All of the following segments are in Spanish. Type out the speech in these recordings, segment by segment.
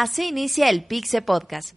Así inicia el Pixe Podcast.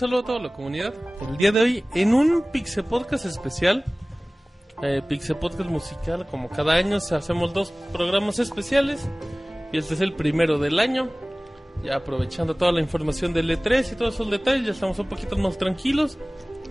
Saludo a toda la comunidad. El día de hoy, en un Pixe Podcast especial, eh, Pixe Podcast musical, como cada año, hacemos dos programas especiales. Y este es el primero del año. Ya aprovechando toda la información del E3 y todos esos detalles, ya estamos un poquito más tranquilos.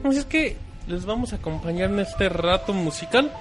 Así es que les vamos a acompañar en este rato musical.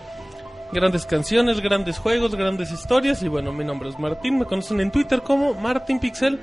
Grandes canciones, grandes juegos, grandes historias. Y bueno, mi nombre es Martín, me conocen en Twitter como Martín Pixel.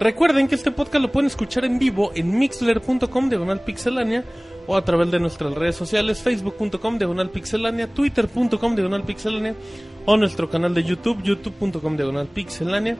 Recuerden que este podcast lo pueden escuchar en vivo en mixler.com diagonal pixelania o a través de nuestras redes sociales facebook.com diagonal pixelania, twitter.com diagonal pixelania o nuestro canal de YouTube youtube.com diagonal pixelania.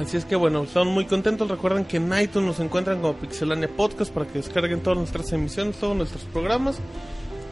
Así es que bueno, estamos muy contentos. Recuerden que en iTunes nos encuentran como Pixelania Podcast para que descarguen todas nuestras emisiones, todos nuestros programas.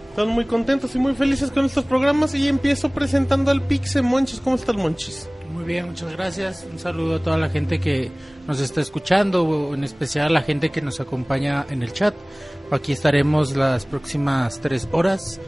Estamos muy contentos y muy felices con estos programas y empiezo presentando al Pixe Monchis. ¿Cómo está el Monchis? Muy bien, muchas gracias. Un saludo a toda la gente que nos está escuchando, en especial a la gente que nos acompaña en el chat. Aquí estaremos las próximas tres horas.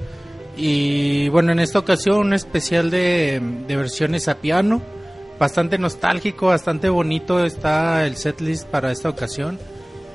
Y bueno, en esta ocasión un especial de, versiones a piano. Bastante nostálgico, bastante bonito está el setlist para esta ocasión.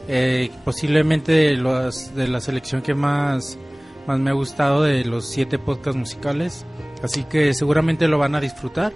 Eh, posiblemente de, los, de la selección que más, más me ha gustado de los siete podcasts musicales. Así que seguramente lo van a disfrutar.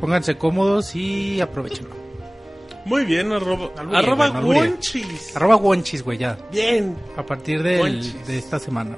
Pónganse cómodos y aprovechenlo. Muy bien, arroba, arroba. Wonchis. Arroba Wonchis, güey, ya. Bien, A partir del- Wonchis. de esta semana.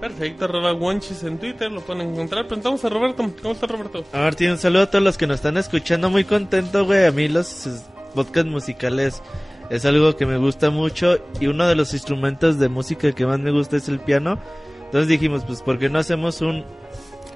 perfecto, arroba Wonchis en Twitter, lo pueden encontrar. Preguntamos a Roberto, ¿cómo está Roberto? A Martín, un saludo a todos los que nos están escuchando. Muy contento, güey. A mí los podcasts musicales es algo que me gusta mucho. Y uno de los instrumentos de música que más me gusta es el piano. Entonces dijimos, pues, ¿por qué no hacemos un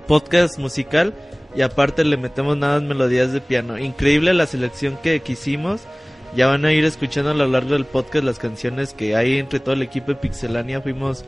podcast musical? Y aparte le metemos nada más melodías de piano. Increíble la selección que, que hicimos. Ya van a ir escuchando a lo largo del podcast las canciones que hay entre todo el equipo de Pixelania. Fuimos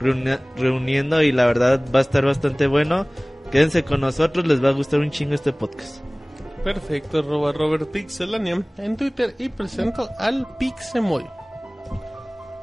reuni- reuniendo y la verdad va a estar bastante bueno. Quédense con nosotros, les va a gustar un chingo este podcast. Perfecto, arroba Robert Pixelania en Twitter y presento al Pixemoy.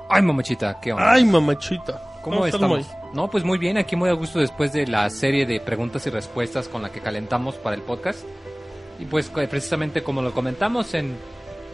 Ay, mamachita, ¿qué onda? Ay, mamachita. ¿Cómo, estamos? No, pues muy bien, aquí muy a gusto después de la serie de preguntas y respuestas con la que calentamos para el podcast. Y pues precisamente como lo comentamos en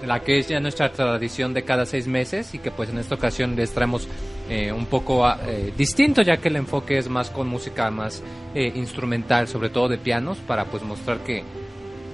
la que es ya nuestra tradición de cada seis meses y que pues en esta ocasión les traemos eh, un poco ah, eh, distinto, ya que el enfoque es más con música más eh, instrumental, sobre todo de pianos, para pues mostrar que,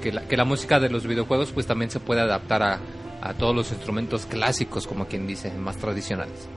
que, la, que la música de los videojuegos pues también se puede adaptar a, a todos los instrumentos clásicos, como quien dice, más tradicionales.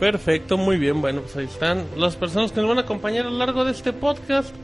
Perfecto, muy bien. Bueno, pues ahí están las personas que nos van a acompañar a lo largo de este podcast.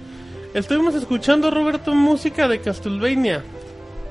Estuvimos escuchando, Roberto, música de Castlevania.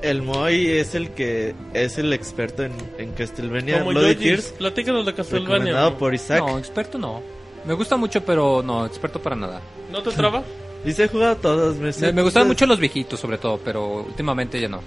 El Moy es el que es el experto en, en Castlevania Como Bloody. Tears, Platícanos de Castlevania. recomendado por Isaac. No, experto no. Me gusta mucho, pero no, experto para nada. ¿No te traba? Dice he jugado todos, me, Me, me gustan mucho los viejitos, sobre todo, pero últimamente ya no.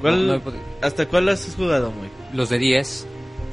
¿Cuál- no. ¿Hasta cuál has jugado, Moy? Los de 10.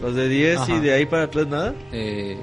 ¿Los de 10 y de ahí para atrás nada? eh,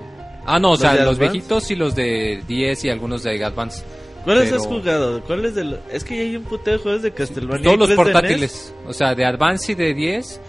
Ah, no, o ¿Los sea, los Advance? viejitos y los de 10 y algunos de Advance. ¿Cuáles Pero- has jugado? ¿Cuáles de lo- Es que ya hay un putero de juegos de Castlevania. Todos los portátiles, o sea, de Advance y de 10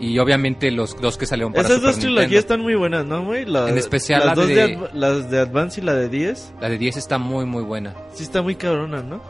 y obviamente los dos que salieron para Esas Super dos trilogías Nintendo. están muy buenas, ¿no, güey? La- En especial las la dos de- de... Las de Advance y la de 10. La de 10 está muy muy buena. Sí está muy cabrona, ¿no?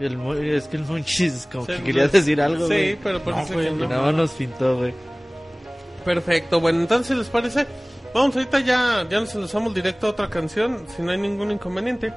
El es que el Monchis como que quería no- decir algo, Sí, güey. pero parece No, güey, que no. nada más nos pintó, güey. Perfecto, bueno, entonces les parece. Vamos, ahorita ya, ya nos enlazamos directo a otra canción, si no hay ningún inconveniente.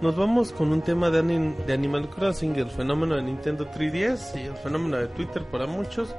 Nos vamos con un tema de, anim- de Animal Crossing, el fenómeno de Nintendo 3DS y el fenómeno de Twitter para muchos.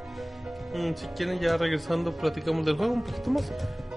Mm, si quieren, ya regresando, platicamos del juego un poquito más.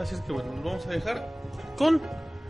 Así es que bueno, nos vamos a dejar con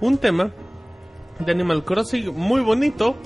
un tema de Animal Crossing muy bonito.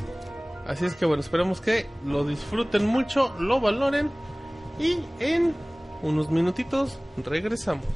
Así es que bueno, esperemos que lo disfruten mucho, lo valoren y en unos minutitos regresamos.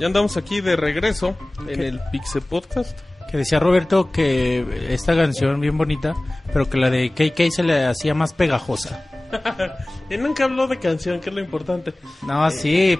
Ya andamos aquí de regreso en el Pixel Podcast. Que decía Roberto que esta canción bien bonita, pero que la de KK se le hacía más pegajosa. y nunca habló de canción, que es lo importante. No, sí,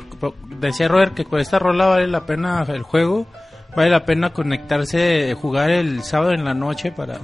decía Robert que con esta rola vale la pena el juego, vale la pena conectarse, jugar el sábado en la noche para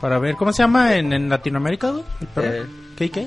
para ver, ¿cómo se llama en, en Latinoamérica? Eh, KK.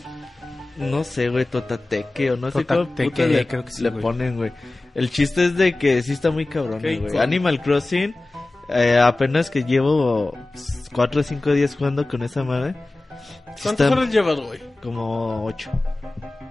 No sé, güey, Totateque o no sé cómo Totateque, puta le, creo que sí, le güey. ponen, güey. El chiste es de que sí está muy cabrón, güey. ¿Cómo? Animal Crossing, eh, apenas que llevo 4 o 5 días jugando con esa madre. ¿Cuántas horas llevas, güey? Como 8.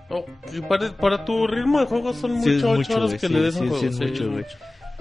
Oh, y para, para tu ritmo de juego son Sí, mucho, mucho, horas que sí, le des a sí, un sí, juego. es sí, mucho, güey.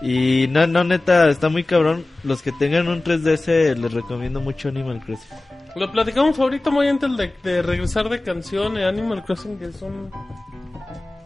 Y no, no, neta, está muy cabrón. Los que tengan un 3DS les recomiendo mucho Animal Crossing. Lo platicamos ahorita muy antes de, de regresar de canción. eh, Animal Crossing que es un...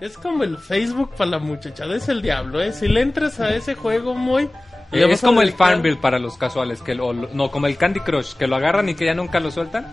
Es como el Facebook para la muchachada, es el diablo, ¿eh? Si le entras a ese juego muy... Eh, es como el Farmville para los casuales, que lo, lo- no, como el Candy Crush, que lo agarran y que ya nunca lo sueltan.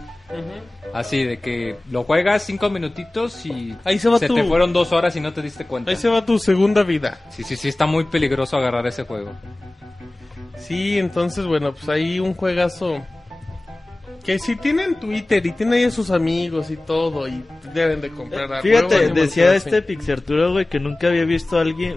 Así de que lo juegas cinco minutitos y Ahí se va tu- te fueron dos horas y no te diste cuenta. Ahí se va tu segunda vida. Sí, sí, sí, está muy peligroso agarrar ese juego. Sí, entonces, bueno, pues ahí un juegazo. Que si tienen Twitter y tienen ahí a sus amigos y todo, y deben de comprar a huevo Fíjate, Animal decía este Pixarturo, güey, que nunca había visto a alguien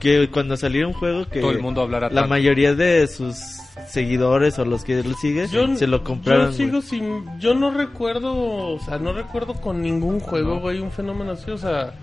que cuando saliera un juego que Todo el mundo hablara la tanto. mayoría de sus seguidores o los que él sigue Yo, se lo compraron. yo sigo güey. sin. Yo no recuerdo. O sea, no recuerdo con ningún juego, güey, un fenómeno así. O sea,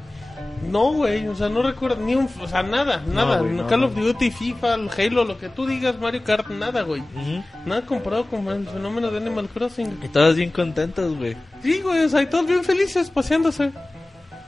no, güey. O sea, no recuerdo ni un. O sea, nada, nada. no, Call no. of Duty, FIFA, Halo, lo que tú digas, Mario Kart, nada, güey. Ujú. Nada comparado con el fenómeno de Animal Crossing. Y todos bien contentos, güey. Sí, güey, o sea, y todos bien felices paseándose.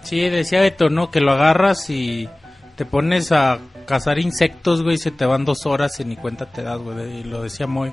Sí, decía Beto, ¿no? Que lo agarras y te pones a cazar insectos, güey, y se te van dos horas y ni cuenta te das, güey. Y lo decía Moy.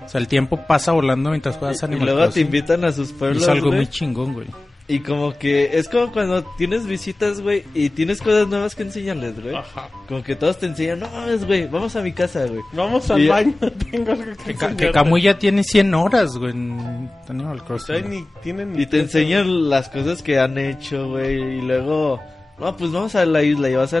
O sea, el tiempo pasa volando mientras juegas Y Animal luego te Crossing. invitan a sus Y pueblos, es algo muy chingón, güey. Y como que es como cuando tienes visitas, güey, y tienes cosas nuevas que enseñarles, güey. Ajá. Como que todos te enseñan, no mames, güey, vamos a mi casa, güey. Vamos al Y- baño, tengo algo que Que, que Camuy ya tiene 100 horas, güey, en Animal Crossing. ni tienen ni Y te enseñan las cosas que han hecho, güey. Y luego, no, pues vamos a la isla. Y vas a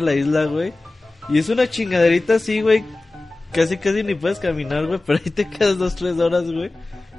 la isla, güey. Y es una chingaderita así, güey. Casi, casi ni puedes caminar, güey. Pero ahí te quedas dos, tres horas, güey.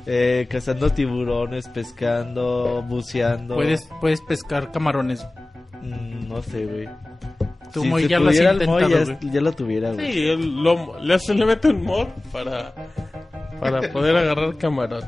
Eh, cazando tiburones, pescando, buceando. Puedes, puedes pescar camarones. Mm, no sé, güey. Tú, Si ya lo has pudiera el Moy, intentado, ya, güey. ya lo tuviera, güey. Sí, el lomo. Le, hace- le mete un mod para, para poder agarrar camarón.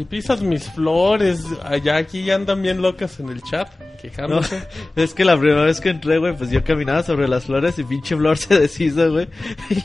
Y pisas mis flores. Allá aquí ya andan bien locas en el chat, No, quejándose. es que la primera vez que entré, güey, pues yo caminaba sobre las flores y pinche flor se deshizo, güey.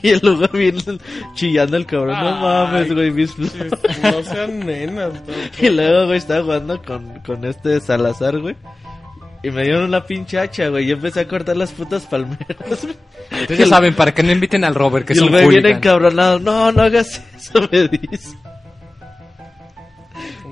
Y el lugar bien chillando el cabrón. No Ay, mames, güey, mis flores. No sean nenas. no. Y luego, güey, estaba jugando con, con este Salazar, güey. Y me dieron una pinche hacha, güey. Y empecé a cortar las putas palmeras. Ustedes ya saben, para que no inviten al Robert, que y es el un güey viene hooligan. encabronado. No, no hagas eso, me dice.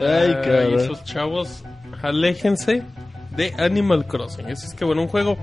Ay, cabrón. esos chavos, aléjense de Animal Crossing. Así es que, bueno, un juego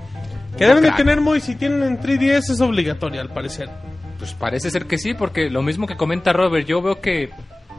que deben de tener muy. Si tienen en 3DS es obligatorio, al parecer. Pues parece ser que sí, porque lo mismo que comenta Robert, yo veo que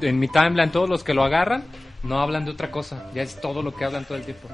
en mi timeline todos los que lo agarran no hablan de otra cosa, ya es todo lo que hablan todo el tiempo.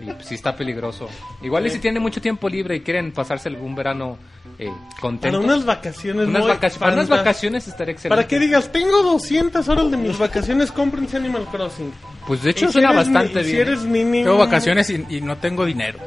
Y pues, sí está peligroso. Igual y si tienen mucho tiempo libre y quieren pasarse algún verano eh, Para contentos. unas vacaciones, unas, vacaciones, para unas vacaciones estaría excelente. Para que digas, tengo 200 horas de mis vacaciones, cómprense Animal Crossing. Pues de Y hecho si suena bastante y Si bien. eres niño. Tengo vacaciones y, y no tengo dinero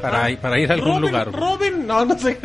para, ir- para ir a algún Roben, lugar. roben, no, no sé.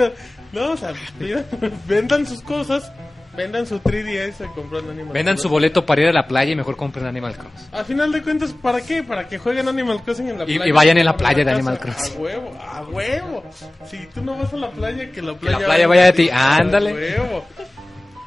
No, o sea, vendan sus cosas, vendan su 3DS y compran Animal Vendan su Crossing. boleto para ir a la playa y mejor compren Animal Cross. A final de cuentas, ¿para qué? Para que jueguen Animal Crossing en la Y- playa. y vayan en la playa de. Animal Crossing. A huevo, a huevo. Si tú no vas a la playa, que la playa, playa vaya de ti. Ándale. A huevo.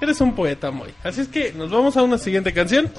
Eres un poeta, Moy. Así es que nos vamos a una siguiente canción.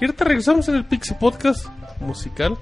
Y ahorita regresamos en el Pixel Podcast musical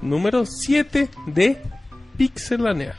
número 7 de Pixelania.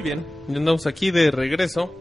Muy bien, ya andamos aquí de regreso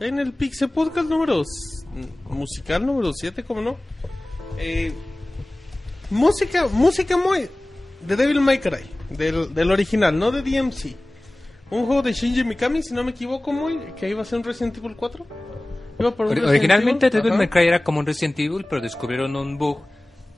en el Pixel Podcast número musical número 7, ¿cómo no? Eh, música, música muy de Devil May Cry, del, del original, no de DMC. Un juego de Shinji Mikami, si no me equivoco, muy que iba a ser un Resident Evil 4. Iba por un Ori- Resident Originalmente Evil, Devil. May Cry era como un Resident Evil, pero descubrieron un bug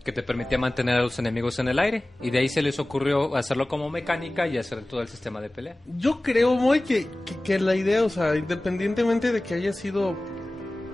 que te permitía mantener a los enemigos en el aire. Y de ahí se les ocurrió hacerlo como mecánica y hacer todo el sistema de pelea. Yo creo muy que, que, que la idea, o sea, independientemente de que haya sido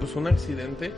pues un accidente,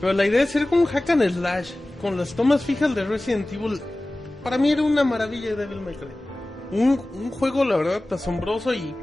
pero la idea de ser como un hack and slash con las tomas fijas de Resident Evil, para mí era una maravilla de Devil May Cry. Un, un juego, la verdad, asombroso y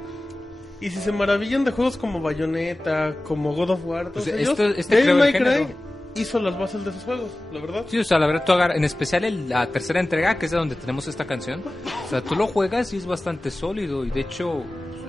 y si se maravillan de juegos como Bayonetta, como God of War, todos Pues ellos, esto- este Devil May Cry. Hizo las bases de esos juegos, la verdad. Sí, o sea, la verdad, tú agar- en especial el- la tercera entrega, que es de donde tenemos esta canción. O sea, tú lo juegas y es bastante sólido. Y de hecho,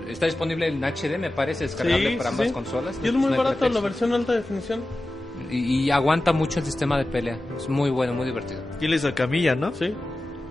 está disponible en HD, me parece, descargable Sí, para sí, ambas sí. consolas. Y es muy No hay barato la versión alta definición. Y, y aguanta mucho el sistema de pelea. Es muy bueno, muy divertido. Y le hizo Camilla, ¿no? Sí.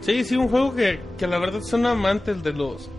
Sí, sí, un juego que, que la verdad son amantes de los,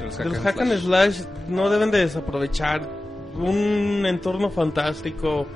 De los de los hack hack and and slash. No deben de desaprovechar un entorno fantástico,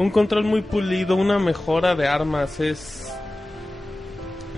un control muy pulido, una mejora de armas. Es,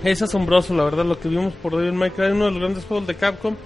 es asombroso, la verdad, lo que vimos por Devil May Cry, uno de los grandes juegos de Capcom.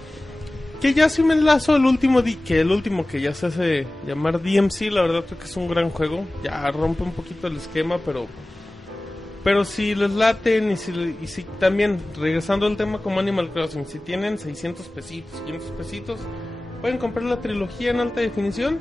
Que ya si me enlazo el último, que el último que ya se hace llamar DMC, la verdad creo que es un gran juego. Ya rompe un poquito el esquema, pero pero si les laten y si, y si también, regresando al tema como Animal Crossing, si tienen 600 pesitos, 500 pesitos, pueden comprar la trilogía en alta definición.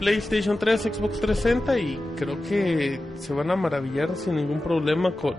PlayStation 3, Xbox 360 y creo que se van a maravillar sin ningún problema con,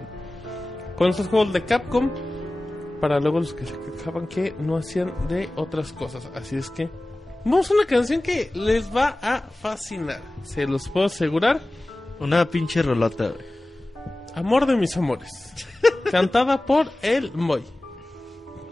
con estos juegos de Capcom. Para luego los que se quejaban que no hacían de otras cosas. Así es que vamos a una canción que les va a fascinar. Se los puedo asegurar. Una pinche rolota, güey. Amor de mis amores. Cantada por el Moy.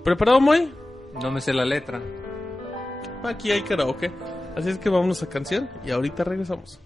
¿Preparado, Moy? No me sé la letra. Aquí hay karaoke. Así es que vámonos a canción y ahorita regresamos.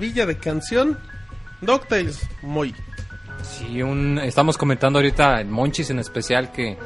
Maravilla de canción. DuckTales, muy. Sí, un, estamos comentando ahorita en Monchis en especial que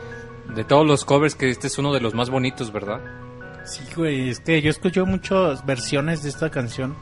de todos los covers que este es uno de los más bonitos, ¿verdad? Sí, güey, es que yo escucho muchas versiones de esta canción.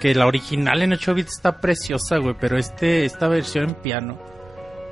Que la original en 8 bits está preciosa, güey, pero este esta versión en piano.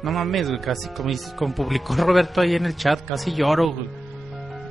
No mames, güey, casi como, como publicó Roberto ahí en el chat, casi lloro, güey.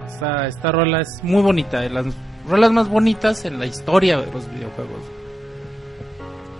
Esta, esta rola es muy bonita, de las rolas más bonitas en la historia de los videojuegos.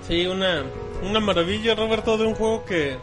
Sí, una, una maravilla, Roberto, de un juego que,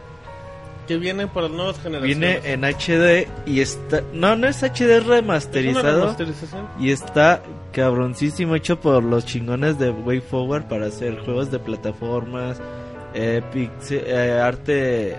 que viene para las nuevas generaciones. Viene en HD y está... No, no es HD, es Es una remasterizado. remasterización. Y está cabroncísimo hecho por los chingones de Way Forward para hacer juegos de plataformas, eh, pixe- eh, arte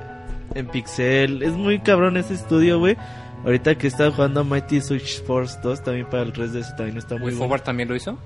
en pixel. Es muy cabrón ese estudio, güey. Ahorita que está jugando Mighty Switch Force 2 también para el 3DS también está muy Way bueno. Forward también lo hizo.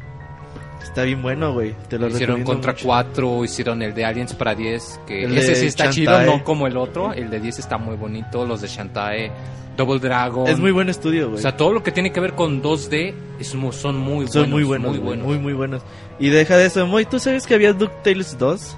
Está bien bueno, güey. Te lo hicieron Contra mucho. 4, hicieron el de Aliens para 10, que El ese sí está Shantae. chido, no como el otro. El de 10 está muy bonito, los de Shantae, Double Dragon. Es muy buen estudio, O güey. sea, todo lo que tiene que ver con 2D es son muy buenos. Son muy buenos, Muy güey, buenos. muy, muy buenos. Y deja de eso, Moy, ¿tú sabes que había DuckTales 2?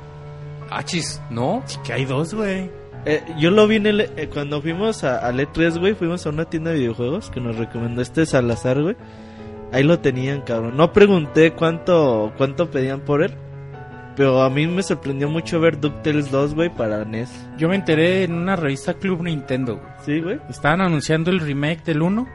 Achis, ¿no? Sí que hay dos, güey. Eh, yo lo vi en el, eh, cuando fuimos a, al E3, güey, fuimos a una tienda de videojuegos que nos recomendó este Salazar, güey. Ahí lo tenían, cabrón. No pregunté cuánto cuánto pedían por él, pero a mí me sorprendió mucho ver DuckTales 2, güey, para NES. Yo me enteré en una revista Club Nintendo, güey. Sí, güey. Estaban anunciando el remake del 1.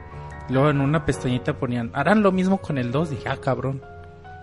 Luego en una pestañita ponían, harán lo mismo con el 2. Dije, ah, cabrón.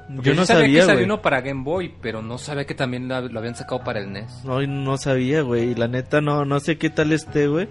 Yo no sabía, sabía, que salió uno para Game Boy, pero no sabía que también lo habían sacado para el NES. No, no sabía, güey. Y la neta no, no sé qué tal esté, güey.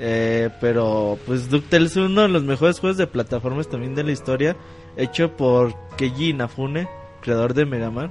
Eh, pero pues DuckTales es uno de los mejores juegos de plataformas también de la historia. Hecho por Keiji Inafune, creador de Mega Man.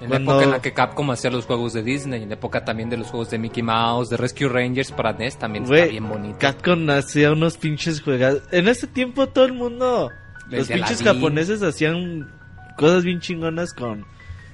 En Cuando- la época en la que Capcom hacía los juegos de Disney, en la época también de los juegos de Mickey Mouse, de Rescue Rangers para NES, también está Güey, bien bonito. Capcom hacía unos pinches juegos. En ese tiempo todo el mundo, los pinches Aladdin. japoneses hacían cosas bien chingonas con,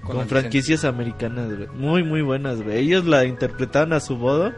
Con franquicias americanas. Muy, muy buenas. Ellos la interpretaban a su modo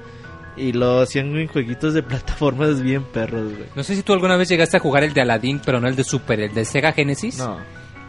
y lo hacían en jueguitos de plataformas bien perros, güey. No sé si tú alguna vez llegaste a jugar el de Aladdin, pero no el de Super, el de Sega Genesis. No.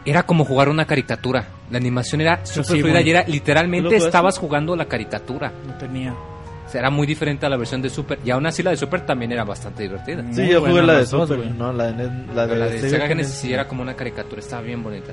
Era como jugar una caricatura. La animación era súper sí, fluida y era ¿Tú literalmente estabas jugando la caricatura. No tenía. O sea, era muy diferente a la versión de Super. Y aún así la de Super también era bastante divertida. Mm. Sí, Muy yo jugué la de dos, Super, güey. no, la de, la de, la de Sega Sega Genesis Genesis. sí era como una caricatura, estaba bien bonita.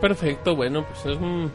Perfecto, bueno, pues es un...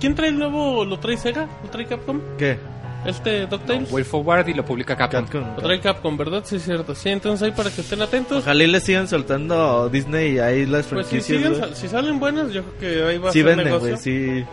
¿Quién trae el nuevo? ¿Lo trae Sega? ¿Lo trae Capcom? ¿Qué? Este DuckTales. Way Forward y lo publica Capcom. Capcom. Lo trae Capcom, ¿verdad? Sí, es cierto. Sí, entonces ahí para que estén atentos. Ojalá y le sigan soltando Disney y ahí las Pues si, franquicias, siguen, si salen buenas, yo creo que ahí va Sí a ser venden, negocio. güey, sí.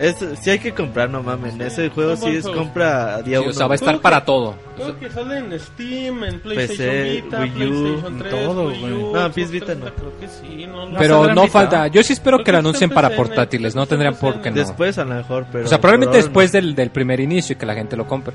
Es, sí hay que comprar, no mames. Sí, Ese juego sí es compra a día Sí, uno. o sea, va a estar para que- todo. Creo que sale en Steam, en PlayStation PC, Vita, Wii U, PlayStation en 3, todo, Wii güey. U, No, PS Vita 360, no. Creo que sí, no, no. Pero no falta. Yo sí espero Creo que lo anuncien para portátiles. No tendrían por qué no. Después a lo mejor, pero... O sea, probablemente después del, del primer inicio y que la gente lo compre.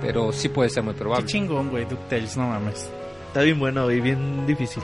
Pero sí puede ser muy Qué probable. chingón, güey, DuckTales, no mames. Está bien bueno, güey, bien difícil.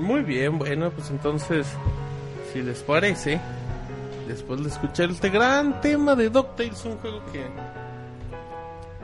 Muy bien, bueno, pues entonces, si les parece, después de escuchar este gran tema de DuckTales, un juego que,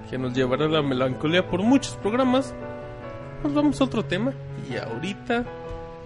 que nos llevará a la melancolía por muchos programas, pues vamos a otro tema y ahorita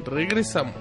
regresamos.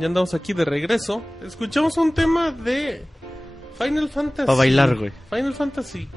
Ya andamos aquí de regreso. Escuchamos un tema de Final Fantasy. Pa' bailar, güey. Final Fantasy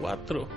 4.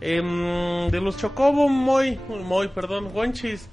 de los Chocobo Moy, Moy, perdón, Wanchis.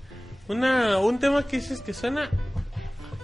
Una, un tema que dices que suena,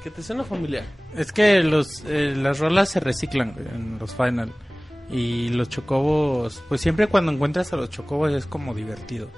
que te suena familiar. Es que los, eh, las rolas se reciclan en los final. Y los chocobos, pues siempre cuando encuentras a los chocobos es como divertido.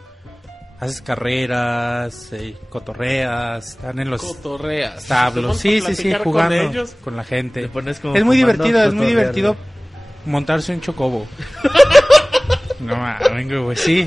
Haces carreras, eh, cotorreas, están en los Cotorreas. establos. Te Sí, sí, sí, platicar con jugando ellos. con la gente. Te pones como Es muy divertido, es muy divertido montarse un chocobo. no mames, güey, sí,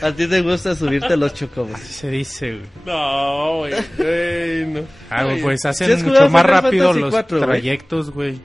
A ti te gusta subirte a los chocobos. así se dice, güey. No, güey. güey, no. Ah, güey, pues hacen ¿Sí mucho más rápido los 4, güey? trayectos, güey.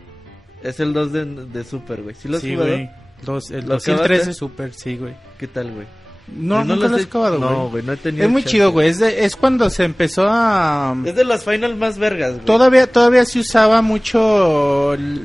Es el 2 de, de Super, güey. ¿Sí lo has Sí, güey. Los, el ¿Lo 2 y el acabaste? 3 es super, sí, güey. ¿Qué tal, güey? No, Yo nunca los lo he- has acabado, güey. No, güey, no he tenido Es muy chance. chido, güey. Es, de- es cuando se empezó a... Es de las final más vergas, güey. Todavía, todavía se usaba mucho l-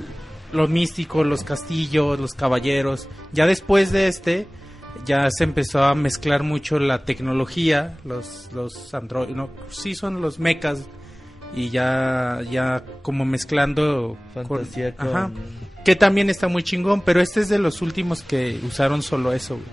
lo místico, los castillos, los caballeros. Ya después de este, ya se empezó a mezclar mucho la tecnología, los, los androides, no, sí son los mechas. Y ya, ya como mezclando Fantasía con... Ajá. Que también está muy chingón, pero este es de los últimos que usaron solo eso, güey.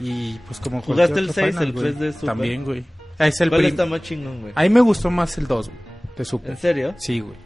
Y pues como ¿Jugaste el otro 6, Final, el güey. 3 de Super? También, güey. Ah, es el ¿Cuál prim- está más chingón, güey? A mí me gustó más el 2, güey, de Super. ¿En serio? Sí, güey.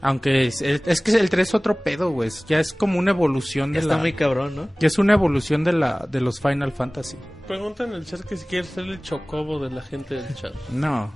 Aunque es, es- que el 3 es otro pedo, güey. Ya es como una evolución de Está la... muy cabrón, ¿no? Ya es una evolución de la de los Final Fantasy. Pregunta en el chat que si quieres ser el chocobo de la gente del chat. No.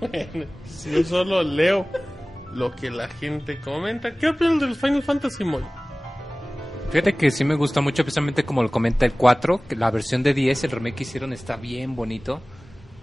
Bueno, si yo solo leo lo que la gente comenta. ¿Qué opinan del Final Fantasy Moy? Fíjate que sí me gusta mucho, precisamente como lo comenta el 4, que la versión de 10, el remake que hicieron está bien bonito.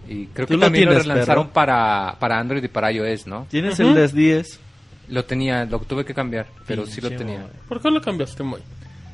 Y creo que lo también lo relanzaron para, para Android y para iOS, ¿no? Tienes el des 10. Lo tenía, lo tuve que cambiar, pero sí lo tenía. ¿Por qué lo cambiaste, Moy?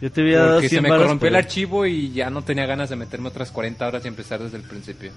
Yo te había dado Porque 100 se me corrompió el archivo y ya no tenía ganas de meterme otras 40 horas y empezar desde el principio.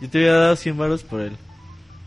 Yo te había dado 100 varos por él.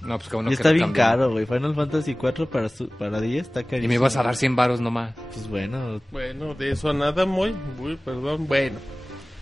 No, pues que uno y está bien caro, güey. Final Fantasy 4 para, su- para 10 está carísimo. Y me ibas a dar 100 varos nomás. Pues bueno, Bueno, de eso a nada, Moy. Uy, perdón. Bueno,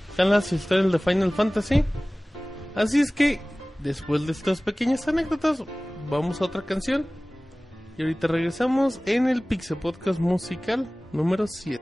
están las historias de Final Fantasy. Así es que, después de estas pequeñas anécdotas, vamos a otra canción. Y ahorita regresamos en el Pixel Podcast musical número 7.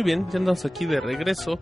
Muy bien, ya andamos aquí de regreso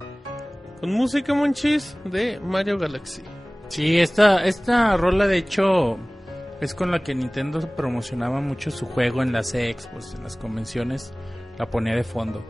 con música monchis de Mario Galaxy. Sí, esta, esta rola de hecho es con la que Nintendo promocionaba mucho su juego en las expos, en las convenciones, la ponía de fondo.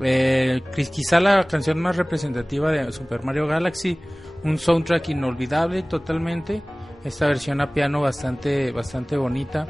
Eh, quiz- quizá la canción más representativa de Super Mario Galaxy, un soundtrack inolvidable totalmente, esta versión a piano bastante, bastante bonita.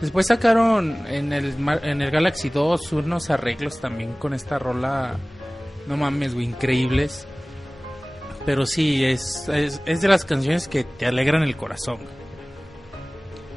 Después sacaron en el, en el Galaxy 2 unos arreglos también con esta rola, no mames, güey, increíbles. Pero sí, es, es, es de las canciones que te alegran el corazón.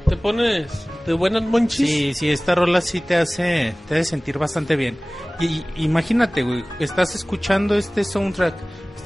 ¿Te pones de buenas monchis? Sí, sí, esta rola sí te hace, te hace sentir bastante bien. Y, y- imagínate, güey, estás escuchando este soundtrack,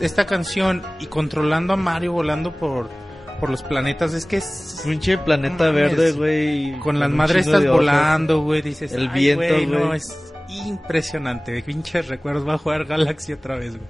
esta canción y controlando a Mario volando por, por los planetas. Es que es... Pinche planeta verde, güey. Con las madres estás volando, güey, dices... El "Ay, viento, güey, no, güey". es impresionante, pinches recuerdos. Va a jugar Galaxy otra vez, güey.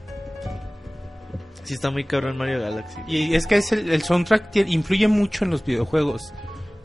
Sí, está muy cabrón Mario Galaxy. Y es que es el, el soundtrack influye mucho en los videojuegos.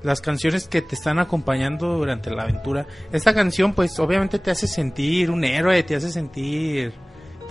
Las canciones que te están acompañando durante la aventura. Esta canción, pues, obviamente te hace sentir un héroe, te hace sentir.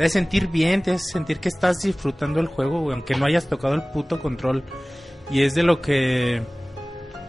Te hace sentir bien, te hace sentir que estás disfrutando el juego, güey, aunque no hayas tocado el puto control. Y es de lo que.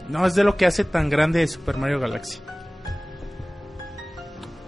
No, es de lo que hace tan grande Super Mario Galaxy.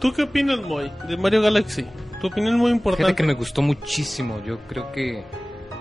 ¿Tú qué opinas, Moy, de Mario Galaxy? Tu opinión es muy Fíjate importante. que me gustó muchísimo. Yo creo que,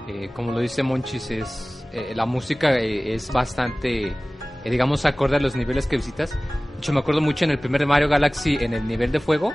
eh, como lo dice Monchis, es eh, la música eh, es bastante, eh, digamos, acorde a los niveles que visitas. De hecho, me acuerdo mucho en el primer Mario Galaxy, en el nivel de fuego.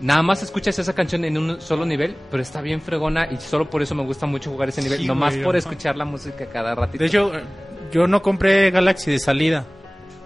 Nada más escuchas esa canción en un solo nivel, pero está bien fregona y solo por eso me gusta mucho jugar ese nivel. Sí, Nomás güey, por escuchar la música cada ratito. De hecho, yo no compré Galaxy de salida.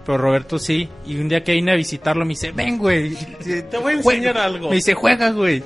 Pero Roberto sí. Y un día que vine a visitarlo me dice, ven, güey. Te voy a enseñar algo. Me dice, juega, güey.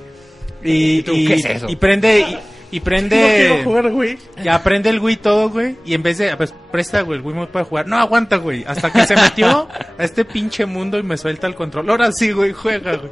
Y, ¿Y tú, y- qué es eso? y prende, y, y No prende... quiero jugar, güey. Ya prende el Wii todo, güey. Y en vez de, pues presta, güey, el Wii me puede jugar. No, aguanta, güey. Hasta que se metió a este pinche mundo y me suelta el control. Ahora sí, güey, juega, güey.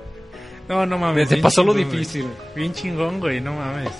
No, no mames. Te pasó lo güey. difícil. Bien chingón, güey, no mames.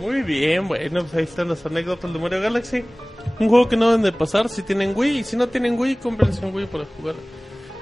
Muy bien, bueno, pues ahí están las anécdotas de Mario Galaxy. Un juego que no deben de pasar si tienen Wii. Y si no tienen Wii, cómprense un Wii para jugar.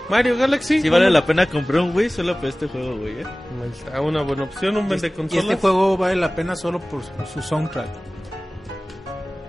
Mario Galaxy. Sí vale la pena comprar un Wii solo por este juego, güey. ¿eh? Ahí está una buena opción, un vende Y consolas. este juego vale la pena solo por su, su soundtrack.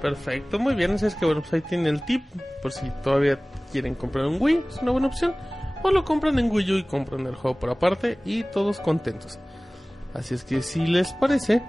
Perfecto, muy bien. Así es que bueno, pues ahí tienen el tip. Por si todavía quieren comprar un Wii, es una buena opción. O lo compran en Wii U y compran el juego por aparte y todos contentos. Así es que si les parece,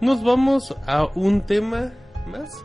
nos vamos a un tema más.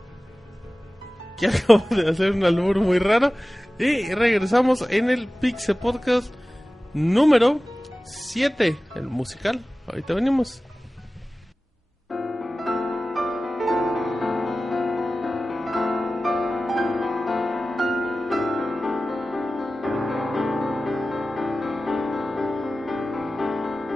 Que acabo de hacer un albur muy raro. Y regresamos en el Pixel Podcast número 7, el musical. Ahorita venimos.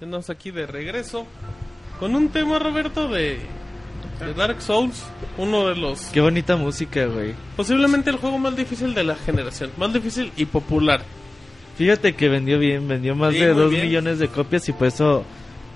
Tenemos aquí de regreso con un tema, Roberto, de, de Dark Souls, uno de los... Qué bonita música, güey. Posiblemente el juego más difícil de la generación, más difícil y popular. Fíjate que vendió bien, vendió más Sí, de muy 2 bien. millones de copias y por eso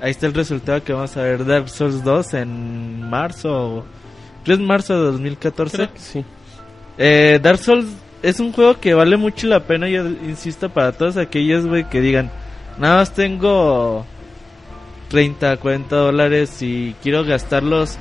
ahí está el resultado que vamos a ver Dark Souls 2 en marzo. Creo es marzo de 2014. Creo que sí. Eh, Dark Souls es un juego que vale mucho la pena, yo insisto, para todos aquellos, güey, que digan, nada más tengo 30, 40 dólares y quiero gastarlos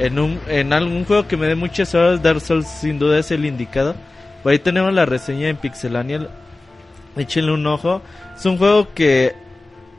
en, un, en algún juego que me dé muchas horas. Dark Souls sin duda es el indicado. Por ahí tenemos la reseña en Pixelania. Échenle un ojo. Es un juego que,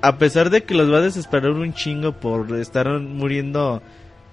a pesar de que los va a desesperar un chingo por estar muriendo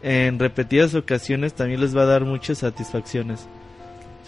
en repetidas ocasiones, también les va a dar muchas satisfacciones.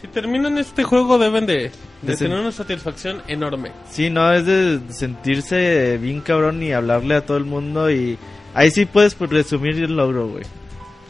Si terminan este juego deben de, de De sen- tener una satisfacción enorme. Sí, no, es de sentirse bien cabrón y hablarle a todo el mundo y ahí sí puedes pues, resumir el logro, güey.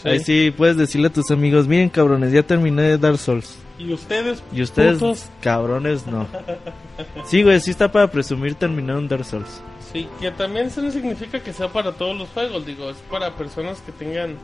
Ahí sí puedes decirle a tus amigos, miren cabrones, ya terminé de Dark Souls. Y ustedes, Y ustedes, putos, cabrones, no. Sí, güey, sí está para presumir terminar un Dark Souls. sí, que también eso no significa que sea para todos los juegos, digo, es para personas que tengan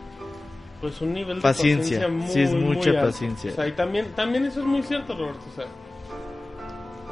pues un nivel de Paciencia, muy, sí, es mucha paciencia. O sea, y también, también eso es muy cierto, Roberto, o sea,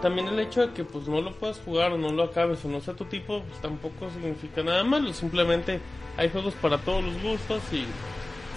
también el hecho de que pues no lo puedas jugar o no lo acabes o no sea tu tipo, pues tampoco significa nada malo, simplemente hay juegos para todos los gustos y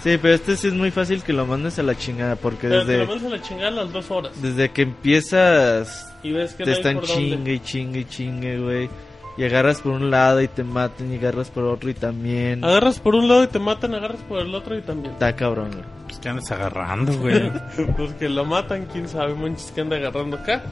Sí, pero este sí es muy fácil que lo mandes a la chingada porque pero te lo desde, mandas a la chingada a las dos horas. desde que empiezas y ves que te no están chingue y chingue y chingue, güey. Y agarras por un lado y te matan y agarras por otro y también... Agarras por un lado y te matan, agarras por el otro y también. Está cabrón, güey. Pues que andas agarrando, güey. Los que lo matan, quién sabe, manches que anda agarrando acá.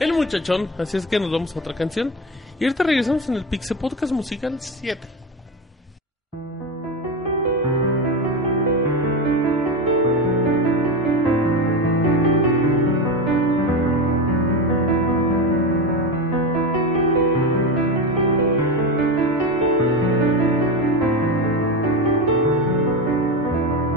El muchachón, así es que nos vamos a otra canción. Y ahorita regresamos en el Pixel Podcast Musical 7.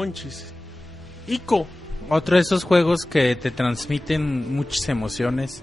Monchis. Ico. Otro de esos juegos que te transmiten muchas emociones.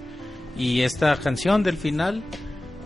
Y esta canción del final,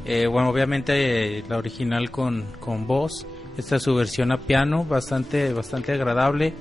eh, bueno, obviamente eh, la original con, con voz. Esta es su versión a piano, bastante, bastante agradable.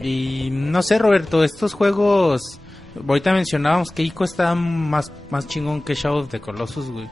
Y no sé, Roberto, estos juegos. Ahorita mencionábamos que Ico está más, más chingón que Shadow of the Colossus, güey.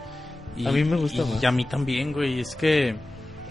Y- A mí me gusta y- más. Y a mí también, güey. Es que.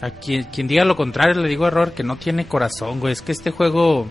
A quien, quien diga lo contrario, le digo error que no tiene corazón, güey. Es que este juego.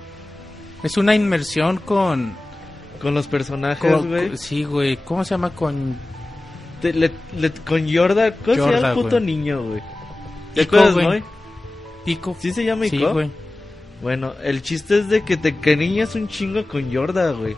Es una inmersión con. Con los personajes, con- güey. con- sí, güey. ¿Cómo se llama? Con. Te- le- le- con Yorda, ¿cómo se llama Yorda, el puto güey. niño, güey? ¿Te Ico, acuerdas, güey. Ico. ¿Sí se llama Sí, Ico? güey. Bueno, el chiste es de que te cariñas un chingo con Yorda, güey.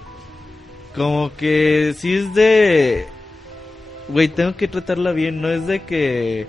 Como que si es de... Güey, tengo que tratarla bien, no es de que...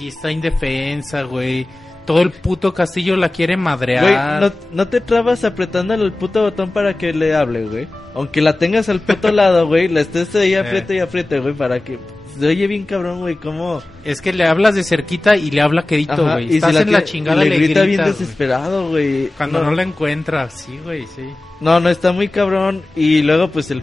Y está indefensa, güey. Todo el puto castillo la quiere Güey, madrear. no, no te trabas apretándole el puto botón para que le hable, güey. Aunque la tengas al puto lado, güey, la estés ahí apriete y apriete, güey, para que... Se oye bien cabrón, güey, como... Es que le hablas de cerquita y le habla quedito, güey. y si Estás en la chingada, le, le grita bien gritas, güey. desesperado, güey. Cuando no. la encuentra, sí, güey, sí. No, no, está muy cabrón. Y luego, pues el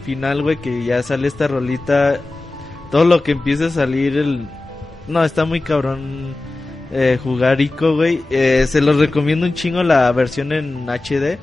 final, güey, que ya sale esta rolita. Todo lo que empieza a salir, el. No, está muy cabrón eh, jugar Ico, güey. Eh, se los recomiendo un chingo la versión en HD.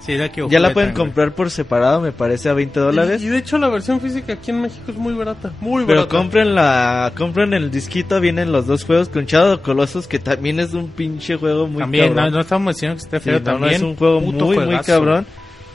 Sí, la que Ya la pueden güey. comprar por separado, me parece, a 20 dólares. Y, y de hecho la versión física aquí en México es muy barata, muy Pero barata. compren la, compren el disquito, vienen los dos juegos con Shadow Colossus, que también es un pinche juego muy También, no, cabrón. no estamos diciendo que esté Sí, feo no, no, también. es un juego puto muy, muy juegazo. cabrón.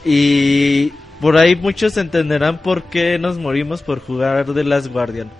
Y por ahí muchos entenderán por qué nos morimos por jugar The Last Guardian.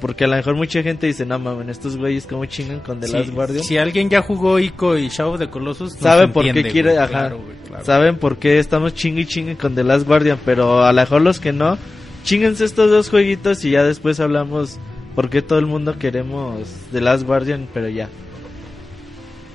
Porque a lo mejor mucha gente dice, no mames, estos güeyes como chingan con The Sí, Last Guardian. Si alguien ya jugó Ico y Shadow of the Colossus, nos Sabe por qué quiere, güey. ajá. Claro, güey, claro. Saben por qué estamos chingue y chingue con The Last Guardian. Pero a lo mejor los que no, chinguense estos dos jueguitos y ya después hablamos por qué todo el mundo queremos The Last Guardian, pero ya.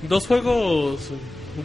Dos juegos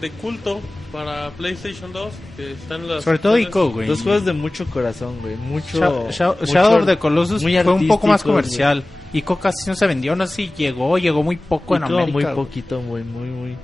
de culto para PlayStation 2 que están las Sobre todo. Ico, güey. Dos juegos de mucho corazón, güey. Mucho. Sha- Sha- mucho- Shadow of the Colossus fue un poco más comercial. Ico casi no se vendió, no sé si llegó, llegó muy poco en América. muy poquito, muy, muy, muy.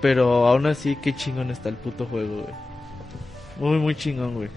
Pero aún así, qué chingón está el puto juego, güey. Muy, muy chingón, güey.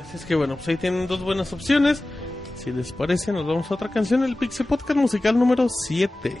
Así es que bueno, pues ahí tienen dos buenas opciones. Si les parece, nos vamos a otra canción, el Pixie Podcast musical número 7.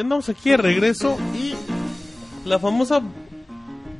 Ya andamos aquí de regreso y la famosa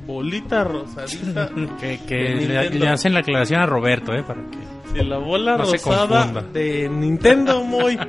bolita rosadita. Que, que le, le hacen la aclaración a Roberto, ¿eh? Para que... Sí, la bola No rosada de Nintendo muy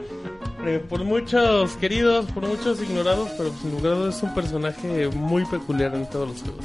eh, por muchos queridos, por muchos ignorados, pero sin lugar a dudas es un personaje muy peculiar en todos los juegos.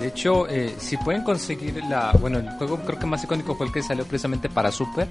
De hecho, eh, si pueden conseguir la... Bueno, el juego creo que más icónico fue el que salió precisamente para Super,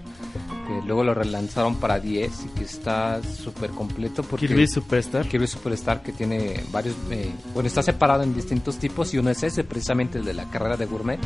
que luego lo relanzaron para 10 y que está súper completo porque... Kirby Superstar. Kirby Superstar que tiene varios... eh, bueno, está separado en distintos tipos y uno es ese, precisamente el de la carrera de Gourmet,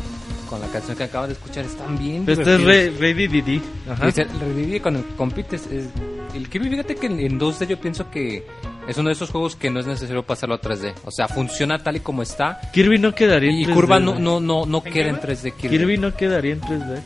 con la canción que acaban de escuchar, están bien Este es Ready Didi. Ajá. Y es el con el compites. es- el Kirby, fíjate que en, en 2D yo pienso que es uno de esos juegos que no es necesario pasarlo a 3D. O sea, funciona tal y como está. Kirby no quedaría en Y 3D. curva no, no, no, no queda en 3D Kirby. Kirby no quedaría en 3D.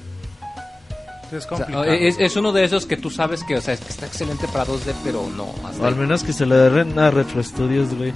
Es O sea, complicado. es, es uno de esos que tú sabes que, o sea, es que está excelente para 2D, pero no. hasta O al menos que se lo den a Retro Studios, güey.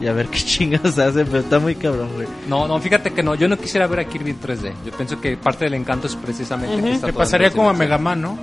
Y a ver qué chingas hace, pero está muy cabrón, güey. No, no, fíjate que no. Yo no quisiera ver a Kirby en 3D. Yo pienso que parte del encanto es precisamente que está Que pasaría como a dimensiones. Mega Man, ¿no?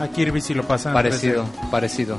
A Kirby si lo pasan. en Parecido, 3D. parecido.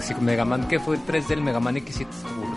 Sí, Mega Man que fue 3D, el Mega Man X7 es horrible. horrible, horrible.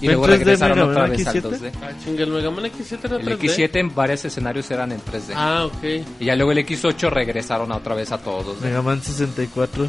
Y ¿Fue en luego 3D regresaron Mega otra Man vez al X7? 2D. Ah, chinga, el Mega Man X7 era El 3D. X7 en varios escenarios eran en 3D. Ah, ok. Y ya luego el X8 regresaron a otra vez a todos. Mega Man 64.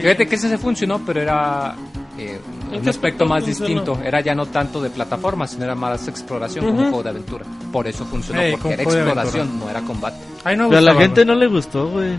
Fíjate que ese se funcionó, pero era eh, ¿En un aspecto más funcionó? distinto. Era ya no tanto de plataforma, sino era más exploración como un juego de aventura. Por eso funcionó, Eh, porque como era exploración, no era combate. Ay, no Pero a la gente no le gustó, güey.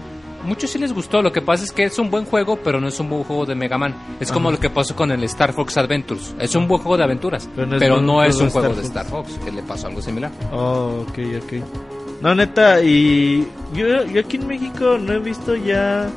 Muchos sí les gustó, lo que pasa es que es un buen juego, pero no es un buen juego de Mega Man. Es como lo que pasó con el Star Fox Adventures. Es un buen juego de aventuras, Pero pero no es un juego juego de de Star Fox, que le pasó algo similar. Oh, ok, ok. No, neta, y yo, yo aquí en México no he visto ya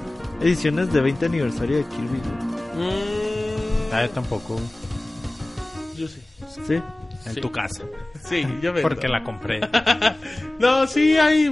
ediciones de 20 aniversario de Kirby. Mm, Ah, yo tampoco. yo sí. Sí. En Sí. tu casa. Sí, yo vendo. Porque la compré. No, sí hay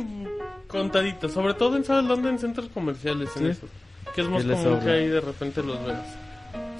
contaditos, sobre todo en ¿sabes dónde? En centros comerciales, en Sí. eso. Que es más común sobra. que ahí de repente los veas.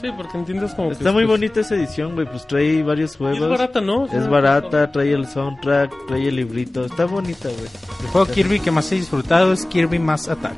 Sí, porque entiendes como Está es- muy es- bonita esa edición, güey. Pues trae varios y juegos. es barata, ¿no? O sea, Es barata, trae el soundtrack, trae el librito. Está bonita, güey. El juego Kirby que más he disfrutado es Kirby Mass Attack.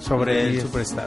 Sobre el Sí. Superstar.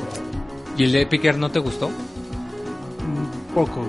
¿Y el de Epic Air no te gustó? Un poco.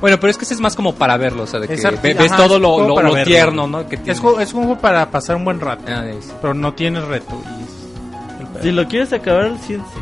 Bueno, pero es que ese es más como para verlo, o sea, de que ves ajá, todo lo, lo- lo tierno, ¿no? Que tiene. Es, juego- es un juego para pasar un buen rato. Ah, es- Pero no tiene reto. Y. Si lo quieres acabar al 100, sí.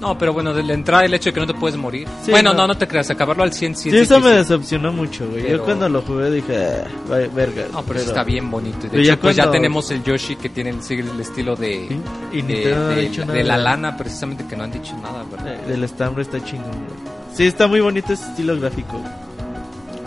No, pero bueno, de la entrada el hecho de que no te puedes morir. Sí, bueno, no. no. no, te creas, acabarlo al 100 sí Sí, es eso me decepcionó mucho, güey. Yo Pero- cuando lo jugué dije, ah, vaya, verga. No, pero, eso está bien bonito. Y De Pero hecho, ya pues ya cuando- tenemos el Yoshi que tiene el, sigue el estilo de, Sí, y de, no de- de nada. la lana, precisamente, que no han dicho nada, ¿verdad? Eh, Del estambre está chingón, güey. Sí, está muy bonito ese estilo gráfico. güey.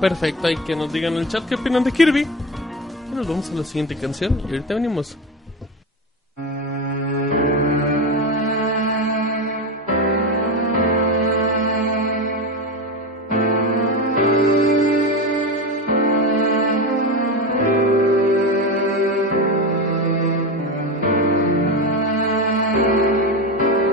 Perfecto, hay que nos digan en el chat qué opinan de Kirby. Y nos vamos a la siguiente canción y ahorita venimos.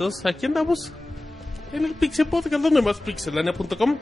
Entonces aquí andamos en el Pixel Podcast, donde más pixelania.com,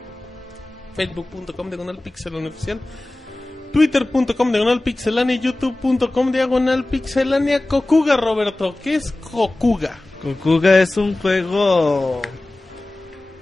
facebook.com diagonal pixelania oficial, twitter.com diagonal pixelania y youtube.com diagonal pixelania Kokuga, Roberto. ¿Qué es Kokuga? Kokuga es un juego.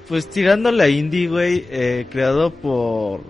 Pues tirándole a indie, güey. eh, creado por.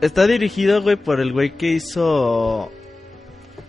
Está dirigido, güey, por el güey que hizo.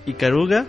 Ikaruga.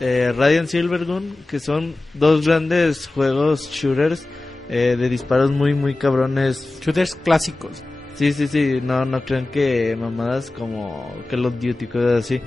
Eh, Radiant Silvergun, que son dos grandes juegos shooters eh, de disparos muy, muy cabrones. Shooters clásicos. Sí, sí, sí, no, no crean que mamadas como Call of Duty, cosas así.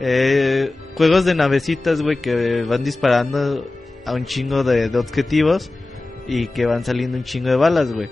Eh, juegos de navecitas, güey, que van disparando a un chingo de, de objetivos y que van saliendo un chingo de balas, güey.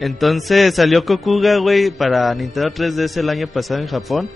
Entonces salió Kokuga, güey, para Nintendo 3DS el año pasado en Japón.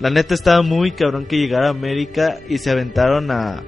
La neta estaba muy cabrón que llegara a América y se aventaron a...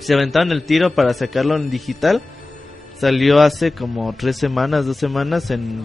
Se aventaron el tiro para sacarlo en digital. Salió hace como tres semanas, dos semanas en,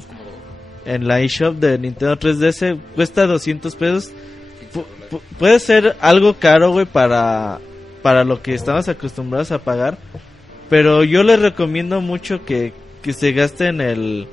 en la eShop de Nintendo 3DS. Cuesta 200 pesos. Pu- pu- puede ser algo caro, güey, para, para lo que estamos acostumbrados a pagar. Pero yo les recomiendo mucho que, que se gasten el,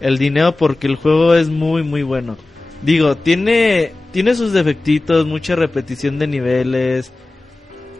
el dinero porque el juego es muy, muy bueno. Digo, tiene, tiene sus defectitos, mucha repetición de niveles.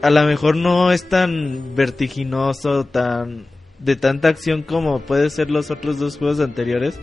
A lo mejor no es tan vertiginoso, tan de tanta acción como puede ser los otros dos juegos anteriores.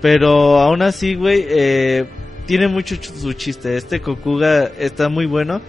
Pero aún así, güey, eh, tiene mucho ch- su chiste. Este Kokuga está muy bueno.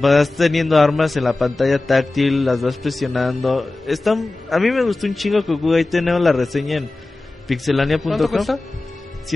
Vas teniendo armas en la pantalla táctil, las vas presionando. Está, a mí me gustó un chingo Kokuga. Ahí tenemos la reseña en ¿Cuánto pixelania.com.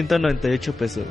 cuesta? 198 pesos.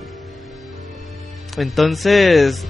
Entonces,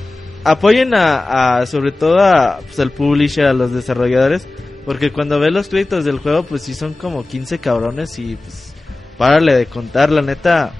apoyen a, a- sobre todo a, pues, al publisher, a los desarrolladores, porque cuando ves los créditos del juego, pues sí son como 15 cabrones y pues párale de contar, la neta.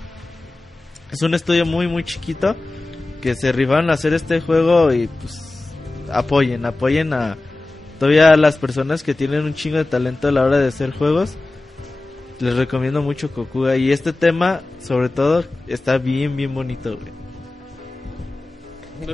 Es un estudio muy muy chiquito que se rifaron a hacer este juego y pues apoyen, apoyen a todavía a las personas que tienen un chingo de talento a la hora de hacer juegos. Les recomiendo mucho Kokuga y este tema, sobre todo, está bien, bien bonito, güey.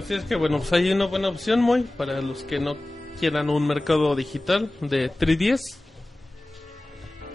Así es que bueno, pues hay una buena opción, muy para los que no quieran un mercado digital de 3DS.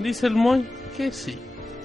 Dice el Moy que sí.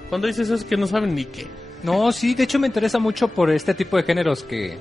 Cuando dices eso es que no saben ni qué. No, sí, de hecho me interesa mucho por este tipo de géneros que eh,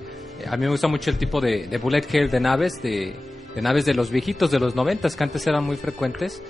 a mí me gusta mucho el tipo de, de bullet hell de naves, de, de naves de los viejitos de los noventas que antes eran muy frecuentes.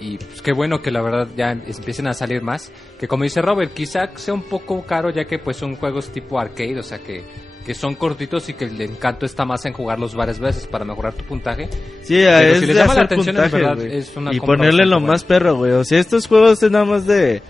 Y pues qué bueno que la verdad ya empiecen a salir más. Que como dice Robert, quizá sea un poco caro ya que pues son juegos tipo arcade, o sea que, que son cortitos y que el encanto está más en jugarlos varias veces para mejorar tu puntaje. Sí, Pero es si les llama la atención, en puntaje, verdad, güey. es una Y ponerle lo bastante más perro, güey. O sea, estos juegos es nada más de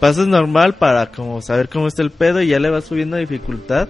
pasas normal para como saber cómo está el pedo y ya le vas subiendo dificultad.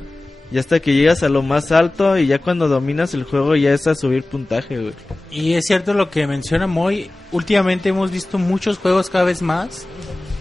Y hasta que llegas a lo más alto y ya cuando dominas el juego ya es a subir puntaje, güey. Y es cierto lo que menciona Moy. Últimamente hemos visto muchos juegos cada vez más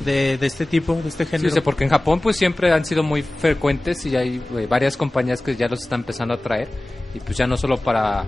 de, de este tipo, de este Sí, género. sí, porque en Japón pues siempre han sido muy frecuentes y hay eh, varias compañías que ya los están empezando a traer y pues ya no solo para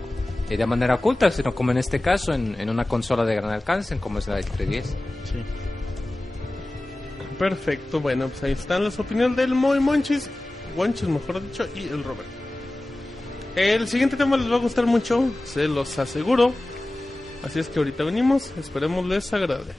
eh, de manera oculta, sino como en este caso en, en una consola de gran alcance como es la del 310. Perfecto, bueno, pues ahí están las opiniones del Moy Monchis, Monchis mejor dicho, y el Robert. El siguiente tema les va a gustar mucho, se los aseguro. Así es que ahorita venimos, esperemos les agrade.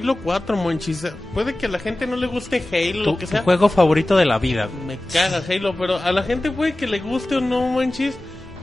Halo 4, Monchis. Puede que a la gente no le guste Halo, Tu, lo que tu sea. juego favorito de la vida. Me caga Halo, pero a la gente puede que le guste o no, Monchis.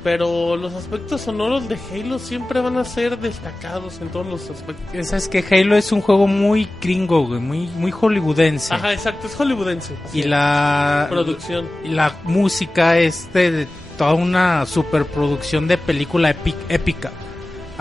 Pero los aspectos sonoros de Halo siempre van a ser destacados en todos los aspectos. Sabes que Halo es un juego muy gringo, güey, muy, muy hollywoodense. Ajá, exacto, es hollywoodense. Y Sí. la producción. y la música es de, de toda una superproducción de película épica.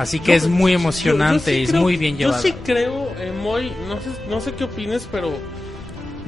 Así que Yo- es muy yo- yo emocionante sí y es creo- muy bien llevada. Yo sí creo, eh, Moy, no sé, no sé qué opines, pero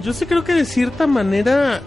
yo sí creo que de cierta manera,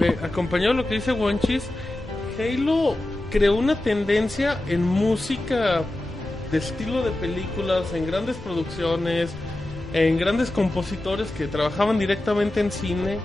eh, acompañado de lo que dice Wonchis, Halo creó una tendencia en música de estilo de películas, en grandes producciones, en grandes compositores que trabajaban directamente en cine.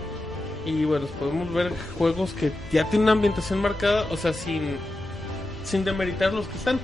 Y bueno, podemos ver juegos que ya tienen una ambientación marcada, o sea, sin, sin demeritar los que están.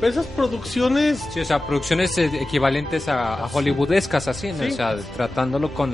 Pero esas producciones Sí, o sea, producciones eh, equivalentes a, a hollywoodescas, así, ¿no? Sí. O sea, tratándolo con,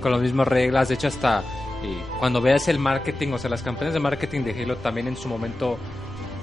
con las mismas reglas. De hecho, hasta eh, cuando veas el marketing, o sea, las campañas de marketing de Halo también en su momento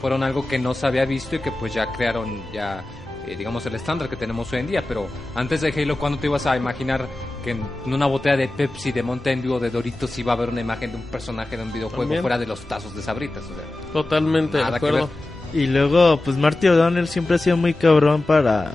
fueron algo que no se había visto y que pues ya crearon ya, eh, digamos, el estándar que tenemos hoy en día. Pero antes de Halo, ¿cuándo te ibas a imaginar que en una botella de Pepsi, de Mountain Dew o de Doritos iba a haber una imagen de un personaje de un videojuego También. fuera de los tazos de sabritas? O sea, Totalmente de acuerdo. Y luego, pues Marty O'Donnell siempre ha sido muy cabrón para,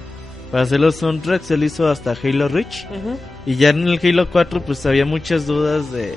para hacer los soundtracks. Él hizo hasta Halo Reach. Ujú. Y ya en el Halo 4, pues había muchas dudas de,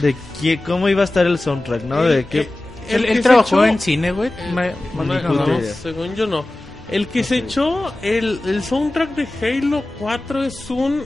de qué, cómo iba a estar el soundtrack, ¿no? El de qué. Él, el él que trabajó se echó- en cine, güey. Eh, según yo no. El que se echó el, el soundtrack de Halo 4 es un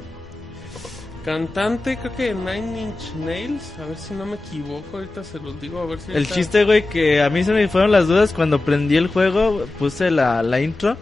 cantante, creo que Nine Inch Nails. A ver si no me equivoco, ahorita se los digo, a ver si... El chiste, güey, que a mí se me fueron las dudas cuando prendí el juego, puse la, la intro.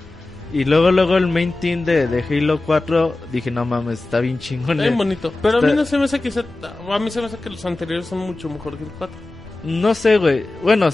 Y luego, luego el main team de, de Halo 4, dije, no mames, está bien chingón. Está bien eh". bonito. Pero a mí no se me hace que sea... A mí se me hace que los anteriores son mucho mejor que el 4. No sé, güey. Bueno,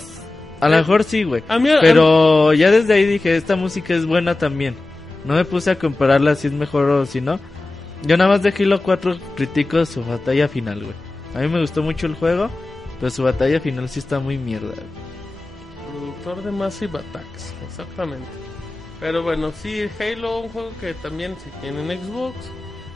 a lo Eh, mejor sí, güey. A mí... a- Pero ya desde ahí dije, esta música es buena también. No me puse a compararla si es mejor o si no. Yo nada más de Halo 4 critico su batalla final, güey. A mí me gustó mucho el juego, pero su batalla final sí está muy mierda. güey. Productor de Massive Attacks, exactamente. Pero bueno, sí, Halo, un juego que también si tienen Xbox,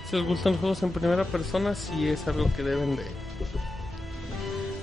si les gustan los juegos en primera persona, sí es algo que deben de,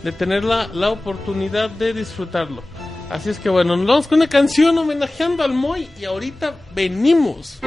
de tener la, la oportunidad de disfrutarlo. Así es que bueno, nos vamos con una canción homenajeando al Moy y ahorita venimos.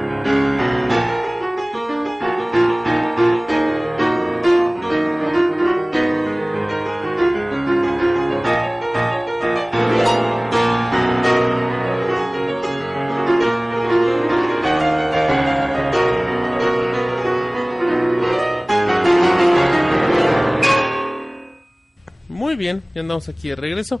Ya andamos aquí de regreso.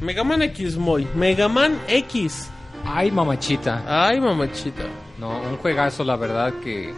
Mega Man X Moy, Mega Man X. Ay, mamachita. Ay, mamachita. No, un juegazo, la verdad, que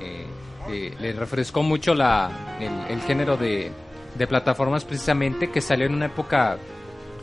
eh, eh, le refrescó mucho la, el, el género de, de plataformas precisamente, que salió en una época,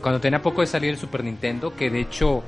cuando tenía poco de salir el Super Nintendo, que de hecho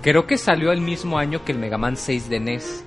creo que salió el mismo año que el Mega Man 6 de NES.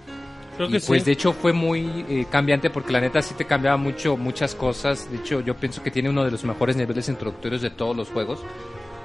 Creo Y que pues sí. de hecho fue muy eh, cambiante porque la neta sí te cambiaba mucho muchas cosas. De hecho yo pienso que tiene uno de los mejores niveles introductorios de todos los juegos.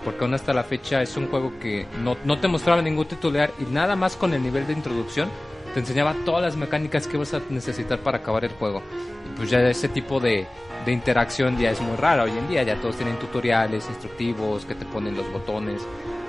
Porque aún hasta la fecha es un juego que no, no te mostraba ningún titular y nada más con el nivel de introducción te enseñaba todas las mecánicas que vas a necesitar para acabar el juego. Y pues ya ese tipo de, de interacción ya es muy rara hoy en día, ya todos tienen tutoriales instructivos que te ponen los botones,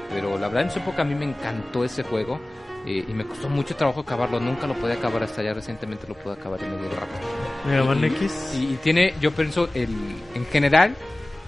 pero la verdad en su época a mí me encantó ese juego eh, y me costó mucho trabajo acabarlo, nunca lo podía acabar hasta ya recientemente lo pude acabar en medio rápido. Mega Man X. Y, y tiene, yo pienso, el, en general,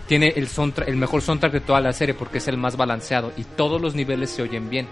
tiene el, soundtra- el mejor soundtrack de toda la serie porque es el más balanceado y todos los niveles se oyen bien.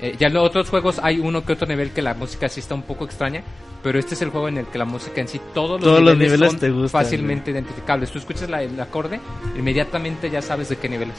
Eh, ya en los otros juegos hay uno que otro nivel que la música sí está un poco extraña, pero este es el juego en el que la música en sí, todos los Todos los niveles, niveles son te gustan, fácilmente identificables. Tú escuchas la- el acorde, inmediatamente ya sabes de qué nivel es.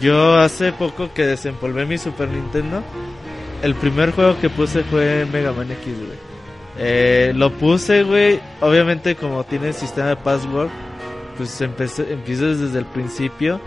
Yo hace poco que desempolvé mi Super Nintendo, el primer juego que puse fue Mega Man X, güey. Eh, lo puse, güey, obviamente como tiene sistema de password, pues empecé, empiezas desde el principio.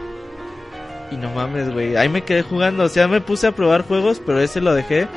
Y no mames, güey, ahí me quedé jugando, o sea, me puse a probar juegos, pero ese lo dejé.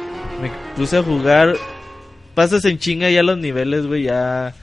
Me puse a jugar, pasas en chinga ya los niveles, güey, ya...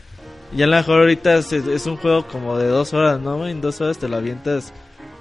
Ya a lo mejor ahorita es, un juego como de dos horas, ¿no? En dos horas te lo avientas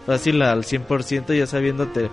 fácil al 100% ya sabiéndote.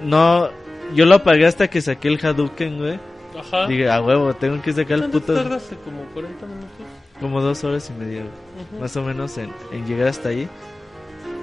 No, yo lo apagué hasta que saqué el Hadouken, güey. Ajá. Dije, a huevo, tengo que sacar el ¿Cuánto puto... tardaste? ¿Como 40 minutos? Como dos horas y media, güey. Más o menos en, en llegar hasta ahí.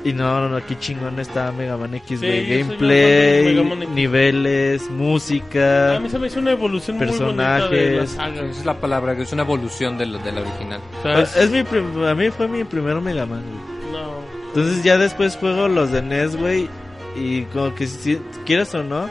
Y no, no, no, aquí chingón está Mega Man X, Sí, güey. Gameplay, de Mega Man X. niveles, música. A mí se me hizo una evolución muy bonita de la Personajes. saga. Esa es la palabra, que es una evolución de, lo- de la original. O sea, es mi a mí fue mi primer Mega Man, güey. no. Entonces ya después juego los de NES, güey. Y como que si quieres o no,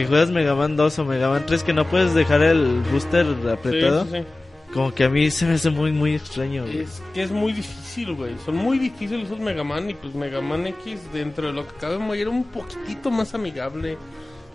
que juegas Mega Man 2 o Mega Man 3, que no puedes dejar el booster apretado. Sí, sí, sí. Como que a mí se me hace muy, muy extraño, güey. Es que es muy difícil, güey. Son muy difíciles esos Mega Man y pues Mega Man X dentro de lo que cabe era un poquitito más amigable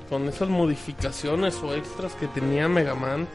con esas modificaciones o extras que tenía Mega Man.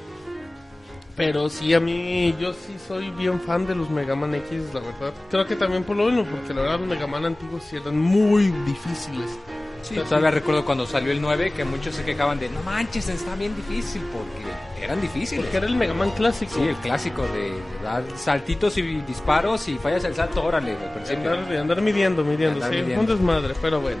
Pero sí, a mí, yo sí soy bien fan de los Mega Man X, la verdad. Creo que también por lo mismo, porque la verdad los Mega Man antiguos sí eran muy difíciles. Sí, todavía recuerdo cuando salió el 9 que muchos se quejaban de no manches, está bien difícil porque eran difíciles. Porque era el Mega Man clásico. Sí, el clásico de dar saltitos y disparos y fallas el salto, órale, al andar, midiendo, midiendo, Andar sí, midiendo. un desmadre, pero bueno.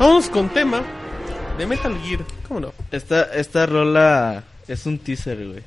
Vamos con tema de Metal Gear, ¿cómo no? Esta, esta rola es un teaser, güey.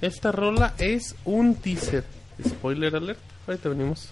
Esta rola es un teaser. Spoiler alert, ahorita venimos.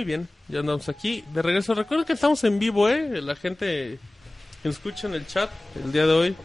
Muy bien, ya andamos aquí. De regreso, recuerden que estamos en vivo, ¿eh? La gente que escucha en el chat el día de hoy.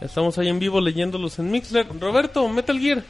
Estamos ahí en vivo leyéndolos en Mixler. Roberto, Metal Gear,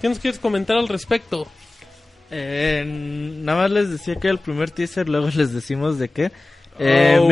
¿qué nos quieres comentar al respecto? Eh, nada más les decía que el primer teaser, luego les decimos de qué. Eh, Oh.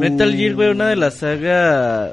Me- Metal Gear, güey, una de las sagas...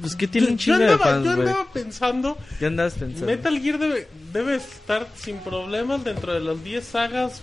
Pues que tiene un chingo de fans, yo andaba pensando, ¿Qué andas pensando? Metal Gear debe, debe estar sin problemas dentro de las 10 sagas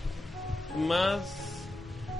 más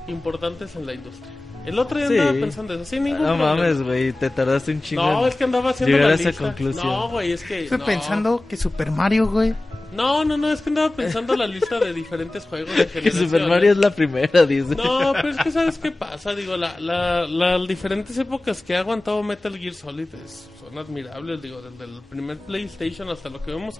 importantes en la industria. El otro día Sí. andaba pensando eso, sin ningún No problema. mames, güey, te tardaste un chingo. No, en es que andaba haciendo llegar la a esa lista. conclusión. No, güey, es que Estoy no. pensando que Super Mario, güey. No, no, no, es que andaba pensando la lista de diferentes juegos de Que. Super Mario es la primera, dice. No, pero es que sabes qué pasa, digo, la, la, las diferentes épocas que ha aguantado Metal Gear Solid es- son admirables, digo, desde el primer PlayStation hasta lo que vemos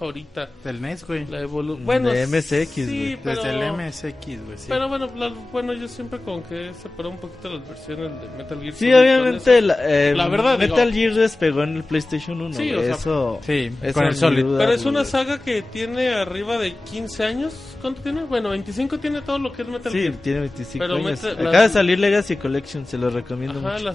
ahorita, Del NES, güey. la evolución. Bueno, De MSX, sí, güey. pero, Desde el MSX, güey. Sí. pero bueno, la- bueno, yo siempre con que separó un poquito las versiones de Metal Gear Sí, Solid con obviamente, la, eh, La verdad, Metal digo- Gear despegó en el PlayStation 1. Sí, o sea, eso, sí, eso con el Solid. duda, Pero es una saga que tiene arriba de 15 años. ¿Cuánto tiene? Bueno, 25 tiene todo lo que es Metal Sí, Gear. tiene 25 Pero años. mete- Acaba la- de salir Legacy Collection, se lo recomiendo Ajá, mucho. la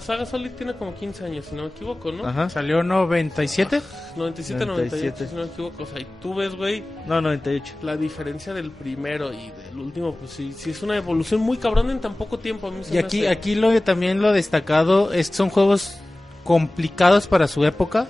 saga Solid tiene como 15 años, si no me equivoco, ¿no? Ajá. Salió 97. 97, 98, 97. si no me equivoco. O sea, y tú ves, güey, No, 98. la diferencia del primero y del último, pues sí, sí es una evolución muy cabrón en tan poco tiempo. A mí se Y me aquí, hace- aquí lo también lo destacado es son juegos complicados para su época.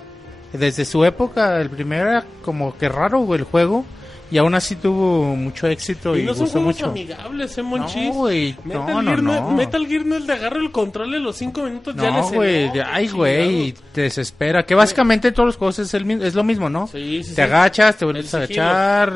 Desde su época, el primero era como que raro güey, el juego. Y aún así tuvo mucho éxito y, Y no son gustó juegos mucho. amigables, eh, Monchis. No, güey. Metal, No, no, Gear no. Metal Gear no agarro el control en los 5 minutos ya No, les güey. enoja, de- Ay, güey. Te desespera. Que básicamente en todos los juegos es, el, es lo mismo, ¿no? Sí, sí, te sí. agachas, te vuelves a El agachar.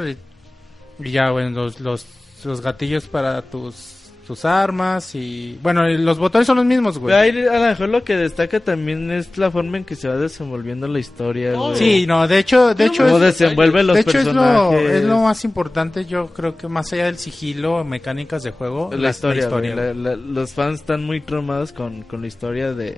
Y, y ya, güey, los, los, los gatillos para tus, tus armas. Y bueno, y los botones son los mismos, güey. Ahí a lo mejor lo que destaca también es la forma en que se va desenvolviendo la historia, No, güey. Sí, no, de hecho, de hecho, es- desenvuelve los de hecho es lo, personajes. es lo más importante, yo creo que más allá del sigilo, mecánicas de juego, la, historia, güey. güey. La- la- los fans están muy traumados con, con la historia de,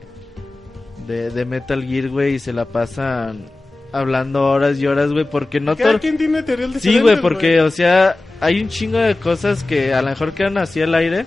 de, de Metal Gear, güey, y se la pasan hablando horas y horas, güey, porque no Cada todo... quien tiene teorías Sí, güey, porque, o sea, hay un chingo de cosas que a lo mejor quedan así al aire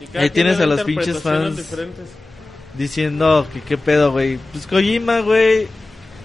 Y ahí tienes a los pinches fans. diferentes. diciendo que qué pedo, güey. Pues Kojima, güey,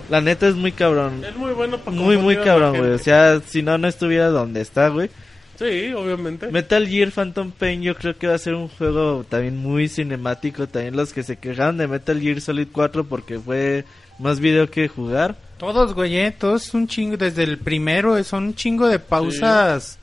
la neta es muy cabrón. Es muy bueno para Muy, muy cabrón, güey. O sea, si no, no estuviera donde está, güey. Sí, obviamente. Metal Gear Phantom Pain yo creo que va a ser un juego también muy cinemático. También los que se quejaron de Metal Gear Solid 4 porque fue más video que jugar. Todos, güey, eh, todos un chingo, desde el primero, eh, son un chingo de pausas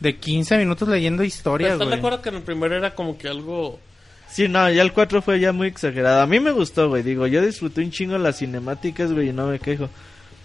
de 15 minutos leyendo historias, ¿Estás de güey. acuerdo que en el primero era como que algo... Sí, no, ya el 4 fue ya muy exagerado. A mí me gustó, güey. Digo, yo disfruté un chingo las cinemáticas, güey, y no me quejo.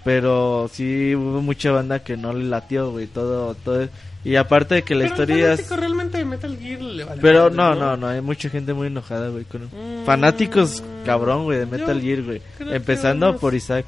Pero sí hubo mucha banda que no le latió, güey, todo, todo. Y aparte de que la Pero historia es... realmente de Metal Gear le vale Pero no, no, no, hay mucha gente muy enojada, güey. Con... Mm, Fanáticos cabrón, güey, de Metal yo Gear, güey. Empezando por Isaac.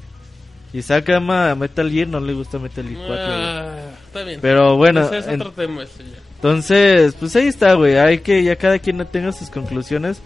Isaac ama a Metal Gear, no le gusta Metal Gear 4, güey. Ah, está bien. Pero bueno, Ese es en- otro tema ese ya. entonces, pues ahí está, güey. Hay que ya cada quien tenga sus conclusiones.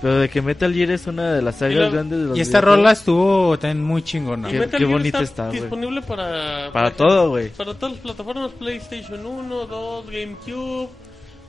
Pero de que Metal Gear es una de las sagas la- grandes de los Y esta rola estuvo también muy chingona. Qué- qué bonita está, güey. disponible para... Para todo, güey. Para todas las plataformas, PlayStation 1, 2, GameCube,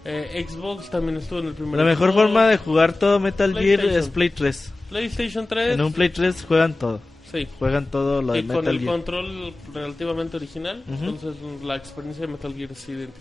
eh, Xbox también estuvo en el primer La mejor Xbox, forma de jugar todo Metal Gear es Play 3. PlayStation 3, En un Play 3 juegan todo. sí. Juegan todo lo de Y con Metal el Gear. control relativamente original, Ujú. entonces la experiencia de Metal Gear es idéntica.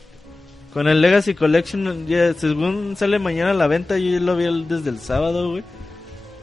Con el Legacy Collection, ya, según sale mañana a la venta, yo ya lo vi desde el sábado, güey.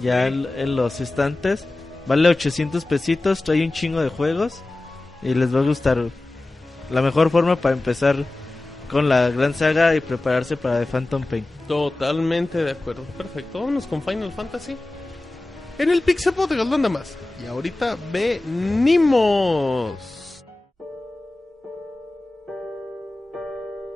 Ya Sí. en, en los estantes. Vale 800 pesitos, trae un chingo de juegos. Y les va a gustar. güey. La mejor forma para empezar con la gran saga y prepararse para The Phantom Pain. Totalmente de acuerdo. Perfecto. Vámonos con Final Fantasy. En el Pixel Podcast, ¿dónde más? Y ahorita venimos.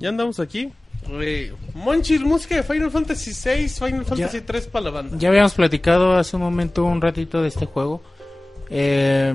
Ya andamos aquí. Eh, Monchis, música de Final Fantasy VI, Final Fantasy 3 para la banda. Ya habíamos platicado hace un momento, un ratito de este juego. Eh,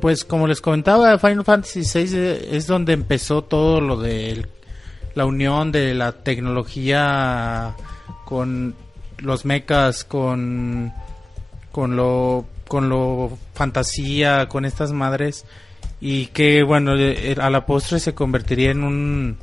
pues como les comentaba, Final Fantasy VI es donde empezó todo lo de la unión de la tecnología con los mechas, con, con lo con lo fantasía, con estas madres y que bueno, eh, a la postre se convertiría en un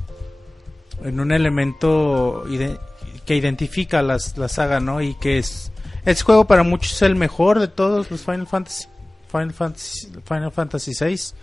en un elemento ide- que identifica las, la saga, ¿no? Y que es este juego para muchos es el mejor de todos los Final Fantasy Final Fantasy Final Fantasy 6.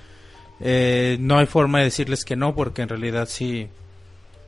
no hay forma de decirles que no porque en realidad sí, sí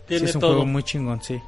Tiene es un todo. juego muy chingón, sí.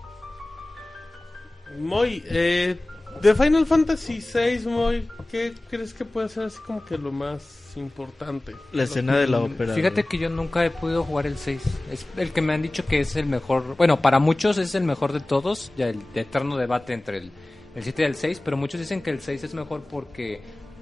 Moy, eh, de Final Fantasy VI, Moy, ¿qué crees que puede ser así como que lo más importante? La escena de la ópera. Fíjate que yo nunca he podido jugar el 6. Es el que me han dicho que es el mejor. Bueno, para muchos es el mejor de todos. Ya el eterno debate entre el, el 7 y el 6. Pero muchos dicen que el 6 es mejor porque,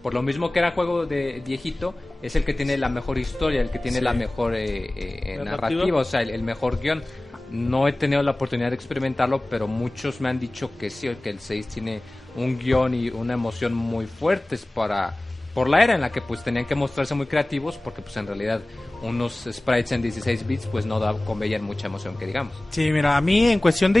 por lo mismo que era juego de viejito, es el que tiene la mejor historia, el que tiene Sí. la mejor eh, eh, Narrativa. narrativa, o sea, el, el mejor guion. No he tenido la oportunidad de experimentarlo, pero muchos me han dicho que sí, que el 6 tiene un guion y una emoción muy fuertes para por la era en la que pues tenían que mostrarse muy creativos porque pues en realidad unos sprites en 16 bits pues no da, conveían mucha emoción que digamos. Sí, mira, a mí en cuestión de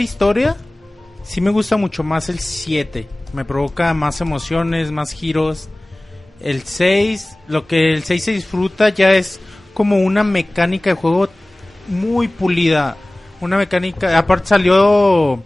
historia, sí me gusta mucho más el 7. Me provoca más emociones, más giros. El 6, lo que el 6 se disfruta ya es como una mecánica de juego muy pulida. Una mecánica, aparte salió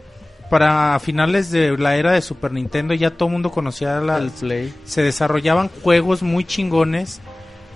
para finales de la era de Super Nintendo, ya todo el mundo conocía la, el play. se desarrollaban juegos muy chingones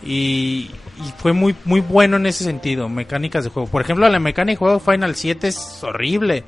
y, y fue muy muy bueno en ese sentido, mecánicas de juego. Por ejemplo, la mecánica de juego Final 7 es horrible.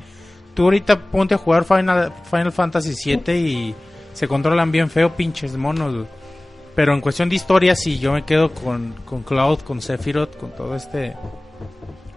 Tú ahorita ponte a jugar Final, Final Fantasy 7 y se controlan bien feo, pinches monos. Pero en cuestión de historia, sí, yo me quedo con, con Cloud, con Sephiroth, con todo este.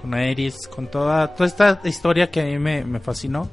Con Aeris, con toda, toda esta historia que a mí me, me fascinó.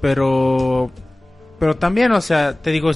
Pero. Pero también, o sea, te digo,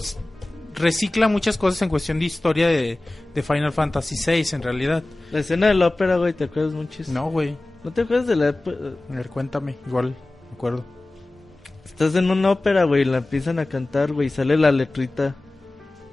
recicla muchas cosas en cuestión de historia de, de Final Fantasy VI, en realidad. La escena de la ópera, güey, ¿te acuerdas mucho? No, güey. ¿No te acuerdas de la A ver, cuéntame. Igual, me acuerdo. Estás en una ópera, güey, la empiezan a cantar, güey, y sale la letrita.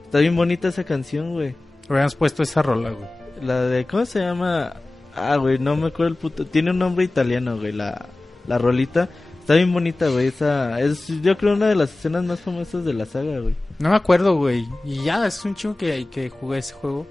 Está bien bonita esa canción, güey. Habíamos puesto esa rola, güey. La de, ¿cómo se llama? Ah, güey, no me acuerdo el puto. Tiene un nombre italiano, güey, la, la rolita. Está bien bonita, güey, esa... Es, yo creo, una de las escenas más famosas de la saga, güey. No me acuerdo, güey. Y ya, es un chingo que, que jugué ese juego.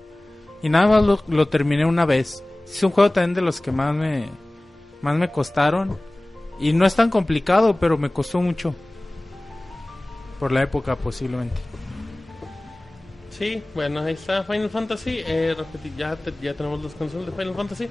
Y nada más lo, lo terminé una vez. Es un juego también de los que más me, más me costaron. Y no es tan complicado, pero me costó mucho. Por la época, posiblemente. Sí, bueno, ahí está Final Fantasy. Eh, ya, ya tenemos los consolas de Final Fantasy.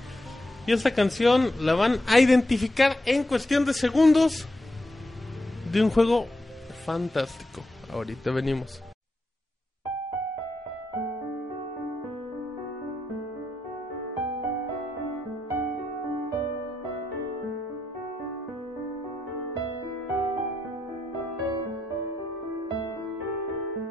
Y esta canción la van a identificar en cuestión de segundos de un juego fantástico. Ahorita venimos.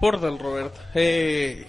Portal, Roberto. Eh,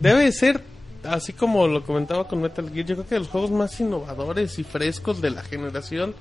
debe ser, así como lo comentaba con Metal Gear, yo creo que de los juegos más innovadores y frescos de la generación.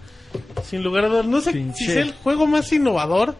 Sin lugar a dudas, no sé Pinche. si es el juego más innovador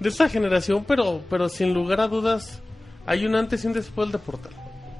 de esta generación, pero, pero sin lugar a dudas hay un antes y un después de Portal.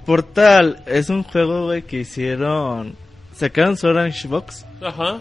Portal es un juego, güey, que hicieron... Sacaron su Orange Box, Ajá.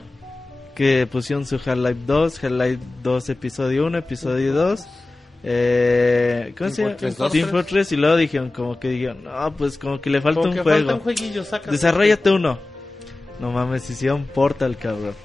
que pusieron su Half-Life 2, Half-Life 2 episodio 1, episodio 2. Eh, ¿Cómo Team se llama? Team Fortress y luego dijeron como que dijeron, no, pues como que le falta Como un que juego. falta un jueguillo. Desarrollate uno. No mames, hicieron Portal, cabrón.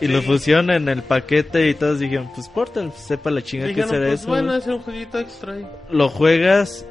Y Sí. lo pusieron en el paquete y todos dijeron, pues Portal, sepa la chinga que será pues eso. bueno, güey". es un jueguito extra ahí. Lo juegas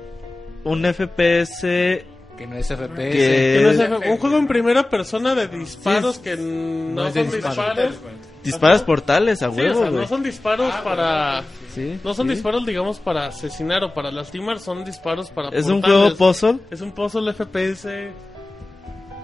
un FPS Que no es FPS. Que- Que no es un juego en primera persona de disparos que no, son disparos. disparos. disparas portales a Sí, o huevo, sea, no son disparos para. Sí, No son sí. disparos, digamos, para asesinar o para lastimar, son disparos para. Es un juego puzzle Es un puzzle FPS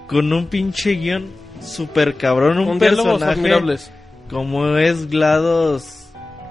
con un pinche guion super cabrón, un con personaje admirables. como es GLaDOS,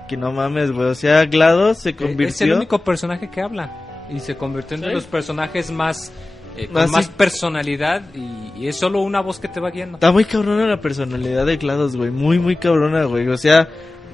que no mames, güey. O sea, GLaDOS se convirtió... Es el único personaje que habla. Y se convirtió en de Sí. los personajes más. Eh, con Más más, personalidad. Y, y es solo una voz que te va guiando. Está muy cabrona la personalidad de GLaDOS, güey. Muy, muy cabrona, güey. O sea,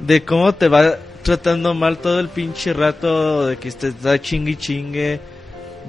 de cómo te va tratando mal todo el pinche rato, de que te da chingue y chingue.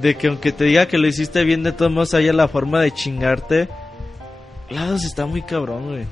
De que aunque te diga que lo hiciste bien, de todos modos haya la forma de chingarte. GLaDOS está muy cabrón, güey.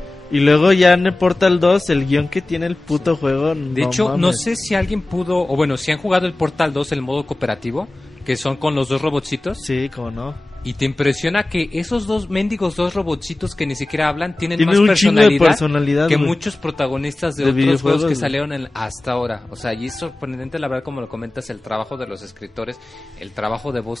Y luego ya en el Portal 2, el guion que tiene el puto juego. De hecho, no sé si alguien pudo. O bueno, si han jugado el Portal 2 el modo cooperativo. Que son con los dos robotcitos. Sí, cómo no. Y te impresiona que esos dos mendigos dos robotcitos que ni siquiera hablan tienen Tiene más un chingo de personalidad, que muchos protagonistas de, De otros juegos que salieron en- hasta ahora. O sea, y es sorprendente la verdad como lo comentas, el trabajo de los escritores, el trabajo de voz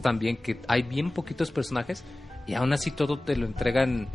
también, que hay bien poquitos personajes y aún así todo te lo entregan.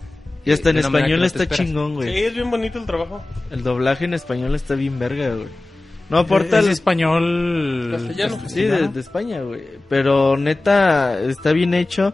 Y hasta eh, en español no está esperas. chingón, Sí, güey. es bien bonito el trabajo. El doblaje en español está bien verga, güey. No, Es Portal... español. Castellano. Sí, de, de España, güey. Pero neta, está bien hecho.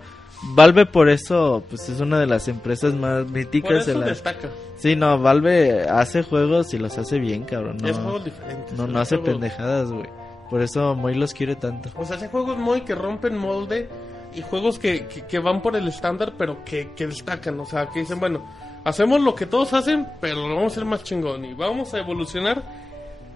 Valve por eso, pues es una de las empresas más Por míticas. eso de la... destaca. Sí, no, Valve hace juegos y los hace bien, cabrón. Es No, juegos diferentes. no, es no hace juegos- pendejadas, güey. Por eso Moy los quiere tanto. O sea, hace juegos muy que rompen molde y juegos que, que, que van por el estándar, pero que, que destacan. O sea, que dicen, bueno, hacemos lo que todos hacen, pero lo vamos a hacer más chingón y vamos a evolucionar.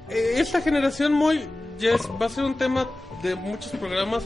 Eh, esta generación muy ya es- va a ser un tema de muchos programas,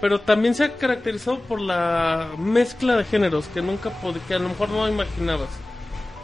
pero también se ha caracterizado por la mezcla de géneros que nunca que a lo mejor no imaginabas.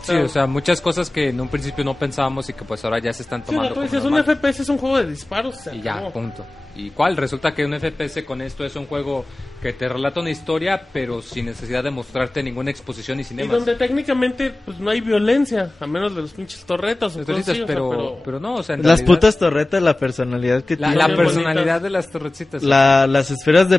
Sí, o sea, muchas cosas que en un principio no pensábamos y que pues ahora ya se están Sí, tomando. no, tú como dices, un. FPS es un juego de disparos. se Y ya, punto. ¿Y cuál? Resulta que un FPS con esto es un juego que te relata una historia, pero sin necesidad de mostrarte ninguna exposición y Y cinemas. donde técnicamente pues no hay violencia, a menos de los pinches torretas o Los cosas o sea, pero, pero, no, o sea, en Las realidad, putas torretas, la personalidad que La, tienen. la personalidad bonitas. de las torrecitas. La- las esferas de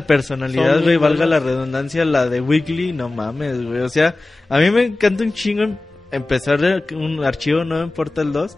personalidad, Son güey, valga la redundancia, la de Weekly, no mames, güey. O sea, a mí me encanta un chingo em- empezar un archivo nuevo en Portal 2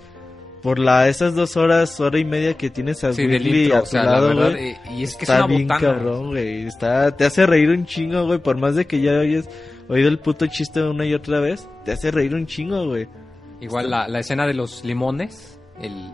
por la esas dos horas, hora y media que tienes a Sí, Weekly intro, a o tu sea, la lado, verdad, güey. eh, y es que Está es una bien botana. cabrón, güey. Está, te hace reír un chingo, güey. Por más de que ya hayas oído el puto chiste una y otra vez, te hace reír un chingo, güey. Igual la, la escena de los limones, el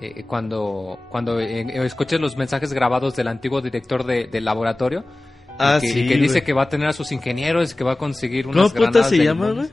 eh, cuando cuando eh, eh, escuches los mensajes grabados del antiguo director de- del laboratorio y Ah, que, sí, y que dice güey. que va a tener a sus ingenieros que va a conseguir ¿Cómo unas puta granadas se de llama, limones.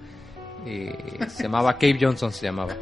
Eh, se llamaba Cave Johnson se llamaba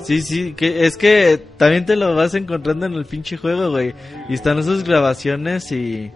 Sí, sí, que es que también te lo vas encontrando en el pinche juego, güey. Y están esas grabaciones y...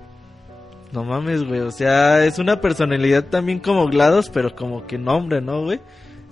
No mames, güey. O sea, es una personalidad también como GLaDOS, pero como que nombre, ¿no, güey?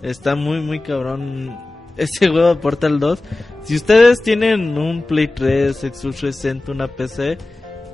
Está muy, muy cabrón ese juego de Portal 2. Si ustedes tienen un Play 3, Xbox 360, una PC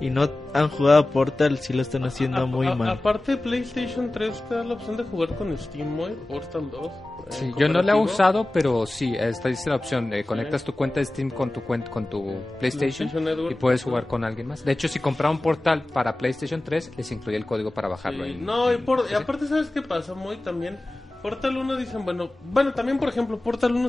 y no han jugado a Portal, sí lo están haciendo A- muy a- mal. Aparte, PlayStation 3 te da la opción de jugar con Steam, güey, Portal 2. eh, Sí, yo no la he usado pero sí esta dice la opción eh, conectas tu cuenta de Steam con tu cuenta con tu PlayStation PlayStation Network. y puedes jugar con alguien más de hecho si compraron Portal para PlayStation 3 les incluye el código para bajarlo Sí, en- No, y, por- y Sí. aparte, ¿sabes qué pasa? Muy también. Portal 1 dicen, bueno, bueno, también por ejemplo, Portal 1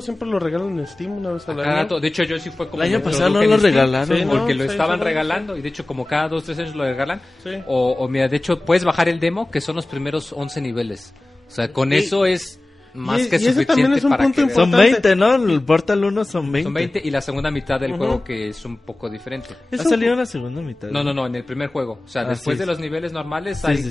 siempre lo regalan en Steam una vez al Cada año. De hecho, yo sí fue como. El año pasado no lo en regalaron, Sí, porque no, lo sí, estaban sí, regalando. Y de hecho, como cada dos, tres años lo regalan. Sí. O, o mira, de hecho, puedes bajar el demo, que son los primeros 11 niveles. O sea, con Y- eso es. más Y- que y suficiente también es un para punto que veas. Son Importante. 20, ¿no? El Portal 1 son 20. Son 20 y la segunda mitad del Ujú. juego que es un poco diferente. Ha salido la segunda mitad. No, no, no, en el primer juego. O sea, Ah, después sí, de los niveles normales, Sí, ahí sí,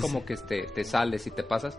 como sí. que te, te sales y te pasas.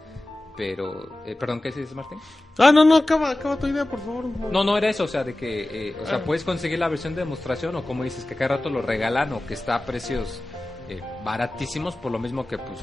Pero, eh, perdón, ¿qué dices, Martín? Ah, no, no, acaba, acaba tu idea, por favor. No, no era eso, o sea, de que, eh, o sea, Ah. puedes conseguir la versión de demostración o como dices, que cada rato lo regalan o que está a precios eh, baratísimos, por lo mismo que, pues,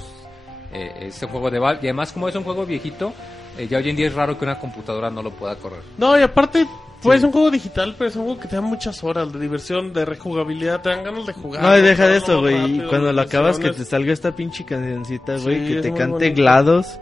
eh, es un juego de Valve. Y además, como es un juego viejito, eh, ya hoy en día es raro que una computadora no lo pueda correr. No, y aparte, pues es un juego digital, pero es un juego que te da muchas horas de diversión, de rejugabilidad, te dan ganas de jugar. No, y deja de más güey. Cuando lo acabas, que te salga esta pinche cancioncita, güey. Sí, que te cante bonito. GLaDOS.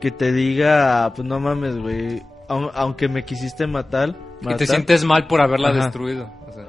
Que te diga, pues no mames, güey. au- Aunque me quisiste matar. Y matar te sientes mal por haberla Ajá. destruido. o sea.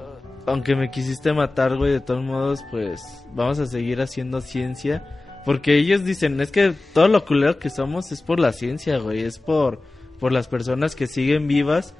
Aunque me quisiste matar, güey. De todos modos, pues vamos a seguir haciendo ciencia. Porque ellos dicen, es que todo lo culero que somos es por la ciencia, güey. Es por, por las personas que siguen vivas.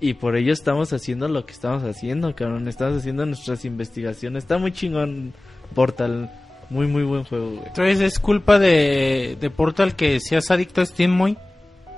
Y por ello estamos haciendo lo que estamos haciendo, cabrón. Estamos haciendo nuestras investigaciones. Está muy chingón Portal. Muy, muy buen juego, güey. Entonces es culpa de, de Portal que seas adicto a Steam muy.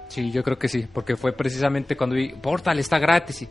Sí, yo creo que sí, porque fue precisamente cuando vi Portal está gratis y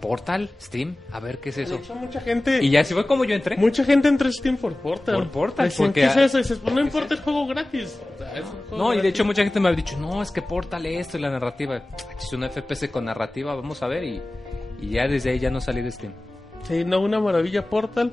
Portal, Steam, a ver qué es De eso. hecho, mucha gente, Y ya así fue como yo entré. mucha gente entra a Steam por Portal. Por Portal, Decían, porque ¿qué es eso? Y dices, pues no importa el juego gratis. O sea, es un juego No, y de gratis. hecho mucha gente me ha dicho, no, es que Portal esto y la narrativa. Es un FPS con narrativa, vamos a ver. Y, y ya desde ahí ya no salí de Steam. Sí, no, una maravilla Portal.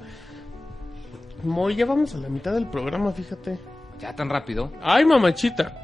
Moy, ya vamos a la mitad del programa, fíjate. Ya tan rápido. Ay, mamachita.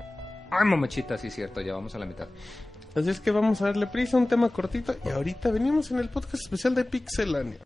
Ay, mamachita, sí, cierto, ya vamos a la mitad. Así es que vamos a darle prisa, un tema cortito. Y ahorita venimos en el podcast especial de Pixelania.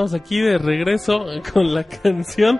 Andamos aquí de regreso con la canción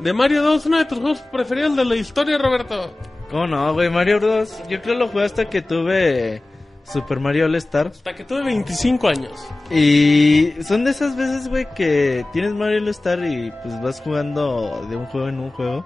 de Mario 2, uno de tus juegos preferidos de la historia, Roberto. ¿Cómo no, güey? Mario Bros. Yo creo lo jugué hasta que tuve Super Mario All Star. Hasta que tuve 25 años. Y son de esas veces, güey, que tienes Mario All Star y pues vas jugando de un juego en un juego.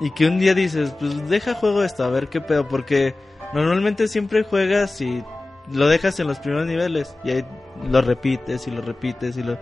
Y que un día dices, pues deja juego esto, a ver qué pedo. Porque normalmente siempre juegas y lo dejas en los primeros niveles. Y ahí lo repites y lo repites y lo...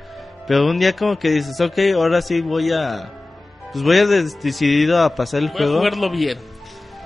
Pero un día como que dices, ok, ahora sí voy a... Pues voy a decidido a pasar el Voy a juego. jugarlo bien.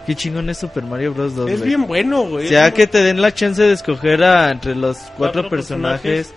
Qué chingón es Super Mario Bros. 2, Es güey. bien bueno, güey. O sea, que te den la chance de escoger a, entre los cuatro, Cuatro personajes, personajes.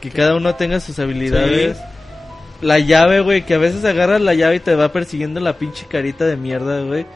que cada uno tenga sus habilidades. La llave, güey, que a veces agarras la llave y te va persiguiendo la pinche carita de mierda, güey.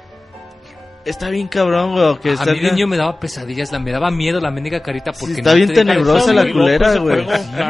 Está bien cabrón, güey. Que a está mí de niño me daba pesadillas, la, me daba miedo la mendiga carita porque está no bien te tenebrosa Está la culera, güey.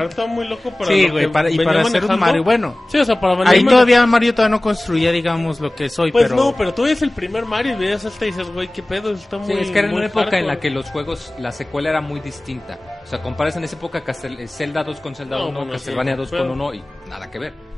Está muy loco para Sí, güey, que para, y para ser un. Mario. Bueno, Sí, o sea, para ahí todavía Mario todavía no construía, digamos, lo que soy, Pues pero... no, pero tú ves el primer Mario y ves este y dices, güey, qué pedo, está muy Sí, es que era una época en la hardcore. que los juegos, la secuela era muy distinta. O sea, comparas en esa época Castel- eh, Zelda 2 con Zelda No, 1, bueno, Castlevania sí, 2 pero- con 1 y nada que ver.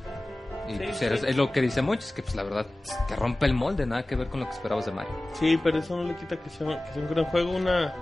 Y Sí, pues, sí. es lo que dice muchos, que pues la verdad te rompe el molde, nada que ver con lo que esperabas de Mario. Sí, pero eso no le quita que sea, que sea un gran juego, una,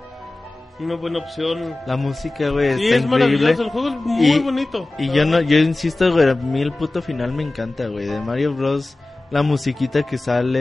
una buena opción. La música, güey, Sí, está es increíble. maravilloso, el juego es muy Y- bonito. Y yo no, yo insisto, güey, a mí el puto final me encanta, güey. De Mario Bros. La musiquita que sale,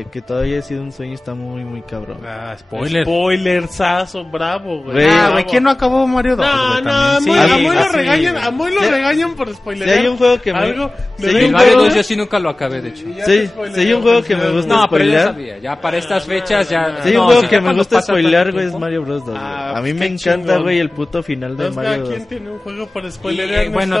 eh, que todavía ha sido un sueño, está muy, muy cabrón. Ah, spoiler. Spoilersazo, bravo, güey. Ah, güey, ¿quién no acabó Mario 2? No, no, a Sí, Moy- Moy lo regañan, a Moy lo Sí. regañan por spoiler. Si hay un juego que me- algo si hay un Mario juego- 2 yo sí nunca lo acabé, de hecho. Sí, sí hay un juego que me gusta No, pero yo ya spoilear. sabía. Ya para estas fechas ya... Sí, hay un no, juego sí, que me gusta spoilear, güey, es. Mario Bros. 2, güey. Ah, A mí pues me encanta, güey, el puto final de Mario cada 2. quien tiene un juego para Y, spoilerear eh, en bueno,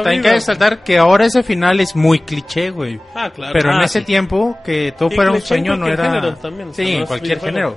también cabe resaltar que ahora ese final es muy cliché, güey. Ah, claro. Pero Ah, ese tiempo, que todo fuera un sueño no era... género también, o sí, en cualquier género.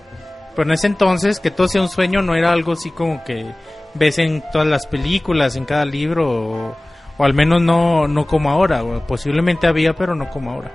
Pero en ese entonces, que todo sea un sueño no era algo así como que ves en todas las películas, en cada libro, o, o al menos no, no como ahora. güey. Posiblemente había, pero no como ahora.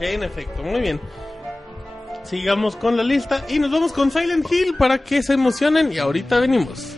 En efecto, muy bien. Sigamos con la lista y nos vamos con Silent Hill para que se emocionen y ahorita venimos.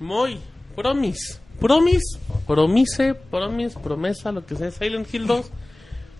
Muy. Promise. Promise. Promise. Promise. Promesa. Lo que sea. Silent Hill 2.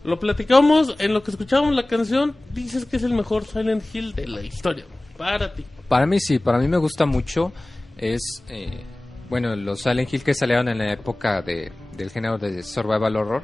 Lo platicamos en lo que escuchábamos la canción. Dices que es el mejor Silent Hill de la historia. Para ti. Para mí sí, para mí me gusta mucho. Es, eh, bueno, los Silent Hill que salieron en la época de, del género de Survival Horror.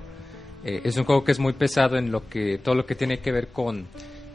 Eh, es un juego que es muy pesado en lo que todo lo que tiene que ver con,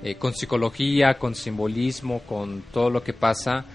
eh, con psicología, con simbolismo, con todo lo que pasa.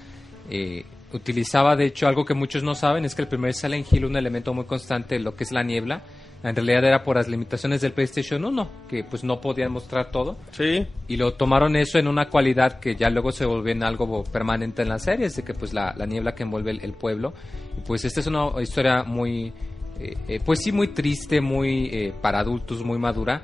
Utilizaba, de hecho, algo que muchos no saben, es que el primer Silent Hill, un elemento muy constante, lo que es la niebla, en realidad era por las limitaciones del PlayStation 1, que pues no podían mostrar todo. Sí. Y lo tomaron eso en una cualidad que ya luego se volvió en algo permanente en la serie, es de que pues la, la niebla que envuelve el, el pueblo. Y pues esta es una historia muy, eh, eh, pues sí, muy triste, muy eh, para adultos, muy madura.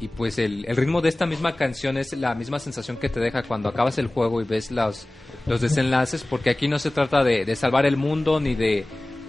Y pues el, el ritmo de esta misma canción es la misma sensación que te deja cuando acabas el juego y ves los, los desenlaces, porque aquí no se trata de, de salvar el mundo ni de,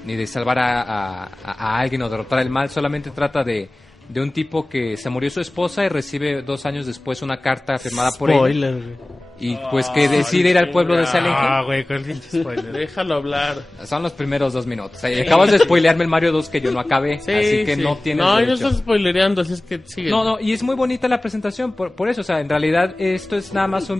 ni de salvar a, a- alguien o derrotar el mal, solamente trata de, de un tipo que se murió su esposa y recibe dos años después una carta firmada por él. Spoiler, güey. Y pues que decide ir al pueblo de Silent Ah, güey, spoiler. Déjalo hablar. Son los primeros dos minutos. Y acabas de spoilearme el Mario 2 que yo no acabé. Sí, así que sí. no tienes No, yo estoy spoilereando, así es que sigue. No, no, y es muy bonita la presentación, por, por eso, o sea, en realidad esto es nada más un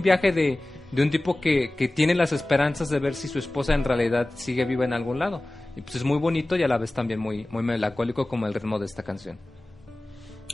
viaje de, de un tipo que, que tiene las esperanzas de ver si su esposa en realidad sigue viva en algún lado. Y pues es muy bonito y a la vez también muy, muy melancólico como el ritmo de esta canción.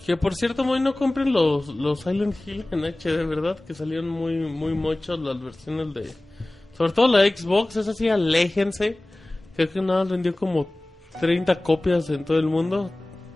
Que por cierto, muy no compren los, los Silent Hill en HD, ¿verdad? Que salieron muy, muy muchos las versiones de. Sobre todo la Xbox, esa sí, aléjense. Creo que nada, vendió como 30 copias en todo el mundo.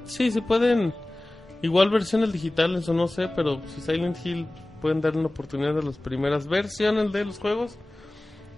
Sí, sí pueden. Igual versiones digitales o no sé, pero si Silent Hill pueden dar una oportunidad a las primeras versiones de los juegos.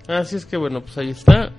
Así es que bueno, pues ahí está.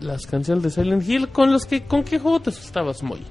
Las canciones de Silent Hill con los que. ¿Con qué juego te asustabas, Moy?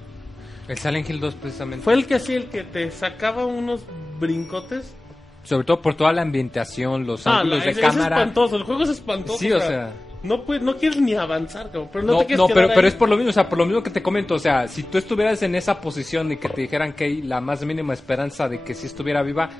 El Silent Hill 2 precisamente. Fue el que hacía el que te sacaba unos brincotes. Sobre todo por toda la ambientación, los Ah, ángulos no, de es, es cámara. espantoso, el juego es espantoso. Sí, o sea. No, puedes, no quieres ni avanzar, cabrón, pero no, No, te quieres no, pero, ahí. pero es por lo mismo, o sea, por lo mismo que te comento, o sea, si tú estuvieras en esa posición y que te dijeran que hay la más mínima esperanza de que si estuviera viva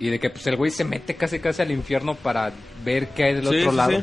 y de que pues el güey se mete casi casi al infierno para ver qué hay del Sí, otro sí, lado.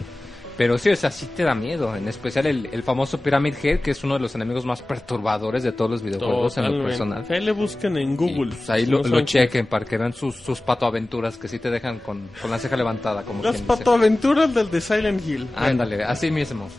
Pero sí, o sea, sí te da miedo, en especial el, el famoso Pyramid Head, que es uno de los enemigos más perturbadores de todos los videojuegos en lo Totalmente. personal. Ahí le busquen en Y, Google. pues, ahí si lo, no lo chequen para que vean sus, sus patoaventuras que sí te dejan con, con la ceja levantada, como Las patoaventuras del de Silent Hill. Ándale, así mismo.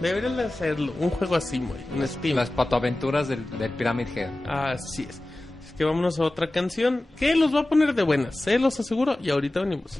Deberían de hacerlo. Un juego así, muy. Un Steam. Las patoaventuras del, del Pyramid Head. Así es. Es que vámonos a otra canción que los va a poner de buenas, se los aseguro. Y ahorita venimos.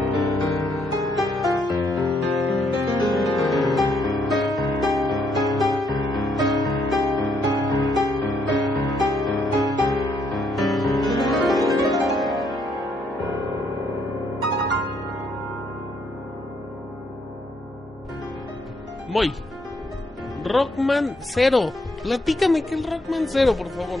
Rockman Zero. Platícame que el Rockman Zero, por favor.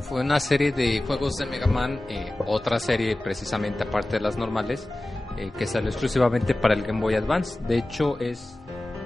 Fue una serie de juegos de Mega Man, eh, otra serie precisamente aparte de las normales, eh, que salió exclusivamente para el Game Boy Advance. De hecho, es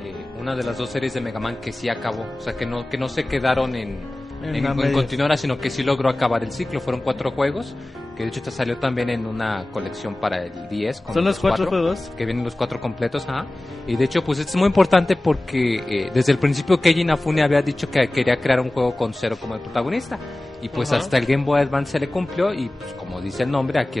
eh, una de las dos series de Mega Man que sí acabó, o sea, que no, que no se quedaron en, En en, en continuar, sino que sí logró acabar el ciclo. Fueron cuatro juegos, que de hecho te salió también en una colección para el 10. con Son los cuatro juegos. que vienen los cuatro completos, ajá. Y de hecho, pues es muy importante porque eh, desde el principio Keiji Inafune había dicho que quería crear un juego con Zero como el protagonista. Y pues Ajá. hasta el Game Boy Advance se le cumplió y pues como dice el nombre, aquí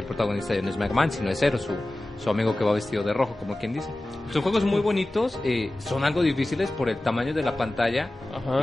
el protagonista ya no es Mega Man, sino es Zero, su, su amigo que va vestido de rojo, como quien dice. Son juegos muy bonitos, eh, son algo difíciles por el tamaño de la pantalla.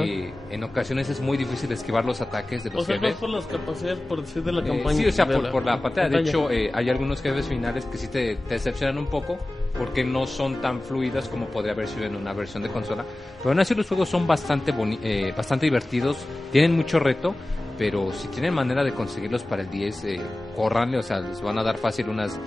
Eh, en ocasiones es muy difícil esquivar los ataques de los O sea, jefes. es por las capacidades, por decir, de la Eh, campaña. sí, o sea, por, por la pantalla. De hecho, eh, hay algunos jefes finales que sí te, te decepcionan un poco porque no son tan fluidas como podría haber sido en una versión de consola. Pero aún así los juegos son bastante, boni- eh, bastante divertidos, tienen mucho reto, pero si tienen manera de conseguirlos para el 10, eh, córranle, o sea, les van a dar fácil unas,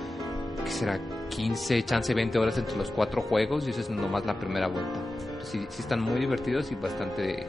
¿qué será? 15, chance 20 horas entre los cuatro juegos y eso es nomás la primera vuelta. Sí, sí están muy divertidos y bastante... eh,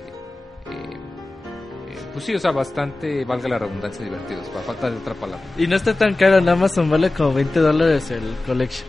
eh, pues sí, o sea, bastante, valga la redundancia, divertidos, para falta de otra palabra. Y no está tan caro, en Amazon vale como 20 dólares el collection.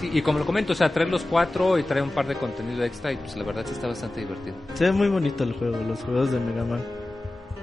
Sí, y como lo comento, o sea, trae los cuatro y trae un par de contenido extra y pues la verdad sí está bastante divertido. Se ve muy bonito el juego, los juegos de Mega Man.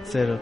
Cero.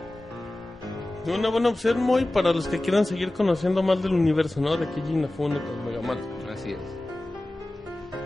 Una buena opción, muy para los que quieran seguir conociendo más del universo, ¿no? De Keiji Inafune con Mega Man. Así es.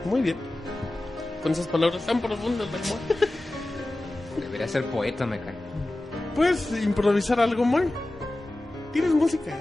Muy bien. Con esas palabras tan profundas del Moy. Debería ser poeta, me cae. ¿Puedes improvisar algo, Moy? Tienes música.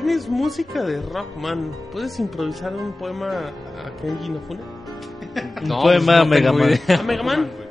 Tienes música de Rockman. ¿Puedes improvisar un poema a Keiji Inafune? Un No, poema a no Mega tengo Man. idea. ¿A Mega Man?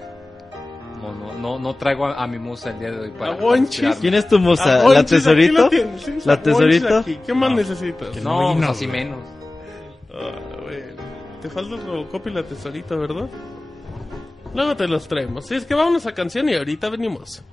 No, no, no, no traigo a, a mi musa el día de hoy para. A Wonchis. inspirarme. ¿Quién es tu musa? ¿La tesorito? ¿La a Wonchis tesorito? aquí. ¿Qué más necesitas? No, vino, pues así güey. menos. Ah, bueno. Te falta el Robocop y la tesorita, ¿verdad? Luego te los traemos. Sí, es que vámonos a canción y ahorita venimos.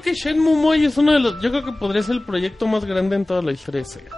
Creo que Shenmue Moy es uno de los. Yo creo que podría ser el proyecto más grande en toda la historia de Sega.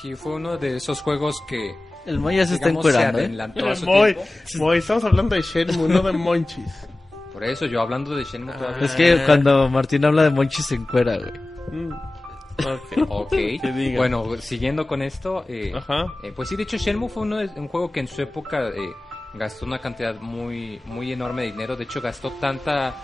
Sí, fue uno de esos juegos que... El Moy ya se está digamos, encuerando, ¿eh? su Moy, tiempo. Moy, estamos hablando de Shenmue, no de Monchis. Por eso, yo hablando de Shenmue todavía... Es que cuando Martín habla de Monchi se encuera, güey. Mm. Ok. Ok, Que diga. bueno, siguiendo con esto, eh, Ajá. eh, pues sí, de hecho Shenmue fue uno de- un juego que en su época eh, gastó una cantidad muy, muy enorme de dinero, de hecho gastó tanta,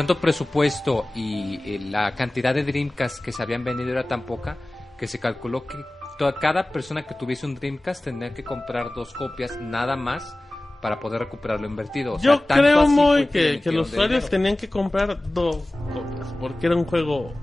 tanto presupuesto y eh, la cantidad de Dreamcast que se habían vendido era tan poca que se calculó que toda, cada persona que tuviese un Dreamcast tendría que comprar dos copias nada más para poder recuperar lo invertido. O sea, Yo tanto creo, fue que, que los usuarios dinero. tenían que comprar dos copias, porque era un juego...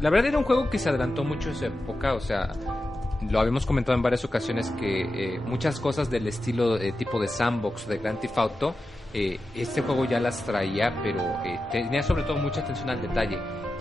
La verdad era un juego que se adelantó mucho en su época, o sea, lo habíamos comentado en varias ocasiones que eh, muchas cosas del estilo eh, tipo de sandbox de Grand Theft Auto, eh, este juego ya las traía, pero eh, tenía sobre todo mucha atención al detalle.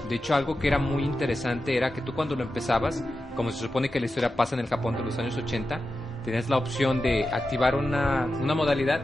De hecho, algo que era muy interesante era que tú cuando lo empezabas, como se supone que la historia pasa en el Japón de los años 80, tenías la opción de activar una, una modalidad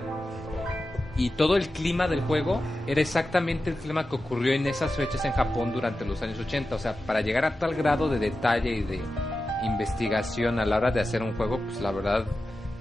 y todo el clima del juego era exactamente el clima que ocurrió en esas fechas en Japón durante los años 80. O sea, para llegar a tal grado de detalle y de investigación a la hora de hacer un juego, pues la verdad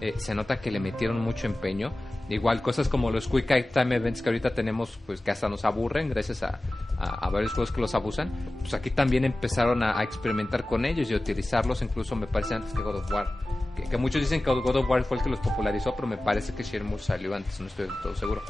eh, se nota que le metieron mucho empeño. Igual cosas como los Quick Time Events que ahorita tenemos, pues que hasta nos aburren gracias a, a- a varios juegos que los abusan, pues aquí también empezaron a, a experimentar con ellos y utilizarlos incluso me parece antes que God of War. Que, que muchos dicen que God of War fue el que los popularizó, pero me parece que Shenmue salió antes, no estoy del todo seguro.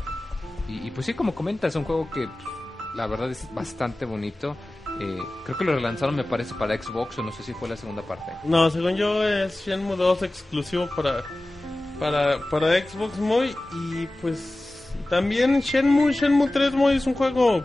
Y, y pues sí, como comentas, es un juego que pues, la verdad es bastante bonito. Eh, creo que lo relanzaron, me parece, para Xbox, o no sé si fue la segunda parte. No, según yo es Shenmue 2 exclusivo para, para, para Xbox Moy y pues también Shenmue, Shenmue 3 Moy es un juego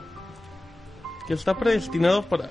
que está predestinado para...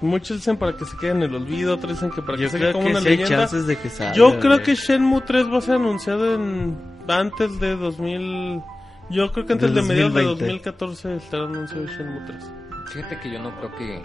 Muchos dicen para que se quede en el olvido, otros dicen que para Yo que se quede como que una hay leyenda. chances de que salga. Yo creo güey. que Shenmue 3 va a ser anunciado en antes de 2000. Yo creo que antes Del de mediados de 2020. 2014 estará anunciado Shenmue 3. Fíjate que yo no creo que.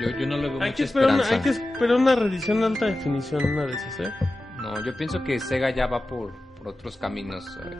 Yo, yo no le veo Hay mucha que, esperar una, esperanza. hay que esperar una reedición de alta definición, una de esas, ¿eh? No, yo pienso que Sega ya va por, por otros caminos. eh,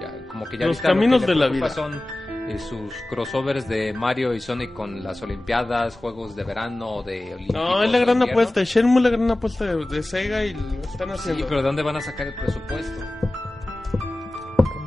ya, como que ya Los ahorita lo que caminos de la vida. son eh, sus crossovers de Mario y Sonic con las Olimpiadas, juegos de verano, de Olímpicos. No, es la gran invierno. apuesta. Shenmue es la gran apuesta de, de Sega y lo están Sí, haciendo. pero ¿de dónde van a sacar el presupuesto?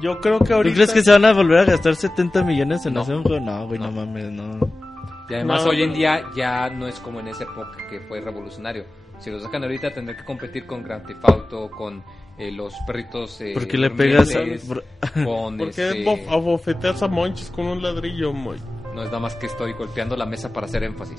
Yo creo que ¿Tú ahorita. crees que se van a volver a gastar 70 millones en No. hacer un juego? No, güey, no, No. mames, no. Y además No, hoy en día ya no es como en esa época que fue revolucionario. Si lo sacan ahorita tendrán que competir con Grand Theft Auto, con eh, los perritos eh, ¿Por qué le pegas a- por- con ¿Por qué este, bof- abofeteas a Monchis con un ladrillo, Moy? no es nada más que estoy golpeando la mesa para hacer énfasis.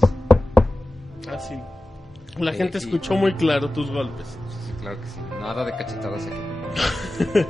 Así. La Eh, gente sí. escuchó muy claro tus golpes. Sí, claro que sí. Nada de cachetadas aquí.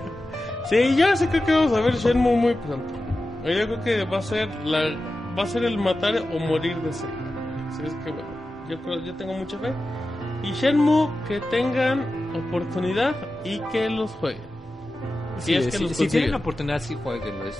Sí, sí creo que vamos a ver Shenmue muy pronto. Yo creo que va a ser la va a ser el matar o morir de Sega. Así es que bueno, yo creo yo tengo mucha fe. Y Shenmue que tengan oportunidad y que los jueguen. Si es que si, los si tienen la oportunidad, sí jueguenlo. Es,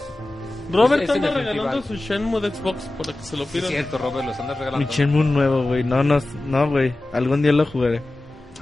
Robert es- es anda regalando festival. su Shenmue de Xbox para que se lo Sí, es pidan. cierto, Robert, los andas Mi regalando. Shenmue nuevo, güey. No, no, no, güey. Algún día lo jugaré.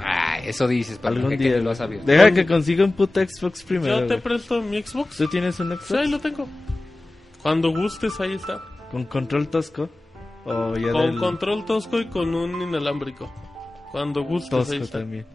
Ah, eso dices, pero Algún ¿qué que día. lo has sabido? Deja que consiga un puto Xbox primero. Yo te presto mi Xbox. ¿Tú tienes un Xbox? Sí, ahí lo tengo. Cuando gustes, ahí está. ¿Con control tosco? O ya Con del control tosco y con un inalámbrico. Cuando gustes, ahí tosco está. también.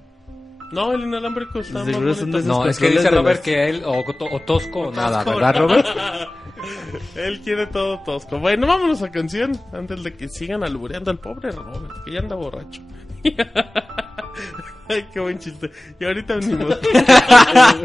No, el inalámbrico está más bonito. No, es que dice Robert que él, o, to- o tosco o nada, Tosco, ¿verdad. Robert? Él quiere todo tosco. Bueno, vámonos a canción antes de que sigan albureando al pobre Robert, que ya anda borracho. Ay, qué buen chiste. Y ahorita venimos.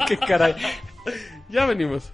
¿Qué caray? ya venimos.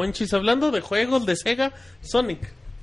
Monchis, hablando de juegos de Sega, Sonic.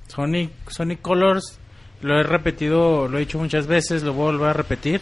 Sonic, Sonic Colors, lo he repetido, lo he dicho muchas veces, lo voy a volver a repetir.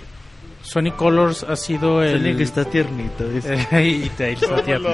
Sonic Colors ha sido el... Sonic está tiernito, dice. y te está tierno.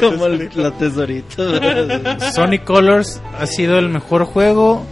Como el, la tesorito. Sonic Colors ha sido el mejor juego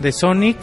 de Sonic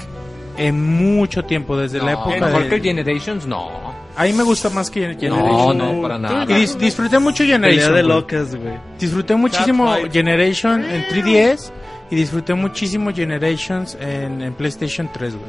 en mucho tiempo, desde la No, época mejor que de... Generations, no. A mí me gusta más que No, Generation. no, para nada. Y dis- disfruté mucho Pelea Generation. de güey. locas, güey. Disfruté muchísimo. Generation en 3DS y disfruté muchísimo Generations en, en PlayStation 3, güey.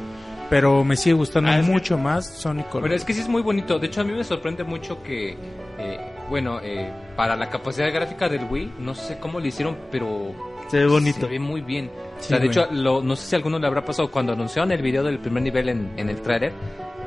Pero me sigue gustando Ah, mucho más Sonic Colors. Bueno, es que sí es muy bonito. De hecho, a mí me sorprende mucho que, eh, bueno, eh, para la capacidad gráfica del Wii, no sé cómo lo hicieron, pero Se ve bonito. se ve muy bien. Sí, o sea, de güey. hecho, lo- no sé si a alguno le habrá pasado cuando anunciaron el video del primer nivel en, en el trailer.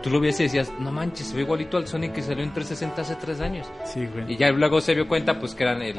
Tú lo vieses y decías, no manches, se ve igualito al Sonic que salió en 360 hace tres años. Sí, güey. Y ya luego se dio cuenta pues que eran el,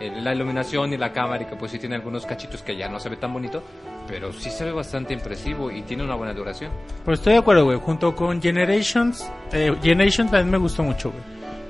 el- la iluminación y la cámara y que pues sí tiene algunos cachitos que ya no se ve tan bonito, pero sí se ve bastante impresivo y tiene una buena duración. Pues estoy de acuerdo, güey. Junto con Generations, eh, Generations también me gustó mucho, güey.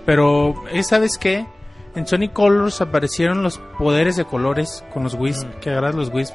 Pero, eh, ¿sabes qué? En Sonic Colors aparecieron los poderes de colores con los Wisp, que agarras los Wisp.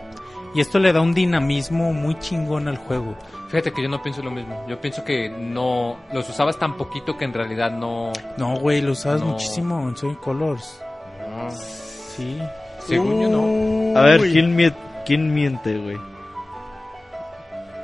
Y esto le da un dinamismo muy chingón al juego. Fíjate que yo no pienso lo mismo. Yo pienso que no los usabas tan poquito que en realidad no. No, güey, lo usabas No. muchísimo en Sonic Colors. no. Sí. Según yo no. A ver. ¿quién, mie- quién miente, güey?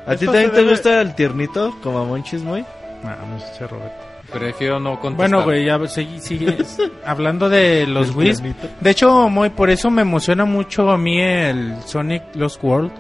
¿A ti también te debe- gusta el tiernito como a Monchis, muy? Ah, no sé, Roberto. Prefiero no contestar. Bueno, güey, ya sigue, sigues hablando de los Wisp. De hecho, muy por eso me emociona mucho a mí el Sonic Lost World.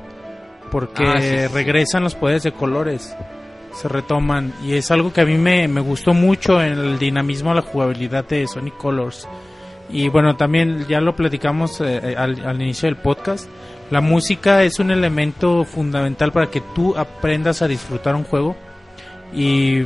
Porque Ah, sí, sí, sí. regresan los poderes de colores. Se retoman. Y es algo que a mí me, me gustó mucho en el dinamismo, la jugabilidad de Sonic Colors. Y bueno, también ya lo platicamos eh, al, al inicio del podcast. La música es un elemento fundamental para que tú aprendas a disfrutar un juego. Y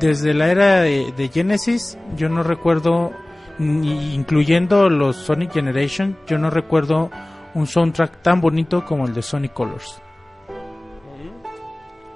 desde la era de, de Genesis, yo no recuerdo, ni- incluyendo los Sonic Generation, yo no recuerdo un soundtrack tan bonito como el de Sonic Colors.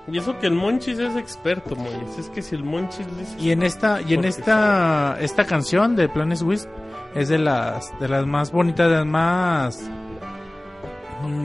Y eso que el Monchis es experto, Moyes. Es que si el Monchis dice... Y en esta y en esta esta canción de Planes Wisp es de las de las más bonitas, de las más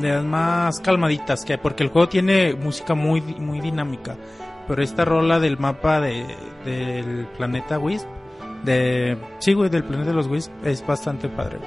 de las más calmaditas que hay, porque el juego tiene música muy muy dinámica, pero esta rola del mapa de del planeta Wisp de sí, güey, del planeta de los Wisp es bastante padre.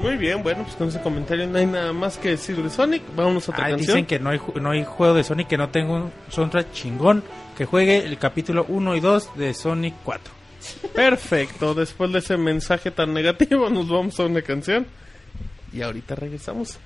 Muy bien, bueno, pues con ese comentario no hay nada más que decir de Sonic. Vámonos a otra Ah, canción. dicen que no hay no hay juego de Sonic que no tenga un soundtrack chingón, que juegue el capítulo 1 y 2 de Sonic 4. Perfecto, después de ese mensaje tan negativo nos vamos a una canción. Y ahorita regresamos.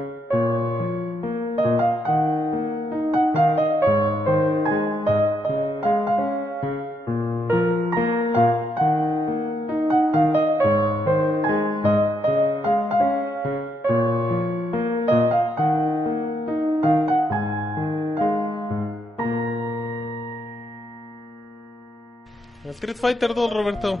Fighter 2, Roberto.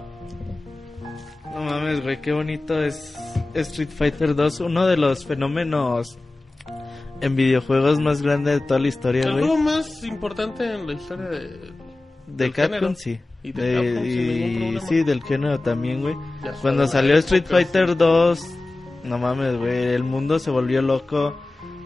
No mames, güey, qué bonito es Street Fighter 2, uno de los fenómenos en videojuegos más grandes de toda la historia, güey. más importante en la historia de... De Capcom, sí. Y de De- Capcom, y- sí, del género también, güey. Cuando salió Street Fighter sí. 2, no mames, güey, el mundo se volvió loco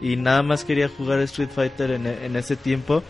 y nada más quería jugar Street Fighter en, en ese tiempo.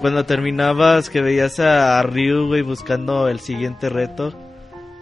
Cuando terminabas que veías a Ryu, güey, buscando el siguiente reto,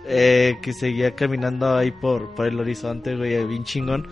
eh, que seguía caminando ahí por, por el horizonte, güey, bien chingón.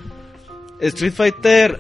Street Fighter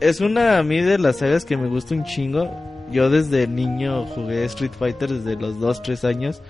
es una a mí de las sagas que me gusta un chingo. Yo desde niño jugué Street Fighter desde los 2, 3 años.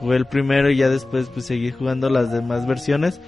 Jugué el primero y ya después pues seguí jugando las demás versiones.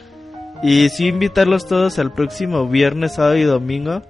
Y sí invitarlos todos al próximo viernes, sábado y domingo.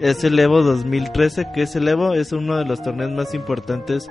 Es el Evo 2013, que es el Evo, es uno de los torneos más importantes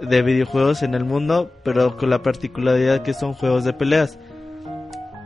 de videojuegos en el mundo, pero con la particularidad que son juegos de peleas.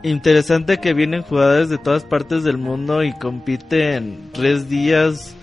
Interesante que vienen jugadores de todas partes del mundo y compiten tres días.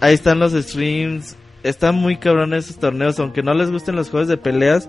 Ahí están los streams. Están muy cabrones esos torneos, aunque no les gusten los juegos de peleas.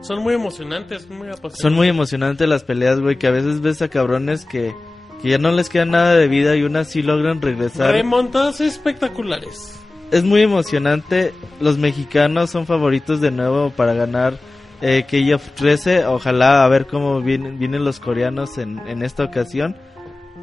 Son muy emocionantes, muy apasionantes. Son muy emocionantes las peleas, güey, que a veces ves a cabrones que, que ya no les queda nada de vida y aún así logran regresar. Remontadas espectaculares. Es muy emocionante. Los mexicanos son favoritos de nuevo para ganar eh, KF 13. Ojalá a ver cómo vienen, vienen los coreanos en, en esta ocasión.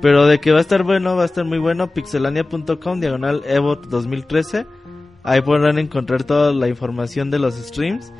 Pero de que va a estar bueno, va a estar muy bueno. Pixelania.com, diagonal Evo 2013. Ahí podrán encontrar toda la información de los streams.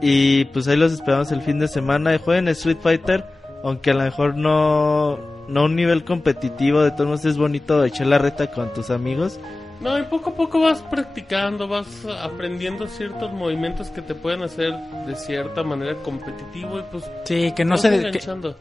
Y pues ahí los esperamos el fin de semana. Jueguen Street Fighter, aunque a lo mejor no, no un nivel competitivo. De todos modos es bonito echar la reta con tus amigos. No, y poco a poco vas practicando, vas aprendiendo ciertos movimientos que te pueden hacer de cierta manera competitivo y pues... Sí, que no, se,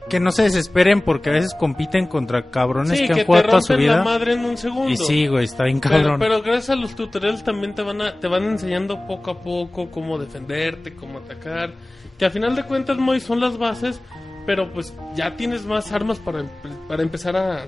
que, no se desesperen porque a veces compiten contra cabrones Sí, que que han jugado toda su rompen la vida. madre en un segundo. Y sí, güey, está bien Pero, cabrón. pero gracias a los tutoriales también te van a, te van enseñando poco a poco cómo defenderte, cómo atacar. Que a final de cuentas, muy son las bases, pero pues ya tienes más armas para, em- para empezar a,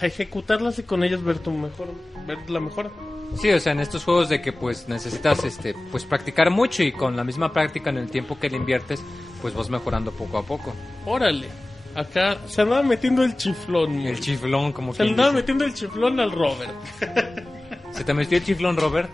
a ejecutarlas y con ellas ver tu mejor, ver la mejora. Sí, o sea, en estos juegos de que pues necesitas este pues practicar mucho y con la misma práctica en el tiempo que le inviertes, pues vas mejorando poco a poco. Órale, acá se andaba metiendo el chiflón. El chiflón como Se andaba dice. metiendo el chiflón al Robert. ¿Se te metió el chiflón, Robert?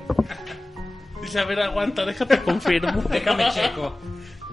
Dice, a ver, aguanta, déjate confirmo. Déjame checo.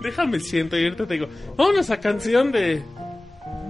Déjame siento y ahorita te digo. Vámonos a canción de,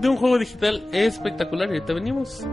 de un juego digital espectacular y ahorita venimos.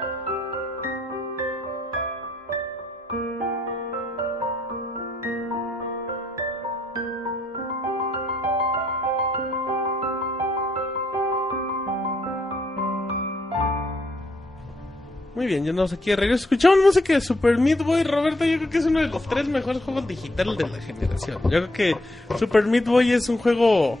Muy bien, ya nos aquí de regreso. Escuchamos música de Super Meat Boy. Roberto, yo creo que es uno de los tres mejores juegos digitales de la generación. Yo creo que Super Meat Boy es un juego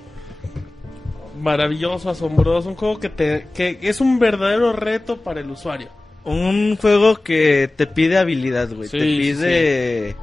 maravilloso, asombroso. Un juego que, te, que es un verdadero reto para el usuario. un juego que te pide habilidad, güey. Sí, te sí, pide...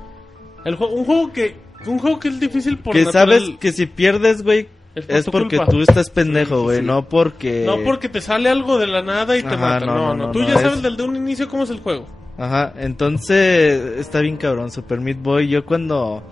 El un juego que un juego que es difícil por Que natural- sabes que si pierdes, güey, Es por es tu porque culpa. tú estás Sí, pendejo, sí, güey, sí. no porque... No porque te sale algo de la nada y te mata. no, No, no, Tú ya es- sabes desde un inicio cómo es el juego. Ajá, entonces está bien cabrón, Super Meat Boy. Yo cuando,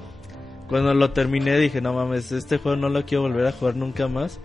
cuando lo terminé dije, no mames, este juego no lo quiero volver a jugar nunca más.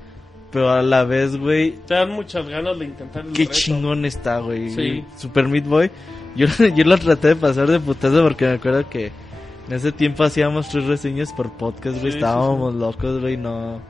Pero a la vez, güey, Te dan muchas ganas de intentar el qué reto. chingón está, güey. Sí. Super Meat Boy. Yo, yo lo traté de pasar de putazo porque me acuerdo que en ese tiempo hacíamos tres reseñas por podcast, güey. Sí, sí, Estábamos locos, güey. No,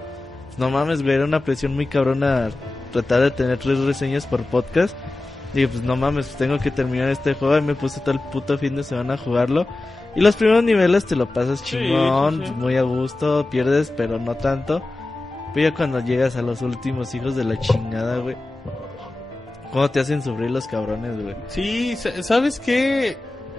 no mames, güey. Era una presión muy cabrona tratar de tener tres reseñas por podcast. Y pues no mames, pues tengo que terminar este juego. Y me puse todo el puto fin de semana a jugarlo. Y los primeros niveles te lo pasas chingón, sí, sí. muy a gusto, pierdes, pero no tanto. Pero ya cuando llegas a los últimos hijos de la chingada, güey. ¿Cómo te hacen sufrir los cabrones, güey? Sí, sa- ¿sabes qué?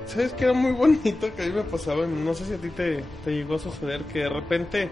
¿Sabes qué era muy bonito que a mí me pasaba? No sé si a ti te, te llegó a suceder que de repente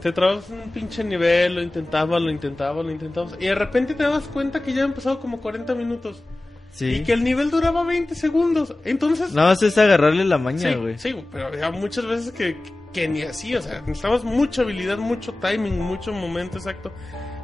te trabas en un pinche nivel, lo intentabas, lo intentabas, lo intentabas. Y de repente te das cuenta que ya han pasado como 40 minutos. Sí. Y que el nivel duraba 20 segundos. Entonces... Nada más es agarrarle la maña, sí, güey. sí, pero había muchas veces que, que ni así, o sea, necesitabas mucha habilidad, mucho timing, mucho momento exacto.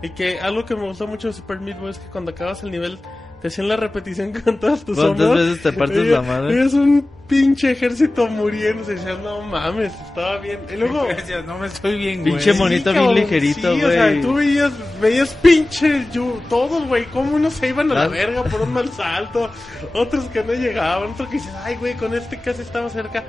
Y que algo que me gustó mucho de Super Meat Boy es que cuando acabas el nivel te hacían la repetición con todas tus ¿Cuántas sombras. veces te partes Y- la madre? Es un pinche ejército muriendo. Decías, no mames, estaba bien. Y luego. no me estoy bien, güey. Pinche monito bien cabrón, ligerito, Sí, o sea, güey. tú veías, veías pinche yu- todos, güey, cómo unos se iban a la Ah. verga por un mal salto, otros que no llegaban, otros que dices, ay, güey, con este casi estaba cerca.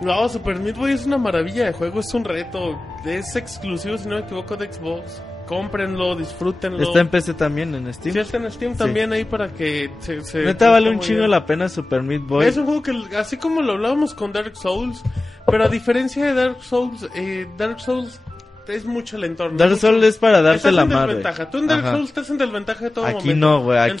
No, Super Meat Boy es una maravilla de juego, es un reto, es exclusivo, si no me equivoco, de Xbox. Cómprenlo, disfrútenlo. Está en PC también, en Steam. Sí, está en Steam Sí. también ahí para que se... se Neta vale un chingo la pena Super Meat Boy. Es un juego que, así como lo hablábamos con Dark Souls, pero a diferencia de Dark Souls, eh, Dark Souls es mucho el entorno. Dark Souls es para darte estás la en madre. desventaja. Tú en Dark. Souls estás en desventaja de todo Aquí momento. no, güey, En aquí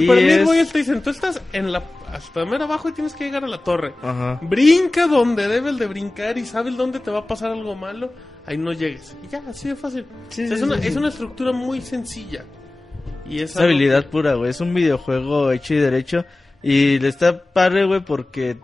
Super Meat es- Boy te dicen, tú estás en la hasta mero abajo y tienes que llegar a la torre. Ajá. Brinca donde debes de brincar y sabes dónde te va a pasar algo malo, ahí no llegues. Y ya, así de fácil. Sí, O sea, sí, es, una, sí, es una estructura muy sencilla. Y es habilidad que- pura, güey. Es un videojuego hecho y derecho. Y le está padre, güey, porque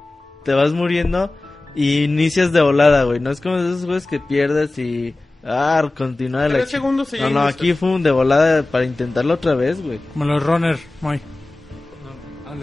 te vas muriendo y inicias de volada, güey. No es como esos juegos que pierdes y... Ah, continúa la Tres chi- segundos No, no, aquí fue un de volada para intentarlo otra vez, güey. Como los runner, muy.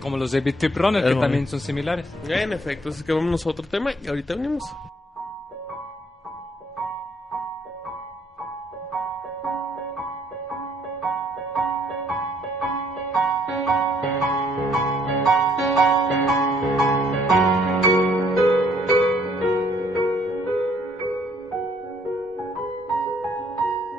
Como los de Trip Runner, que El también momento. son similares. En efecto, así que vámonos a otro tema y ahorita venimos.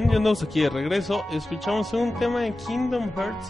Bien, ya andamos aquí de regreso. Escuchamos un tema de Kingdom Hearts.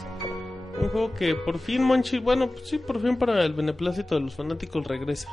Un juego que por fin, Monchi, bueno, pues sí, por fin para el beneplácito de los fanáticos regresa.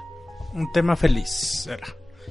Un tema feliz era.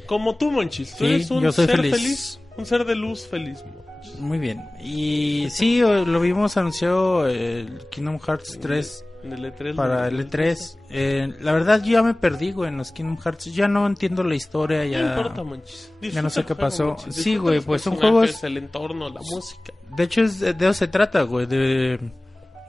Como tú, Monchis. Tú Sí, eres un yo soy ser feliz. feliz. Un ser de luz feliz. Monchis. Muy bien. Y sí, lo vimos anunció el Kingdom Hearts 3 En el E3. para el E3. Eh, la verdad yo ya me perdí, güey, en los Kingdom Hearts. Ya no entiendo la historia, ya... No importa, Monchis. Ya no sé qué juego, pasó. Monchis. Sí, güey, pues son juegos- El entorno, la música. De hecho, es, de eso se trata, güey, de,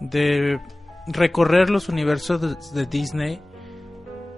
de recorrer los universos de, de Disney.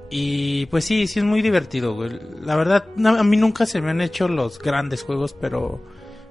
Y pues sí, sí es muy divertido, güey. La verdad, no, a mí nunca se me han hecho los grandes juegos, pero,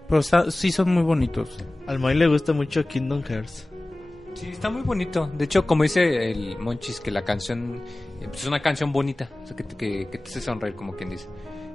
pero está- sí son muy bonitos. Al Moy le gusta mucho Kingdom Hearts. Sí, está muy bonito. De hecho, como dice el Monchis, que la canción eh, pues, es una canción bonita, o sea, que, que, que te hace sonreír, como quien dice.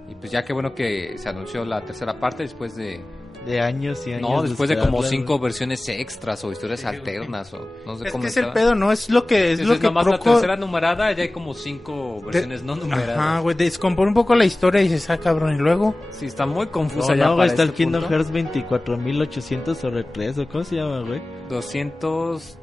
Y pues ya que bueno que se anunció la tercera parte después de... De años y años. No, después de como cinco güey. versiones extras o historias alternas o no sé Es cómo que es el pedo, ¿no? Es lo que, es Entonces, lo que nomás la Procor- tercera numerada ya hay como cinco versiones no numeradas. Ajá, güey, descompone un poco la historia y dices, ah, cabrón, y luego... Sí, está muy confusa No, ya no, güey, para está el este Kingdom punto. Hearts 24800 sobre 3, ¿o cómo se llama, güey? 200...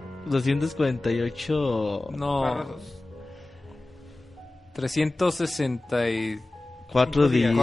248... No... 364 Cuatro días.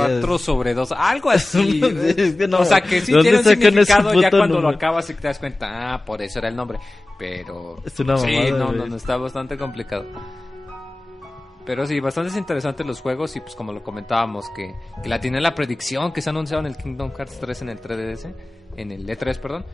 sobre 2, algo así. Es que no, o sea, que sí ¿dónde tiene un significado ya cuando lo acabas y te das cuenta, ah, por eso era el nombre. Pero... Es una Sí, mamada, no, güey. no, no, está bastante complicado. Pero sí, bastante interesantes los juegos y pues como lo comentábamos, que, que la tiene la predicción que se ha anunciado en el Kingdom Hearts 3 en el 3DS, en el E3, perdón.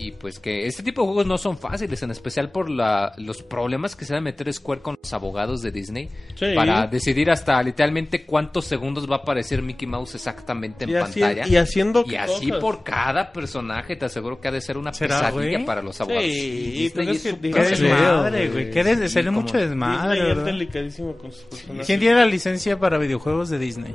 Y pues que este tipo de juegos no son fáciles, en especial por la, los problemas que se debe meter Square con los abogados de Disney Sí. para decidir hasta literalmente cuántos segundos va a aparecer Mickey Mouse exactamente en Y, pantalla. y haciendo Y así cosas. por cada personaje, te aseguro que ha de ser una ¿Será, pesadilla güey? para los abogados. Sí, Y pues es que Qué desmadre, güey. Sí, sería como- mucho desmadre, delicadísimo con sus personajes. ¿Quién tiene la licencia para videojuegos de Disney?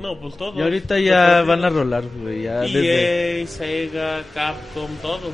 No, pues todo. Y ahorita ya van a rolar, güey. Ya EA, desde... Sega, Capcom, todo.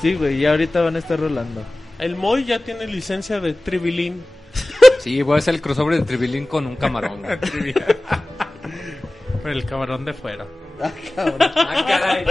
Sí, güey, ya ahorita van a estar rolando. El Moy ya tiene licencia de Tribilín. Sí, voy a hacer el crossover de Tribilín con un camarón. güey. Por el camarón de fuera. ah, caray.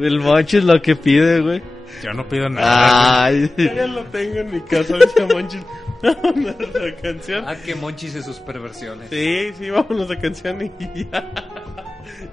El Monchi es lo que pide, güey. Yo no pido nada. Ay. Yo ya lo tengo en mi casa, dice Monchis. Vámonos a canción. Ah, que Monchis y sus perversiones. Sí, sí, vámonos a canción y ya.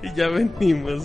Y ya venimos.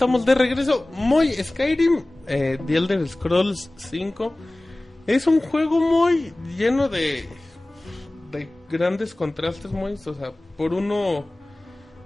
Estamos de regreso. Muy Skyrim, eh, The Elder Scrolls 5. Es un juego muy lleno de, de grandes contrastes, muy, o sea, por uno,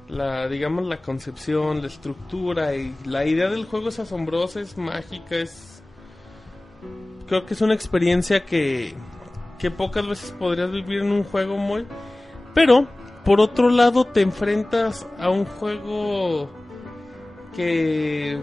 la, digamos, la concepción, la estructura y la idea del juego es asombrosa, es mágica, es, creo que es una experiencia que, que pocas veces podrías vivir en un juego muy, pero por otro lado te enfrentas a un juego que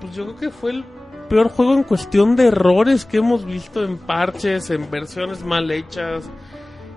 pues yo creo que fue el peor juego en cuestión de errores que hemos visto en parches, en versiones mal hechas,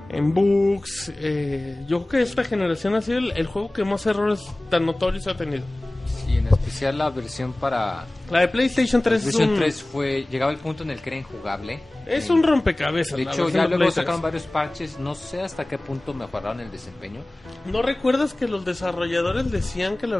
en bugs. Eh, yo creo que esta generación ha sido el, el juego que más errores tan notorios ha tenido. Y en especial la versión para La de PlayStation 3 es PlayStation un, 3 fue llegaba el punto en el que era injugable. es Eh, un rompecabezas. De hecho, ya de luego Play 3. sacaron varios parches, no sé hasta qué punto mejoraron el desempeño. ¿No recuerdas que los desarrolladores decían que la...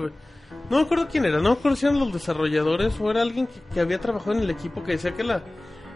No me acuerdo quién era, no me acuerdo si eran los desarrolladores o era alguien que, que había trabajado en el equipo que decía que la,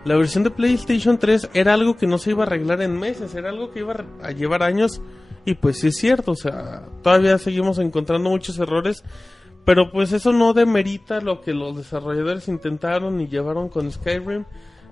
la versión de PlayStation 3 era algo que no se iba a arreglar en meses, era algo que iba a llevar años y pues sí es cierto, o sea, todavía seguimos encontrando muchos errores, pero pues eso no demerita lo que los desarrolladores intentaron y llevaron con Skyrim.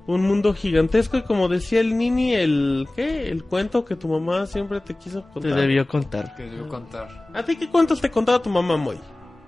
Un mundo gigantesco y como decía el Nini, el ¿qué? El cuento que tu mamá siempre te quiso Te contar. debió contar. Que debió contar. ¿A ti qué cuentos te contaba tu mamá, Moy?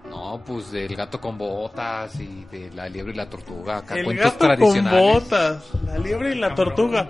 No, pues del gato con botas y de la liebre y la tortuga. Acá El cuentos gato con tradicionales. botas, la liebre y la tortuga.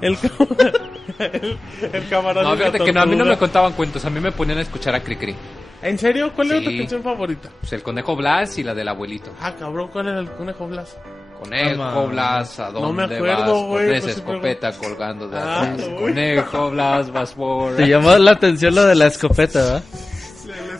El, el, el camarón No, y la fíjate que no, a mí no me contaban cuentos, a mí me ponían a escuchar a Cricri. ¿En serio? ¿Cuál era Sí. tu canción favorita? Pues el conejo Blas y la del abuelito. Ah, cabrón, ¿cuál era el conejo Blas? Conejo Ah, Blas, ¿a no dónde me acuerdo, vas? güey, Con esa escopeta colgando de Ah. Conejo Blas, vas por... Te llamó la atención lo de la escopeta, ¿verdad?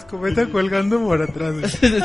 Escopeta colgando por atrás.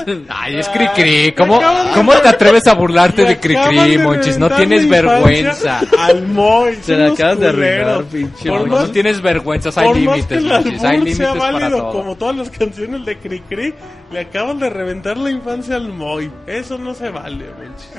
Ay, es Cricri. ¿Cómo, ¿Cómo te atreves a burlarte de Cricri, Monchis? No tienes vergüenza. Al Moy, Se son la acabas de arruinar, pinche Por Moy. más- No tienes vergüenza, hay Por más que límites, Monchis. Hay límites para válido, todo. como todas las canciones de Cricri, le acaban de reventar la infancia al Moy. Eso no se vale, Monchis.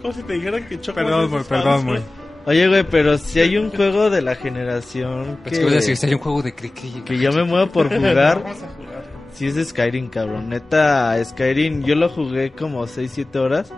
Como si te dijeran que Choco Perdón, Moy, perdón, Moy. Oye, güey, pero si hay un juego de la generación Es que voy a decir, si que, hay un juego de Cricri. que yo me muevo por jugar, Vamos a jugar. Si es de Skyrim, cabrón. Neta, Skyrim, yo lo jugué como 6-7 horas.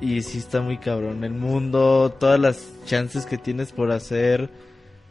Y sí está muy cabrón. El mundo, todas las chances que tienes por hacer.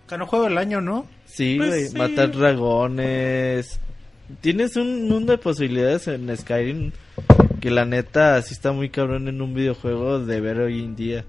Ganó juego del año, ¿no? Sí, Pues güey, sí. matar dragones. Tienes un mundo de posibilidades en Skyrim que la neta sí está muy cabrón en un videojuego de ver hoy en día.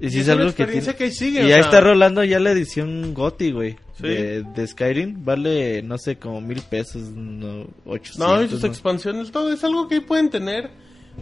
Y sí Y es, algo que tiene... que sigue, y ya sea. está rolando ya la edición GOTY, güey. Sí. De, de Skyrim. Vale, no sé, como mil pesos, no, 800. No, y sus ¿no? expansiones, todo es algo que ahí pueden tener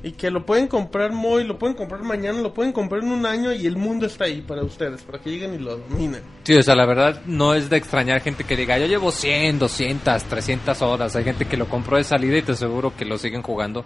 y que lo pueden comprar muy, lo pueden comprar mañana, lo pueden comprar en un año y el mundo está ahí para ustedes, para que lleguen y lo dominen. Sí, o sea, la verdad no es de extrañar gente que diga, yo llevo 100, 200, 300 horas. Hay gente que lo compró de salida y te aseguro que lo siguen jugando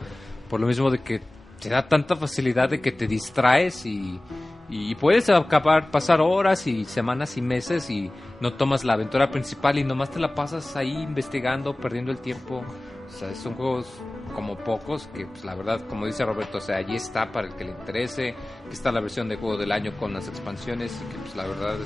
por lo mismo de que te da tanta facilidad de que te distraes y, y puedes acabar, pasar horas y semanas y meses y no tomas la aventura principal y nomás te la pasas ahí investigando, perdiendo el tiempo. O sea, son juegos como pocos que, pues, la verdad, como dice Roberto, o sea, allí está para el que le interese, que está la versión de juego del año con las expansiones y que, pues, la verdad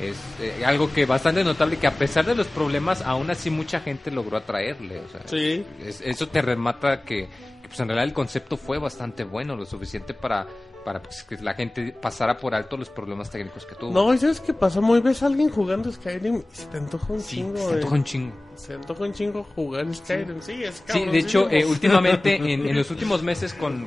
es, es eh, algo que bastante notable que a pesar de los problemas, aún así mucha gente logró atraerle. O sea, Sí. es- eso te remata que, que, pues en realidad el concepto fue bastante bueno, lo suficiente para, para pues, que la gente pasara por alto los problemas técnicos que tuvo. No, ¿y sabes qué pasa? Muy ves a alguien jugando Skyrim y se te antoja un sí, chingo. se eh. antoja un chingo. Se antoja un chingo jugar Skyrim. Sí, es Sí, de hecho, eh, últimamente, en, en los últimos meses, con,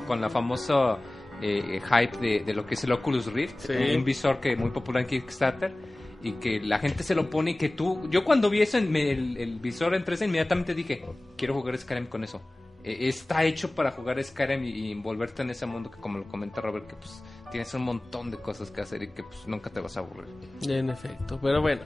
con la famosa eh, hype de, de lo que es el Oculus Rift, Sí. un visor que muy popular en Kickstarter, y que la gente se lo pone y que tú... Yo cuando vi eso, en me- el, el visor en 3D, inmediatamente dije, quiero jugar Skyrim con eso. Eh, está hecho para jugar Skyrim y, y envolverte en ese mundo que, como lo comenta Robert, que pues tienes un montón de cosas que hacer y que pues nunca te vas a aburrir. En efecto, pero bueno.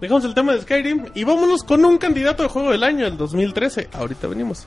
Dejamos el tema de Skyrim y vámonos con un candidato de juego del año, el 2013. Ahorita venimos.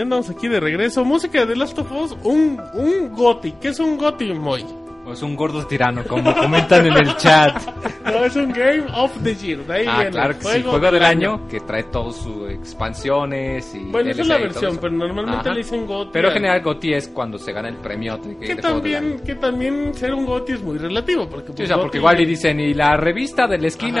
Ya andamos aquí de regreso. Música de Last of Us, un, un GOTI. ¿Qué es un GOTI, Moy? O es un gordo tirano, como comentan en el chat. No, es un Game of the Year. De ahí Ah, viene. claro que sí, juego del año, que trae todas sus expansiones y Bueno, esa es la versión, pero normalmente Ajá. le dicen GOTY. Pero en al- general GOTY es cuando se gana el premio de, Que de también, año. que también ser un GOTY es muy relativo. Porque, Sí, pues, o sea, porque igual y dicen, y la revista de la esquina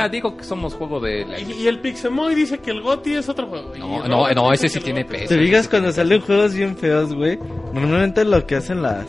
Ajá. dijo que somos juego de la... Y, y el Pixemoy dice que el GOTY es otro juego. No, no, no, ese sí tiene peso. Te fijas cuando salen juegos bien feos, güey. Normalmente lo que hacen las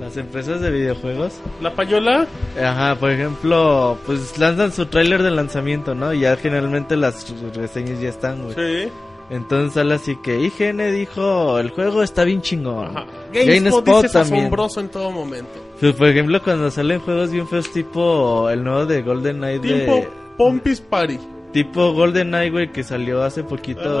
las empresas de videojuegos, La payola, ajá, por ejemplo, pues lanzan su tráiler de lanzamiento, ¿no? Y ya generalmente las reseñas ya están, güey. sí. Entonces sale así que IGN dijo, el juego está bien chingón. Ajá. GameSpot, GameSpot es también. asombroso en todo momento. Pues, por ejemplo, cuando salen juegos bien feos tipo el nuevo de Golden Knight Tipo de Pompis Party. Tipo Golden Knight, güey, que salió hace poquito,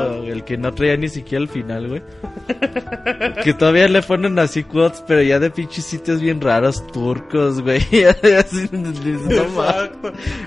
Ajá. el que no traía ni siquiera el final, güey. que todavía le ponen así quotes, pero ya de pinches sitios bien raros turcos, güey. Así, no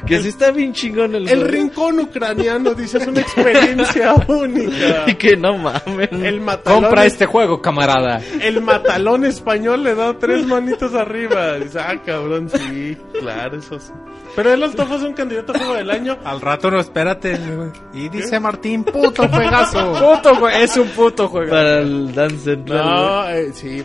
que sí está bien chingón el El rincón ucraniano dice es una experiencia única. Y que no mames. El matalón, Compra este juego, camarada. el matalón español le da tres manitos arriba. Dice, ah, cabrón, sí, claro, eso sí. Pero of Us es un candidato a juego del año. Al rato no, espérate. güey. Y dice Martín, puto juegazo. Puto, güey, es un puto juego. Para el Dance Central. No, eh, sí,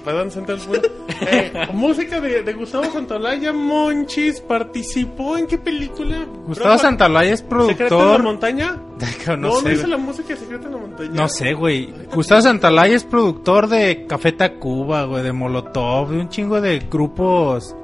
perdón, Central Pueblo. Eh, música de, de Gustavo Santolaya, Monchis, participó en qué película? Gustavo Bro, Santaolalla es ¿Secreto en la productor. montaña? No, No, no, sé. hizo la música de Secreto en la montaña. No sé, güey. Gustavo Santaolalla es productor de Café Tacuba, güey, de Molotov, de un chingo de grupos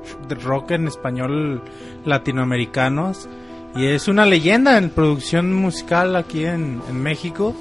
rock en español latinoamericanos. Y es una leyenda en producción musical aquí en, en México.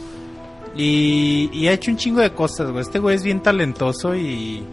Y, y ha hecho un chingo de cosas, güey. Este güey es bien talentoso y,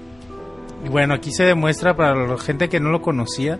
y bueno, aquí se demuestra para la gente que no lo conocía.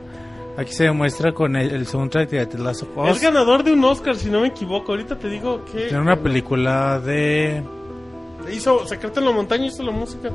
Aquí se demuestra con el, el soundtrack de The Last of Us. Es ganador de un Oscar, si no me equivoco. Ahorita te digo que Era una película de... hizo Secreto en la montaña, hizo la música.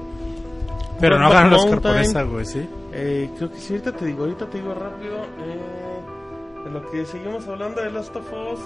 Pero no el Oscar por esa, güey, ¿sí? Eh, creo que sí, ahorita te digo, ahorita te digo rápido. Eh, en lo que seguimos hablando de Last of Us,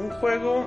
un juego.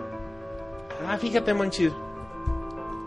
Ah, fíjate, Manchir.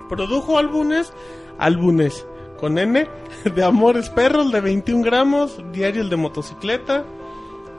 Produjo álbumes, álbumes con N, de Amores Perros de 21 gramos, Diario el de motocicleta.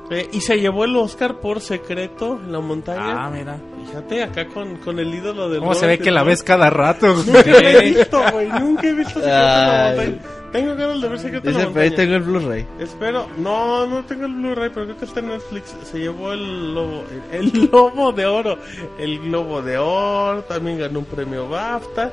Eh, y se llevó el Oscar por secreto en la montaña. Ah, mira. Fíjate, acá con, con el ídolo del ¿Cómo se ve que la ves cada rato? güey? Nunca he visto, güey. Nunca he visto Secreto en la Ay. montaña. Tengo ganas de ver Secreto en la pero ahí montaña. tengo el Blu-ray. Espero, no, no tengo el Blu-ray, pero creo que está en Netflix. Se llevó el lobo, el, el lobo de oro, el globo de oro, también ganó un premio BAFTA,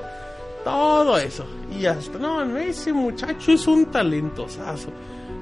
todo eso. Y hasta, no, no, ese muchacho es un talentosazo.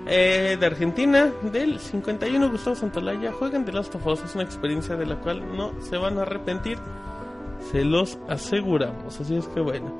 Eh, de Argentina, del 51, Gustavo Santolaya, jueguen The Last of Us, es una experiencia de la cual no se van a arrepentir, se los aseguramos, así es que bueno.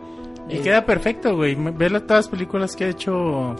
Y Eh, queda perfecto, güey. Ve todas las películas que ha hecho.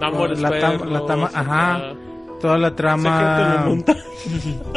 Amores la, Perros, la tama, ajá. Toda la Secreto en la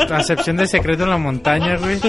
trama. excepción de Secreto en la Montaña, güey.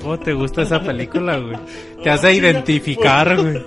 ¿Cómo te gusta esa película, güey? Te hace identificar. Güey,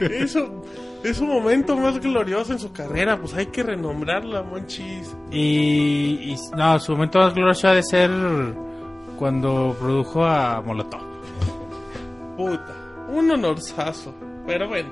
eso es un momento más glorioso en su carrera, pues hay que renombrarla, Monchis. Y, y no, su momento más glorioso ha de ser cuando produjo a Molotov. Puta, un honorazo. Pero bueno,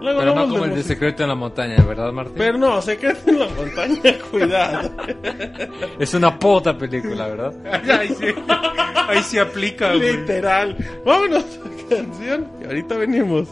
luego Pero no como el de secreto en la montaña, ¿verdad, Martín? Pero no, secreto en la montaña, cuidado. Es una puta película, ¿verdad? Ahí sí, ahí sí aplica, güey. Literal. Vámonos a canción y ahorita venimos.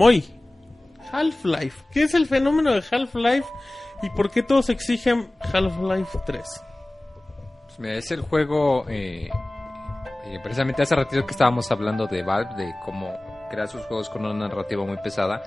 Moy. Half-Life. ¿Qué es el fenómeno de Half-Life y por qué todos exigen Half-Life 3? Pues mira, es el juego. eh, eh, precisamente hace ratito que estábamos hablando de Valve, de cómo crear sus juegos con una narrativa muy pesada.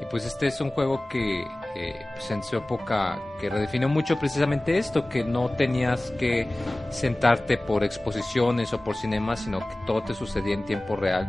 Y pues este es un juego que eh, pues en su época que redefinió mucho precisamente esto, que no tenías que sentarte por exposiciones o por cinemas, sino que todo te sucedía en tiempo real.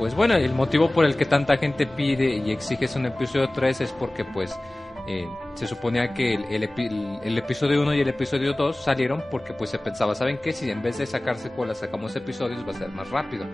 Pues bueno, el motivo por el que tanta gente pide y exige un episodio 3 es porque pues eh, se suponía que el, epi- el- episodio 1 y el episodio 2 salieron porque pues se pensaba, ¿saben qué? Si en vez de sacar secuelas sacamos episodios va a ser más rápido.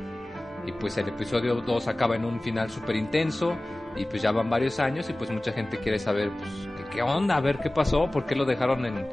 Y pues el episodio 2 acaba en un final súper intenso y pues ya van varios años y pues mucha gente quiere saber pues ¿qué, qué onda, a ver qué pasó, por qué lo dejaron en,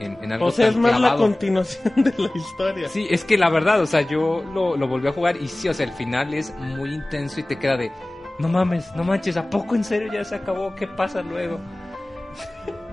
en, en algo O sea, tan es más la clavado? continuación de la historia. Sí, es que la verdad, o sea, yo lo, lo volví a jugar y sí, o sea, el final es muy intenso y te queda de, no mames, no manches, ¿a poco en serio ya se acabó? ¿Qué pasa luego?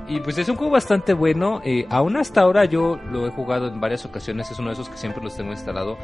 Y pues es un juego bastante bueno, eh, aún hasta ahora yo lo he jugado en varias ocasiones, es uno de esos que siempre los tengo instalado,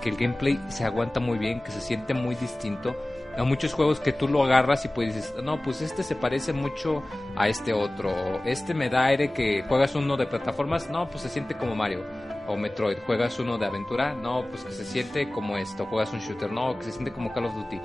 que el gameplay se aguanta muy bien, que se siente muy distinto. Hay muchos juegos que tú lo agarras y pues dices, no, pues este se parece mucho a este otro, o este me da aire que juegas uno de plataformas, no, pues se siente como Mario, o Metroid, juegas uno de aventura, no, pues que se siente como esto, juegas un shooter, no, que se siente como Call of Duty.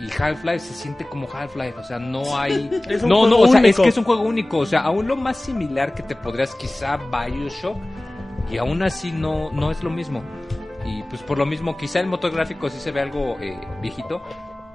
Y Half-Life se siente como Half-Life, o sea, no hay... Es un no, no, juego o sea, es que es un juego único, o sea, aún lo más similar que te podrías quizá Bioshock, y aún así no, no es lo mismo. Y pues por lo mismo, quizá el motor gráfico sí se ve algo eh, viejito,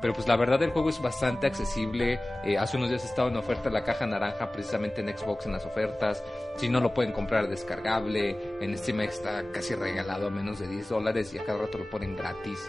pero pues la verdad el juego es bastante accesible. Eh, hace unos días estaba en oferta la caja naranja precisamente en Xbox en las ofertas. Si no lo pueden comprar descargable, en Steam está casi regalado a menos de 10 dólares y a cada rato lo ponen gratis.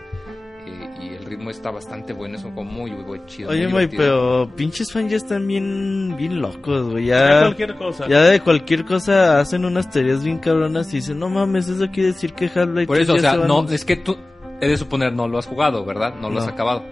Eh, y el ritmo está bastante bueno, es un juego muy, muy chido. Oye, divertido. pero pinches fans ya están bien, bien locos, güey. Ya Ya, cualquier cosa. ya de cualquier cosa hacen unas teorías bien cabronas y dicen, no mames, eso quiere decir que Half-Life Por eso, o 3 ya sea, se va a no, anunciar". es que tú, he de suponer, no lo has jugado, ¿verdad? No lo has acabado.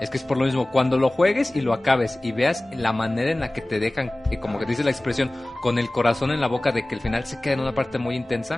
Es que es por lo mismo, cuando lo juegues y lo acabes y veas la manera en la que te dejan, y como que dice la expresión, con el corazón en la boca de que el final se queda en una parte muy intensa,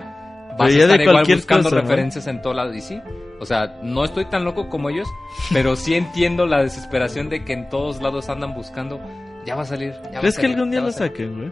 vas Pero a estar igual buscando cosa, ¿no? referencias en todo lado. Y sí, o sea, no estoy tan loco como ellos, pero sí entiendo la desesperación de que en todos lados andan buscando, ya va a salir. Ya va a ¿Crees que salir, algún día lo salir". saquen, güey?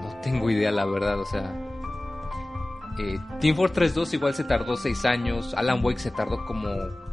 No tengo idea, la verdad, o sea. Eh, Team Fortress 2 igual se tardó 6 años. Alan Wake se tardó como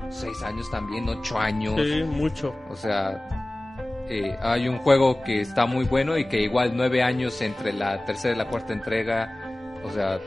6 años también, 8 años. Sí, mucho. O sea, eh, hay un juego que está muy bueno y que igual 9 años entre la tercera y la cuarta entrega. O sea,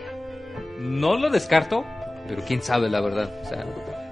no lo descarto, pero quién sabe la verdad. O sea,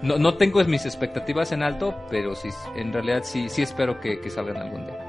no, no tengo mis expectativas en alto, pero sí, en realidad sí, sí espero que, que salgan algún día.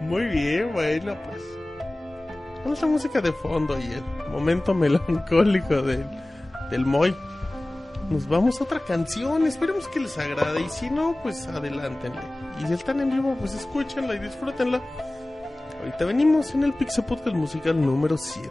Muy bien, bueno, pues. Con esa música de fondo y el momento melancólico del, del Moy. Nos vamos a otra canción, esperemos que les agrade y si no, pues adelántenle. Y si están en vivo, pues escúchenla y disfrútenla. Ahorita venimos en el Pixel Podcast Musical número 7.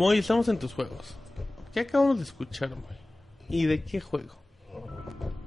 Moy, estamos en tus juegos. ¿Qué acabamos de escuchar, Moy? ¿Y de qué juego?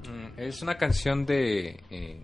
Mm, Es una canción de... eh,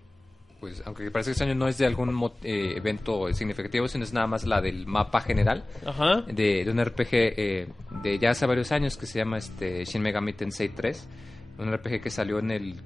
pues aunque parece que este año no es de algún eh, evento significativo, sino es nada más la del mapa general Ajá. de, de un RPG eh, de ya hace varios años que se llama este Shin Megami Tensei 3. Un RPG que salió en el,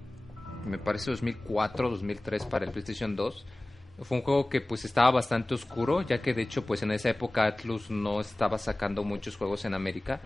me parece 2004, 2003 para el PlayStation 2. Fue un juego que pues estaba bastante oscuro, ya que de hecho pues en esa época Atlus no estaba sacando muchos juegos en América,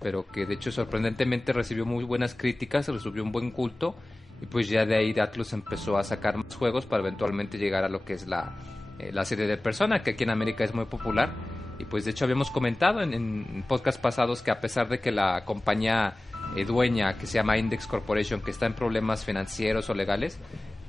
pero que de hecho sorprendentemente recibió muy buenas críticas, recibió un buen culto y pues ya de ahí Atlus empezó a sacar más juegos para eventualmente llegar a lo que es la, eh, la serie de Persona, que aquí en América es muy popular. Y pues de hecho habíamos comentado en, en podcast pasados que a pesar de que la compañía eh, dueña que se llama Index Corporation, que está en problemas financieros o legales,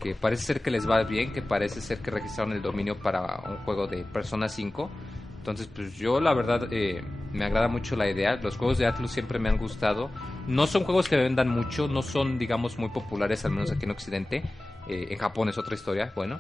que parece ser que les va bien, que parece ser que registraron el dominio para un juego de Persona 5. Entonces, pues yo la verdad eh, me agrada mucho la idea. Los juegos de Atlus siempre me han gustado. No son juegos que vendan mucho, no son, digamos, muy populares, al menos aquí en Occidente. Eh, en Japón es otra historia, bueno.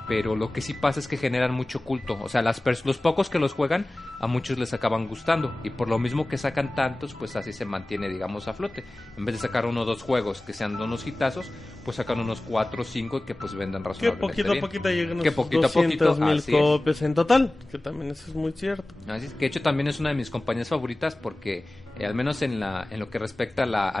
Pero lo que sí pasa es que generan mucho culto. O sea, las los pocos que los juegan, a muchos les acaban gustando. Y por lo mismo que sacan tantos, pues así se mantiene, digamos, a flote. En vez de sacar uno o dos juegos que sean unos hitazos, pues sacan unos cuatro o cinco que pues vendan Que razonablemente poquito a poquito llegan Que poquito a poquito, 200 mil copias en total. Que también eso es muy cierto. Así es, que de hecho también es una de mis compañías favoritas porque eh, al menos en, la, en lo que respecta a la, a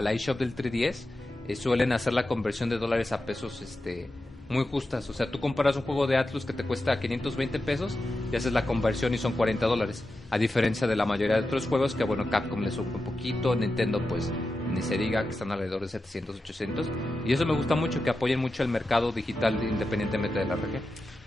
la eShop del 3DS eh, suelen hacer la conversión de dólares a pesos este muy justas. O sea, tú comparas un juego de Atlus que te cuesta 520 pesos y haces la conversión y son 40 dólares. A diferencia de la mayoría de otros juegos que, bueno, Capcom le sube un poquito, Nintendo pues ni se diga que están alrededor de 700, 800. Y eso me gusta mucho, que apoyen mucho el mercado digital independientemente de la región.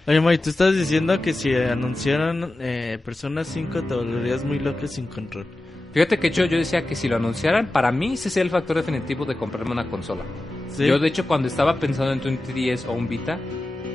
Oye, Moy, tú estás diciendo que si anunciaran eh, Persona 5 te volverías muy loco sin control. Fíjate que yo, yo decía que si lo anunciaran, para mí ese sería el factor definitivo de comprarme una consola. ¿Sí? Yo, de hecho, cuando estaba pensando en un 3DS o un Vita,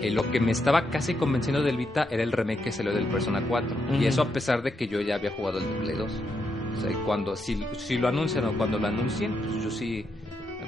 eh, lo que me estaba casi convenciendo del Vita era el remake que salió del Persona 4. Ujú. Y eso a pesar de que yo ya había jugado el de Play 2. O sea, cuando, si, si lo anuncian o cuando lo anuncien, pues yo sí,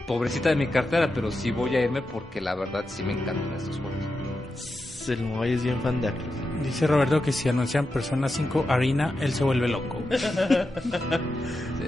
pobrecita de mi cartera, pero sí voy a irme porque la verdad sí me encantan estos juegos. El Moy es bien fan de Atlus. Dice Roberto que si anuncian Persona 5 Arena, él se vuelve loco.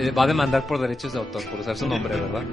Eh, va a demandar por derechos de autor, por usar su nombre, ¿verdad?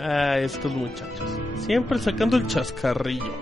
Ah, estos muchachos. Siempre sacando el chascarrillo.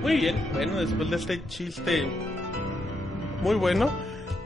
Muy bien. Bueno, después de este chiste muy bueno,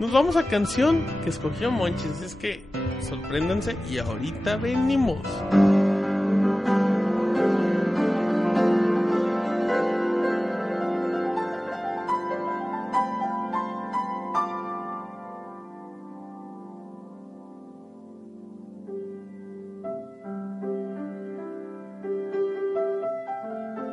nos vamos a canción que escogió Monchis. Así Es que sorpréndanse y ahorita venimos.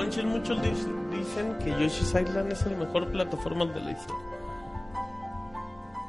Monchil, muchos dic- dicen que Yoshi's Island es el mejor plataforma de la historia.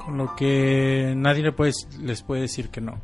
Con lo que nadie le puede, les puede decir que no.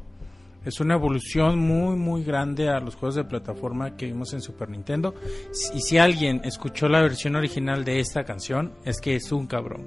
Es una evolución muy, muy grande a los juegos de plataforma que vimos en Super Nintendo. Y si alguien escuchó la versión original de esta canción, es que es un cabrón.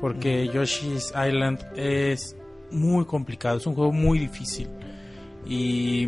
Porque Yoshi's Island es muy complicado, es un juego muy difícil. Y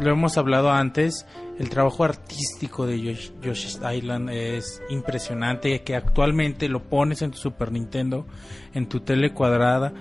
lo hemos hablado antes, el trabajo artístico de Yosh- Yoshi's Island es impresionante, que actualmente lo pones en tu Super Nintendo, en tu tele cuadrada,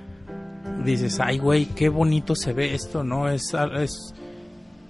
dices, ay güey, qué bonito se ve esto, ¿no? Es, es,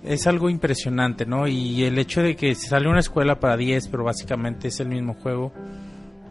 es algo impresionante, ¿no? Y el hecho de que se sale una escuela para 10, pero básicamente es el mismo juego,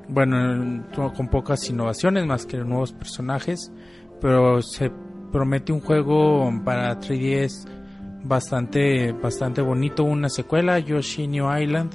bueno, en- con pocas innovaciones más que nuevos personajes, pero se promete un juego para 3DS bastante bastante bonito, una secuela, Yoshi New Island,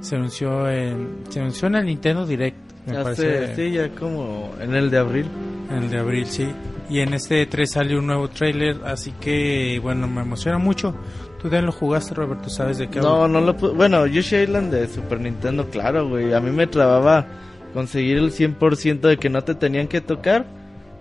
se anunció en, se anunció en el Nintendo Direct, me Ya parece, sí, ya como en el de abril. en el de abril, sí. Y en este 3 salió un nuevo trailer, así que bueno, me emociona mucho. Tú ya lo jugaste, Roberto, sabes de qué No, hablo? no lo Bueno, Yoshi Island de Super Nintendo, claro, güey. A mí me trababa conseguir el 100% de que no te tenían que tocar.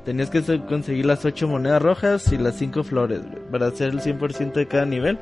Tenías que se- conseguir las 8 monedas rojas y las 5 flores, güey, para hacer el 100% de cada nivel.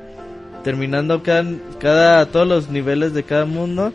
Terminando cada, cada, todos los niveles de cada mundo,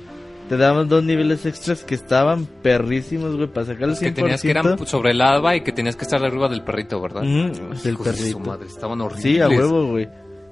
te daban dos niveles extras que estaban perrísimos, güey, para sacar el 100%. Que tenías que eran sobre el lava y que tenías que estar arriba del perrito, ¿verdad? Mm, del Hijos de su perrito. madre, estaban horribles. Sí, a huevo, güey.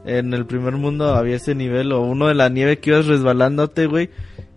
En el primer mundo había ese nivel, o uno de la nieve que ibas resbalándote, güey.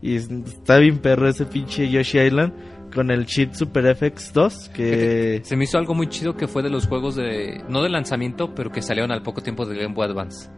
Y es- está bien perro ese pinche Yoshi Island. Con el cheat Super FX 2, que... Se me hizo algo muy chido que fue de los juegos de... No de lanzamiento, pero que salieron al poco tiempo de Game Boy Advance.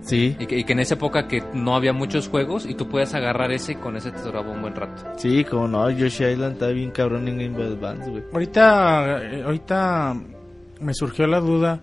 Sí, Y que, y que en esa época que no había muchos juegos y tú podías agarrar ese y con ese te duraba un buen rato. sí, como no, Yoshi Island está bien cabrón en Game Boy Advance, güey. Ahorita, eh, ahorita me surgió la duda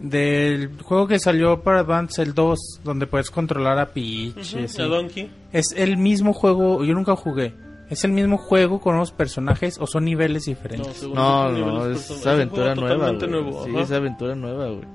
del juego que salió para Advance, el 2, donde puedes controlar a Peach. y así. A Donkey. Es el mismo juego, yo nunca jugué. ¿Es el mismo juego con nuevos personajes o son niveles diferentes? No, no, niveles es person- aventura nueva, nuevo, Sí, es aventura nueva, güey. Sí,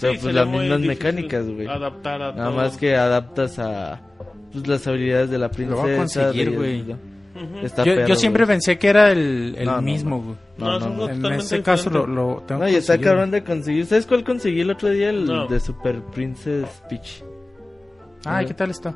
Pero pues sería las mismas mecánicas, güey. Adaptar a Nada todo. más que adaptas a pues, las habilidades de la Lo princesa. voy a conseguir, güey. Ujú. Está Yo, yo siempre güey. pensé que era el, el No, no, mismo, no. güey. No, No, es no, no. En ese caso lo, diferente. lo tengo No, que y está cabrón de conseguir. ¿Sabes cuál conseguí el otro día? El No. de Super Princess Peach. Ay, ¿qué tal está?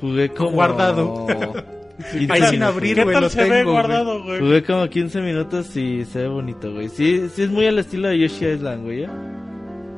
Jugué como... Guardado. 15 Ahí sin abrir, ¿Qué güey, tal lo se ve tengo, guardado, güey? Jugué como 15 minutos y se ve bonito, güey. Sí, sí es muy al estilo de Yoshi Island, güey. ¿eh?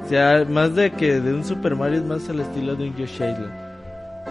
O sea, más de que de un Super Mario es más al estilo de un Yoshi Island.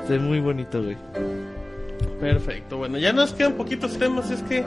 Se ve muy bonito, güey. Perfecto, bueno, ya nos quedan poquitos temas, es que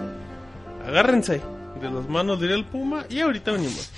agárrense de las manos diré el Puma y ahorita venimos.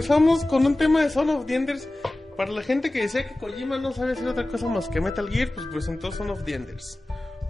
Regresamos con un tema de Son of the Enders. Para la gente que decía que Kojima no sabe hacer otra cosa más que Metal Gear, pues presentó Son of the Enders.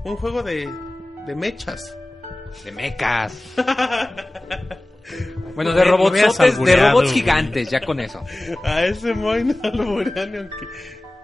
Un juego de, de mechas. De mecas. bueno, de me robots, hubieras de robots gigantes, ya con eso. A ese Moy no aunque,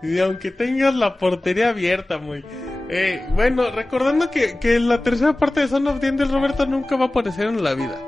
ni aunque tengas la portería abierta, muy. Eh, bueno, recordando que, que la tercera parte de Son of the Enders, Roberto, nunca va a aparecer en la vida.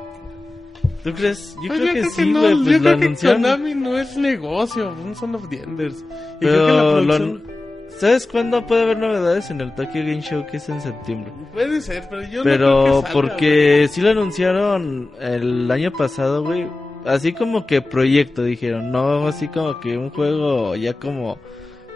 ¿Tú crees? Yo creo que sí, no, yo lo creo que. Konami no es negocio, un Son of the Enders. Y creo que la Pero lo producción- ¿Sabes cuándo puede haber novedades en el Tokyo Game Show que es en septiembre? Puede ser, pero yo no Pero creo que salga, porque sí lo anunciaron el año pasado, güey. Así como que proyecto dijeron, no así como que un juego ya como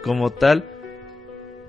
como tal.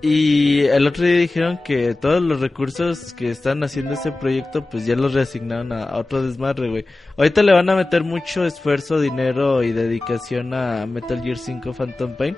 Y el otro día dijeron que todos los recursos que están haciendo ese proyecto pues ya los reasignaron a, otro desmadre, güey. Ahorita le van a meter mucho esfuerzo, dinero y dedicación a Metal Gear 5 Phantom Pain.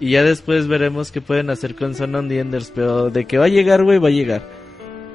Y ya después veremos qué pueden hacer con Son of the Enders, pero de que va a llegar, güey, va a llegar.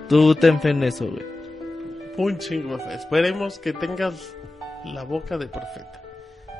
Tú ten fe en eso, güey. Un chingo. Esperemos que tengas la boca de profeta.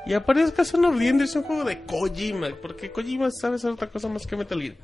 Y aparezca Son of the Enders, un juego de Kojima, porque Kojima sabe hacer otra cosa más que Metal Gear.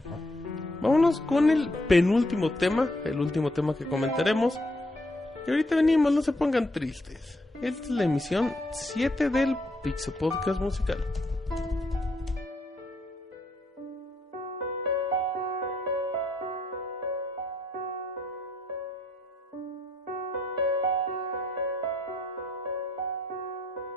Vámonos con el penúltimo tema, el último tema que comentaremos. Y ahorita venimos, no se pongan tristes. Esta es la emisión 7 del Pixel Podcast Musical.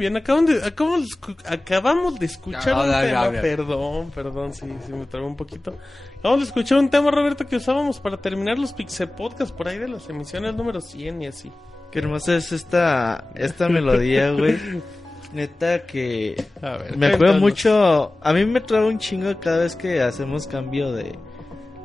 Bien. Acabamos de, acabamos de, escu- acabamos de escuchar Ya, un tema. Perdón, perdón, sí, sí me trabé un poquito. Acabamos de escuchar un tema, Roberto, que usábamos para terminar los Pixel Podcast por ahí de las emisiones número 100 y así. Qué hermosa es esta, esta melodía, güey. Neta que A ver, me acuerdo mucho. A mí me traba un chingo cada vez que hacemos cambio de,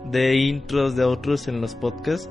de intros, de otros en los podcasts.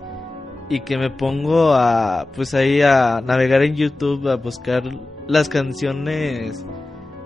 Y que me pongo a, pues ahí a navegar en YouTube, a buscar las canciones,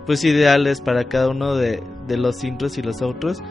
pues ideales para cada uno de, de los intros y los outros.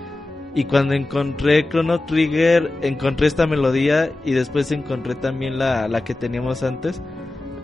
Y cuando encontré Chrono Trigger, encontré esta melodía y después encontré también la, la que teníamos antes,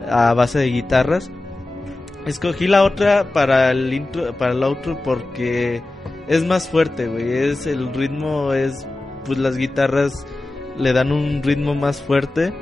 a base de guitarras. Escogí la otra para el intro, para el outro porque es más fuerte, güey. Es el ritmo es pues las guitarras le dan un ritmo más fuerte,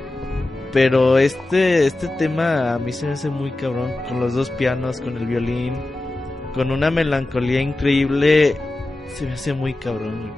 pero este este tema a mí se me hace muy cabrón con los dos pianos, con el violín, con una melancolía increíble, se me hace muy cabrón.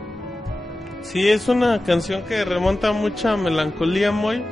Sí, es una canción que remonta mucha melancolía, muy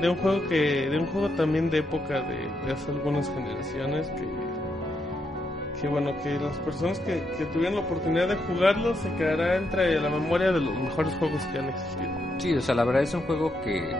de un juego que, de un juego también de época de, de hace algunas generaciones que, que bueno, que las personas que, que tuvieron la oportunidad de jugarlo se quedará entre la memoria de los mejores juegos que han existido. Sí, o sea, la verdad es un juego que,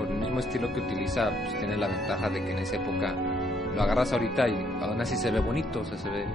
por el mismo estilo que utiliza, pues tiene la ventaja de que en esa época lo agarras ahorita y aún así se ve bonito, o sea, se ve... eh,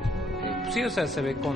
pues sí, o sea, se ve con,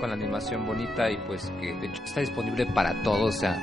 con la animación bonita y pues que de hecho está disponible para todos, o sea...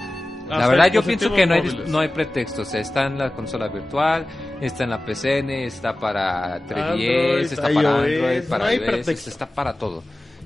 La Hasta verdad yo pienso que no hay, no hay pretexto, o sea, está en la consola virtual, está en la PCN, está para 3DS, Android, está para Android, para iOS, está para todo.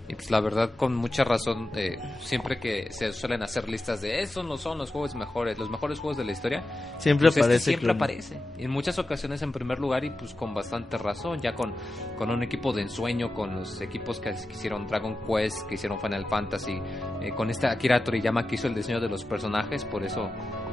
Y pues la verdad, con mucha razón, eh, siempre que se suelen hacer listas de esos no son los juegos mejores, los mejores juegos de la historia, Siempre pues este aparece siempre Chrono. aparece. En muchas ocasiones en primer lugar y pues con bastante razón, ya con, con un equipo de ensueño, con los equipos que, que hicieron Dragon Quest, que hicieron Final Fantasy, eh, con este Akira Toriyama que hizo el diseño de los personajes, por eso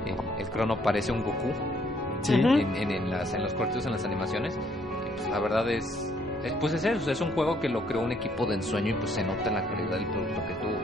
eh, el crono parece un Goku Sí. En, en, en las, en los cortos, en las animaciones. Y, pues, la verdad es- pues es eso, es un juego que lo creó un equipo de ensueño y pues se nota en la calidad del producto que tuvo.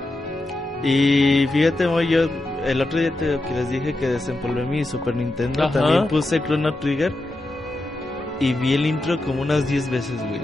Y fíjate, muy yo el otro día te- que les dije que desempolvé mi Super Nintendo, Ajá. también puse Chrono Trigger y vi el intro como unas 10 veces, güey.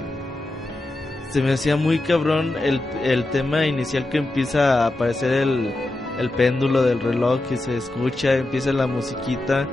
Se me hacía muy cabrón el, el tema inicial que empieza a aparecer el, el péndulo del reloj que se escucha, empieza la musiquita.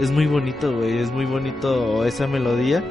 Es muy bonito, güey, es muy bonito esa melodía.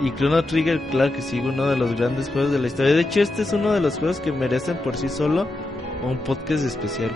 Y Chrono Trigger, claro que sí, uno de los grandes juegos de la historia. De hecho, este es uno de los juegos que merecen por sí solo un podcast especial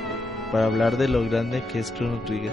para hablar de lo grande que es Chrono Trigger.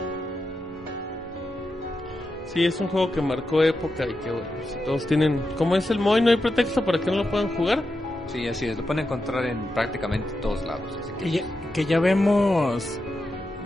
Sí, es un juego que marcó época y que bueno, si todos tienen, como es el Moy, no hay pretexto para que no lo puedan jugar. Sí, así es, lo pueden encontrar en prácticamente todos lados. Así que, Que ya, que ya vemos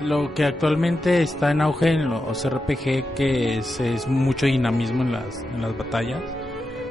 lo que actualmente está en auge en los RPG, que es, es mucho dinamismo en las, en las batallas.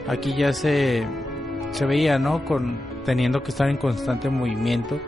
Aquí ya se, se veía, ¿no? Con, teniendo que estar en constante movimiento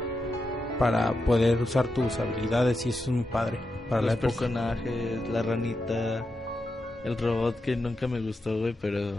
para poder usar tus habilidades y eso es muy padre para la Los época. personajes, la ranita, el robot que nunca me gustó, güey, pero...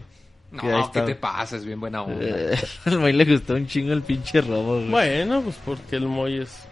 no, que ¿qué te pasa? Es bien buena onda. Eh, al Moy le gustó un chingo el pinche robot, güey. Bueno, pues porque el Moy es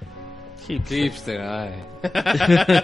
hipster. Hipster, ay.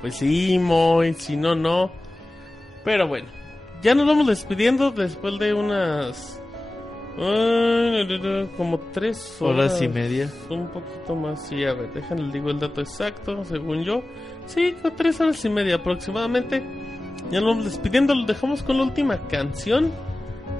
Pues sí, Moy, si no, no. Pero bueno, ya nos vamos despidiendo después de unas. ah, como tres horas. Horas y media. Un poquito más, sí, a ver, déjenle digo el dato exacto, según yo. Sí, tres horas y media aproximadamente. Ya nos vamos despidiendo, lo dejamos con la última canción.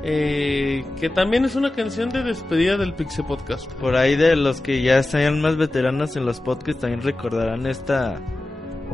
eh, que también es una canción de despedida del Pixie Podcast. Por ahí de los que ya están más veteranos en los podcasts también recordarán esta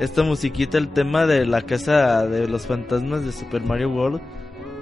esta musiquita, el tema de la casa de los fantasmas de Super Mario World,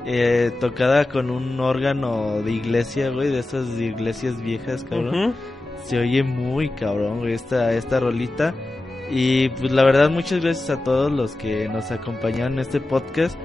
eh, tocada con un órgano de iglesia, güey, de esas iglesias viejas, cabrón. Se oye muy cabrón, güey, esta, esta rolita. Y pues la verdad, muchas gracias a todos los que nos acompañaron en este podcast.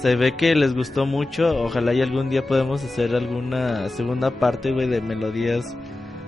Se ve que les gustó mucho. Ojalá y algún día podamos hacer alguna segunda parte, güey, de melodías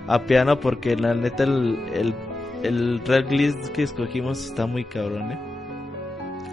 a piano. Porque la neta, el, el, el track list que escogimos está muy cabrón, eh.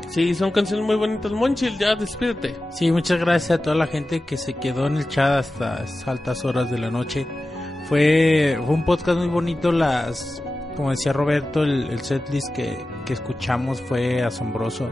Sí, son canciones muy bonitas. Monchil, ya despídete. Sí, muchas gracias a toda la gente que se quedó en el chat hasta altas horas de la noche. Fue, fue un podcast muy bonito, las como decía Roberto, el, el setlist que, que escuchamos fue asombroso.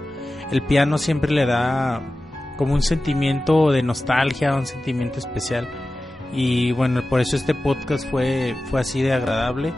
El piano siempre le da como un sentimiento de nostalgia, un sentimiento especial. Y bueno, por eso este podcast fue, fue así de agradable.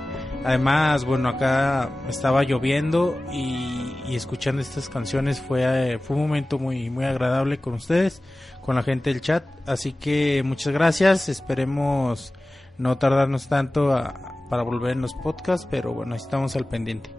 Además, bueno, acá estaba lloviendo y, y escuchando estas canciones fue, eh, fue un momento muy, muy agradable con ustedes, con la gente del chat. Así que muchas gracias. Esperemos no tardarnos tanto a- para volver en los podcasts, pero bueno, ahí estamos al pendiente.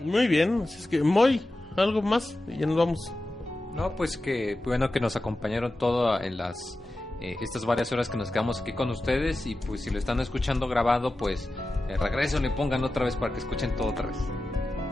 Muy bien, así es que, Moy, algo más y ya nos vamos. No, pues que bueno que nos acompañaron todo en las eh, estas varias horas que nos quedamos aquí con ustedes y pues si lo están escuchando grabado, pues eh, regresen y pongan otra vez para que escuchen todo otra vez.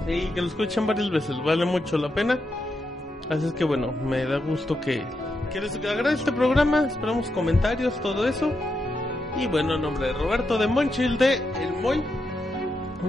Sí, que lo escuchen varias veces, vale mucho la pena. Así es que bueno, me da gusto que, que les agrade este programa. Esperamos comentarios, todo eso. Y bueno, en nombre de Roberto de Monchil, de El Moy,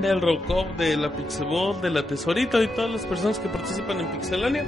del Rocop, de la Pixelbot, de la Tesorito y todas las personas que participan en Pixelania.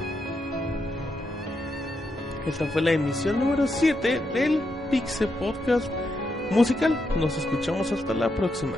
Esta fue la emisión número 7 del Pixel Podcast musical. Nos escuchamos hasta la próxima.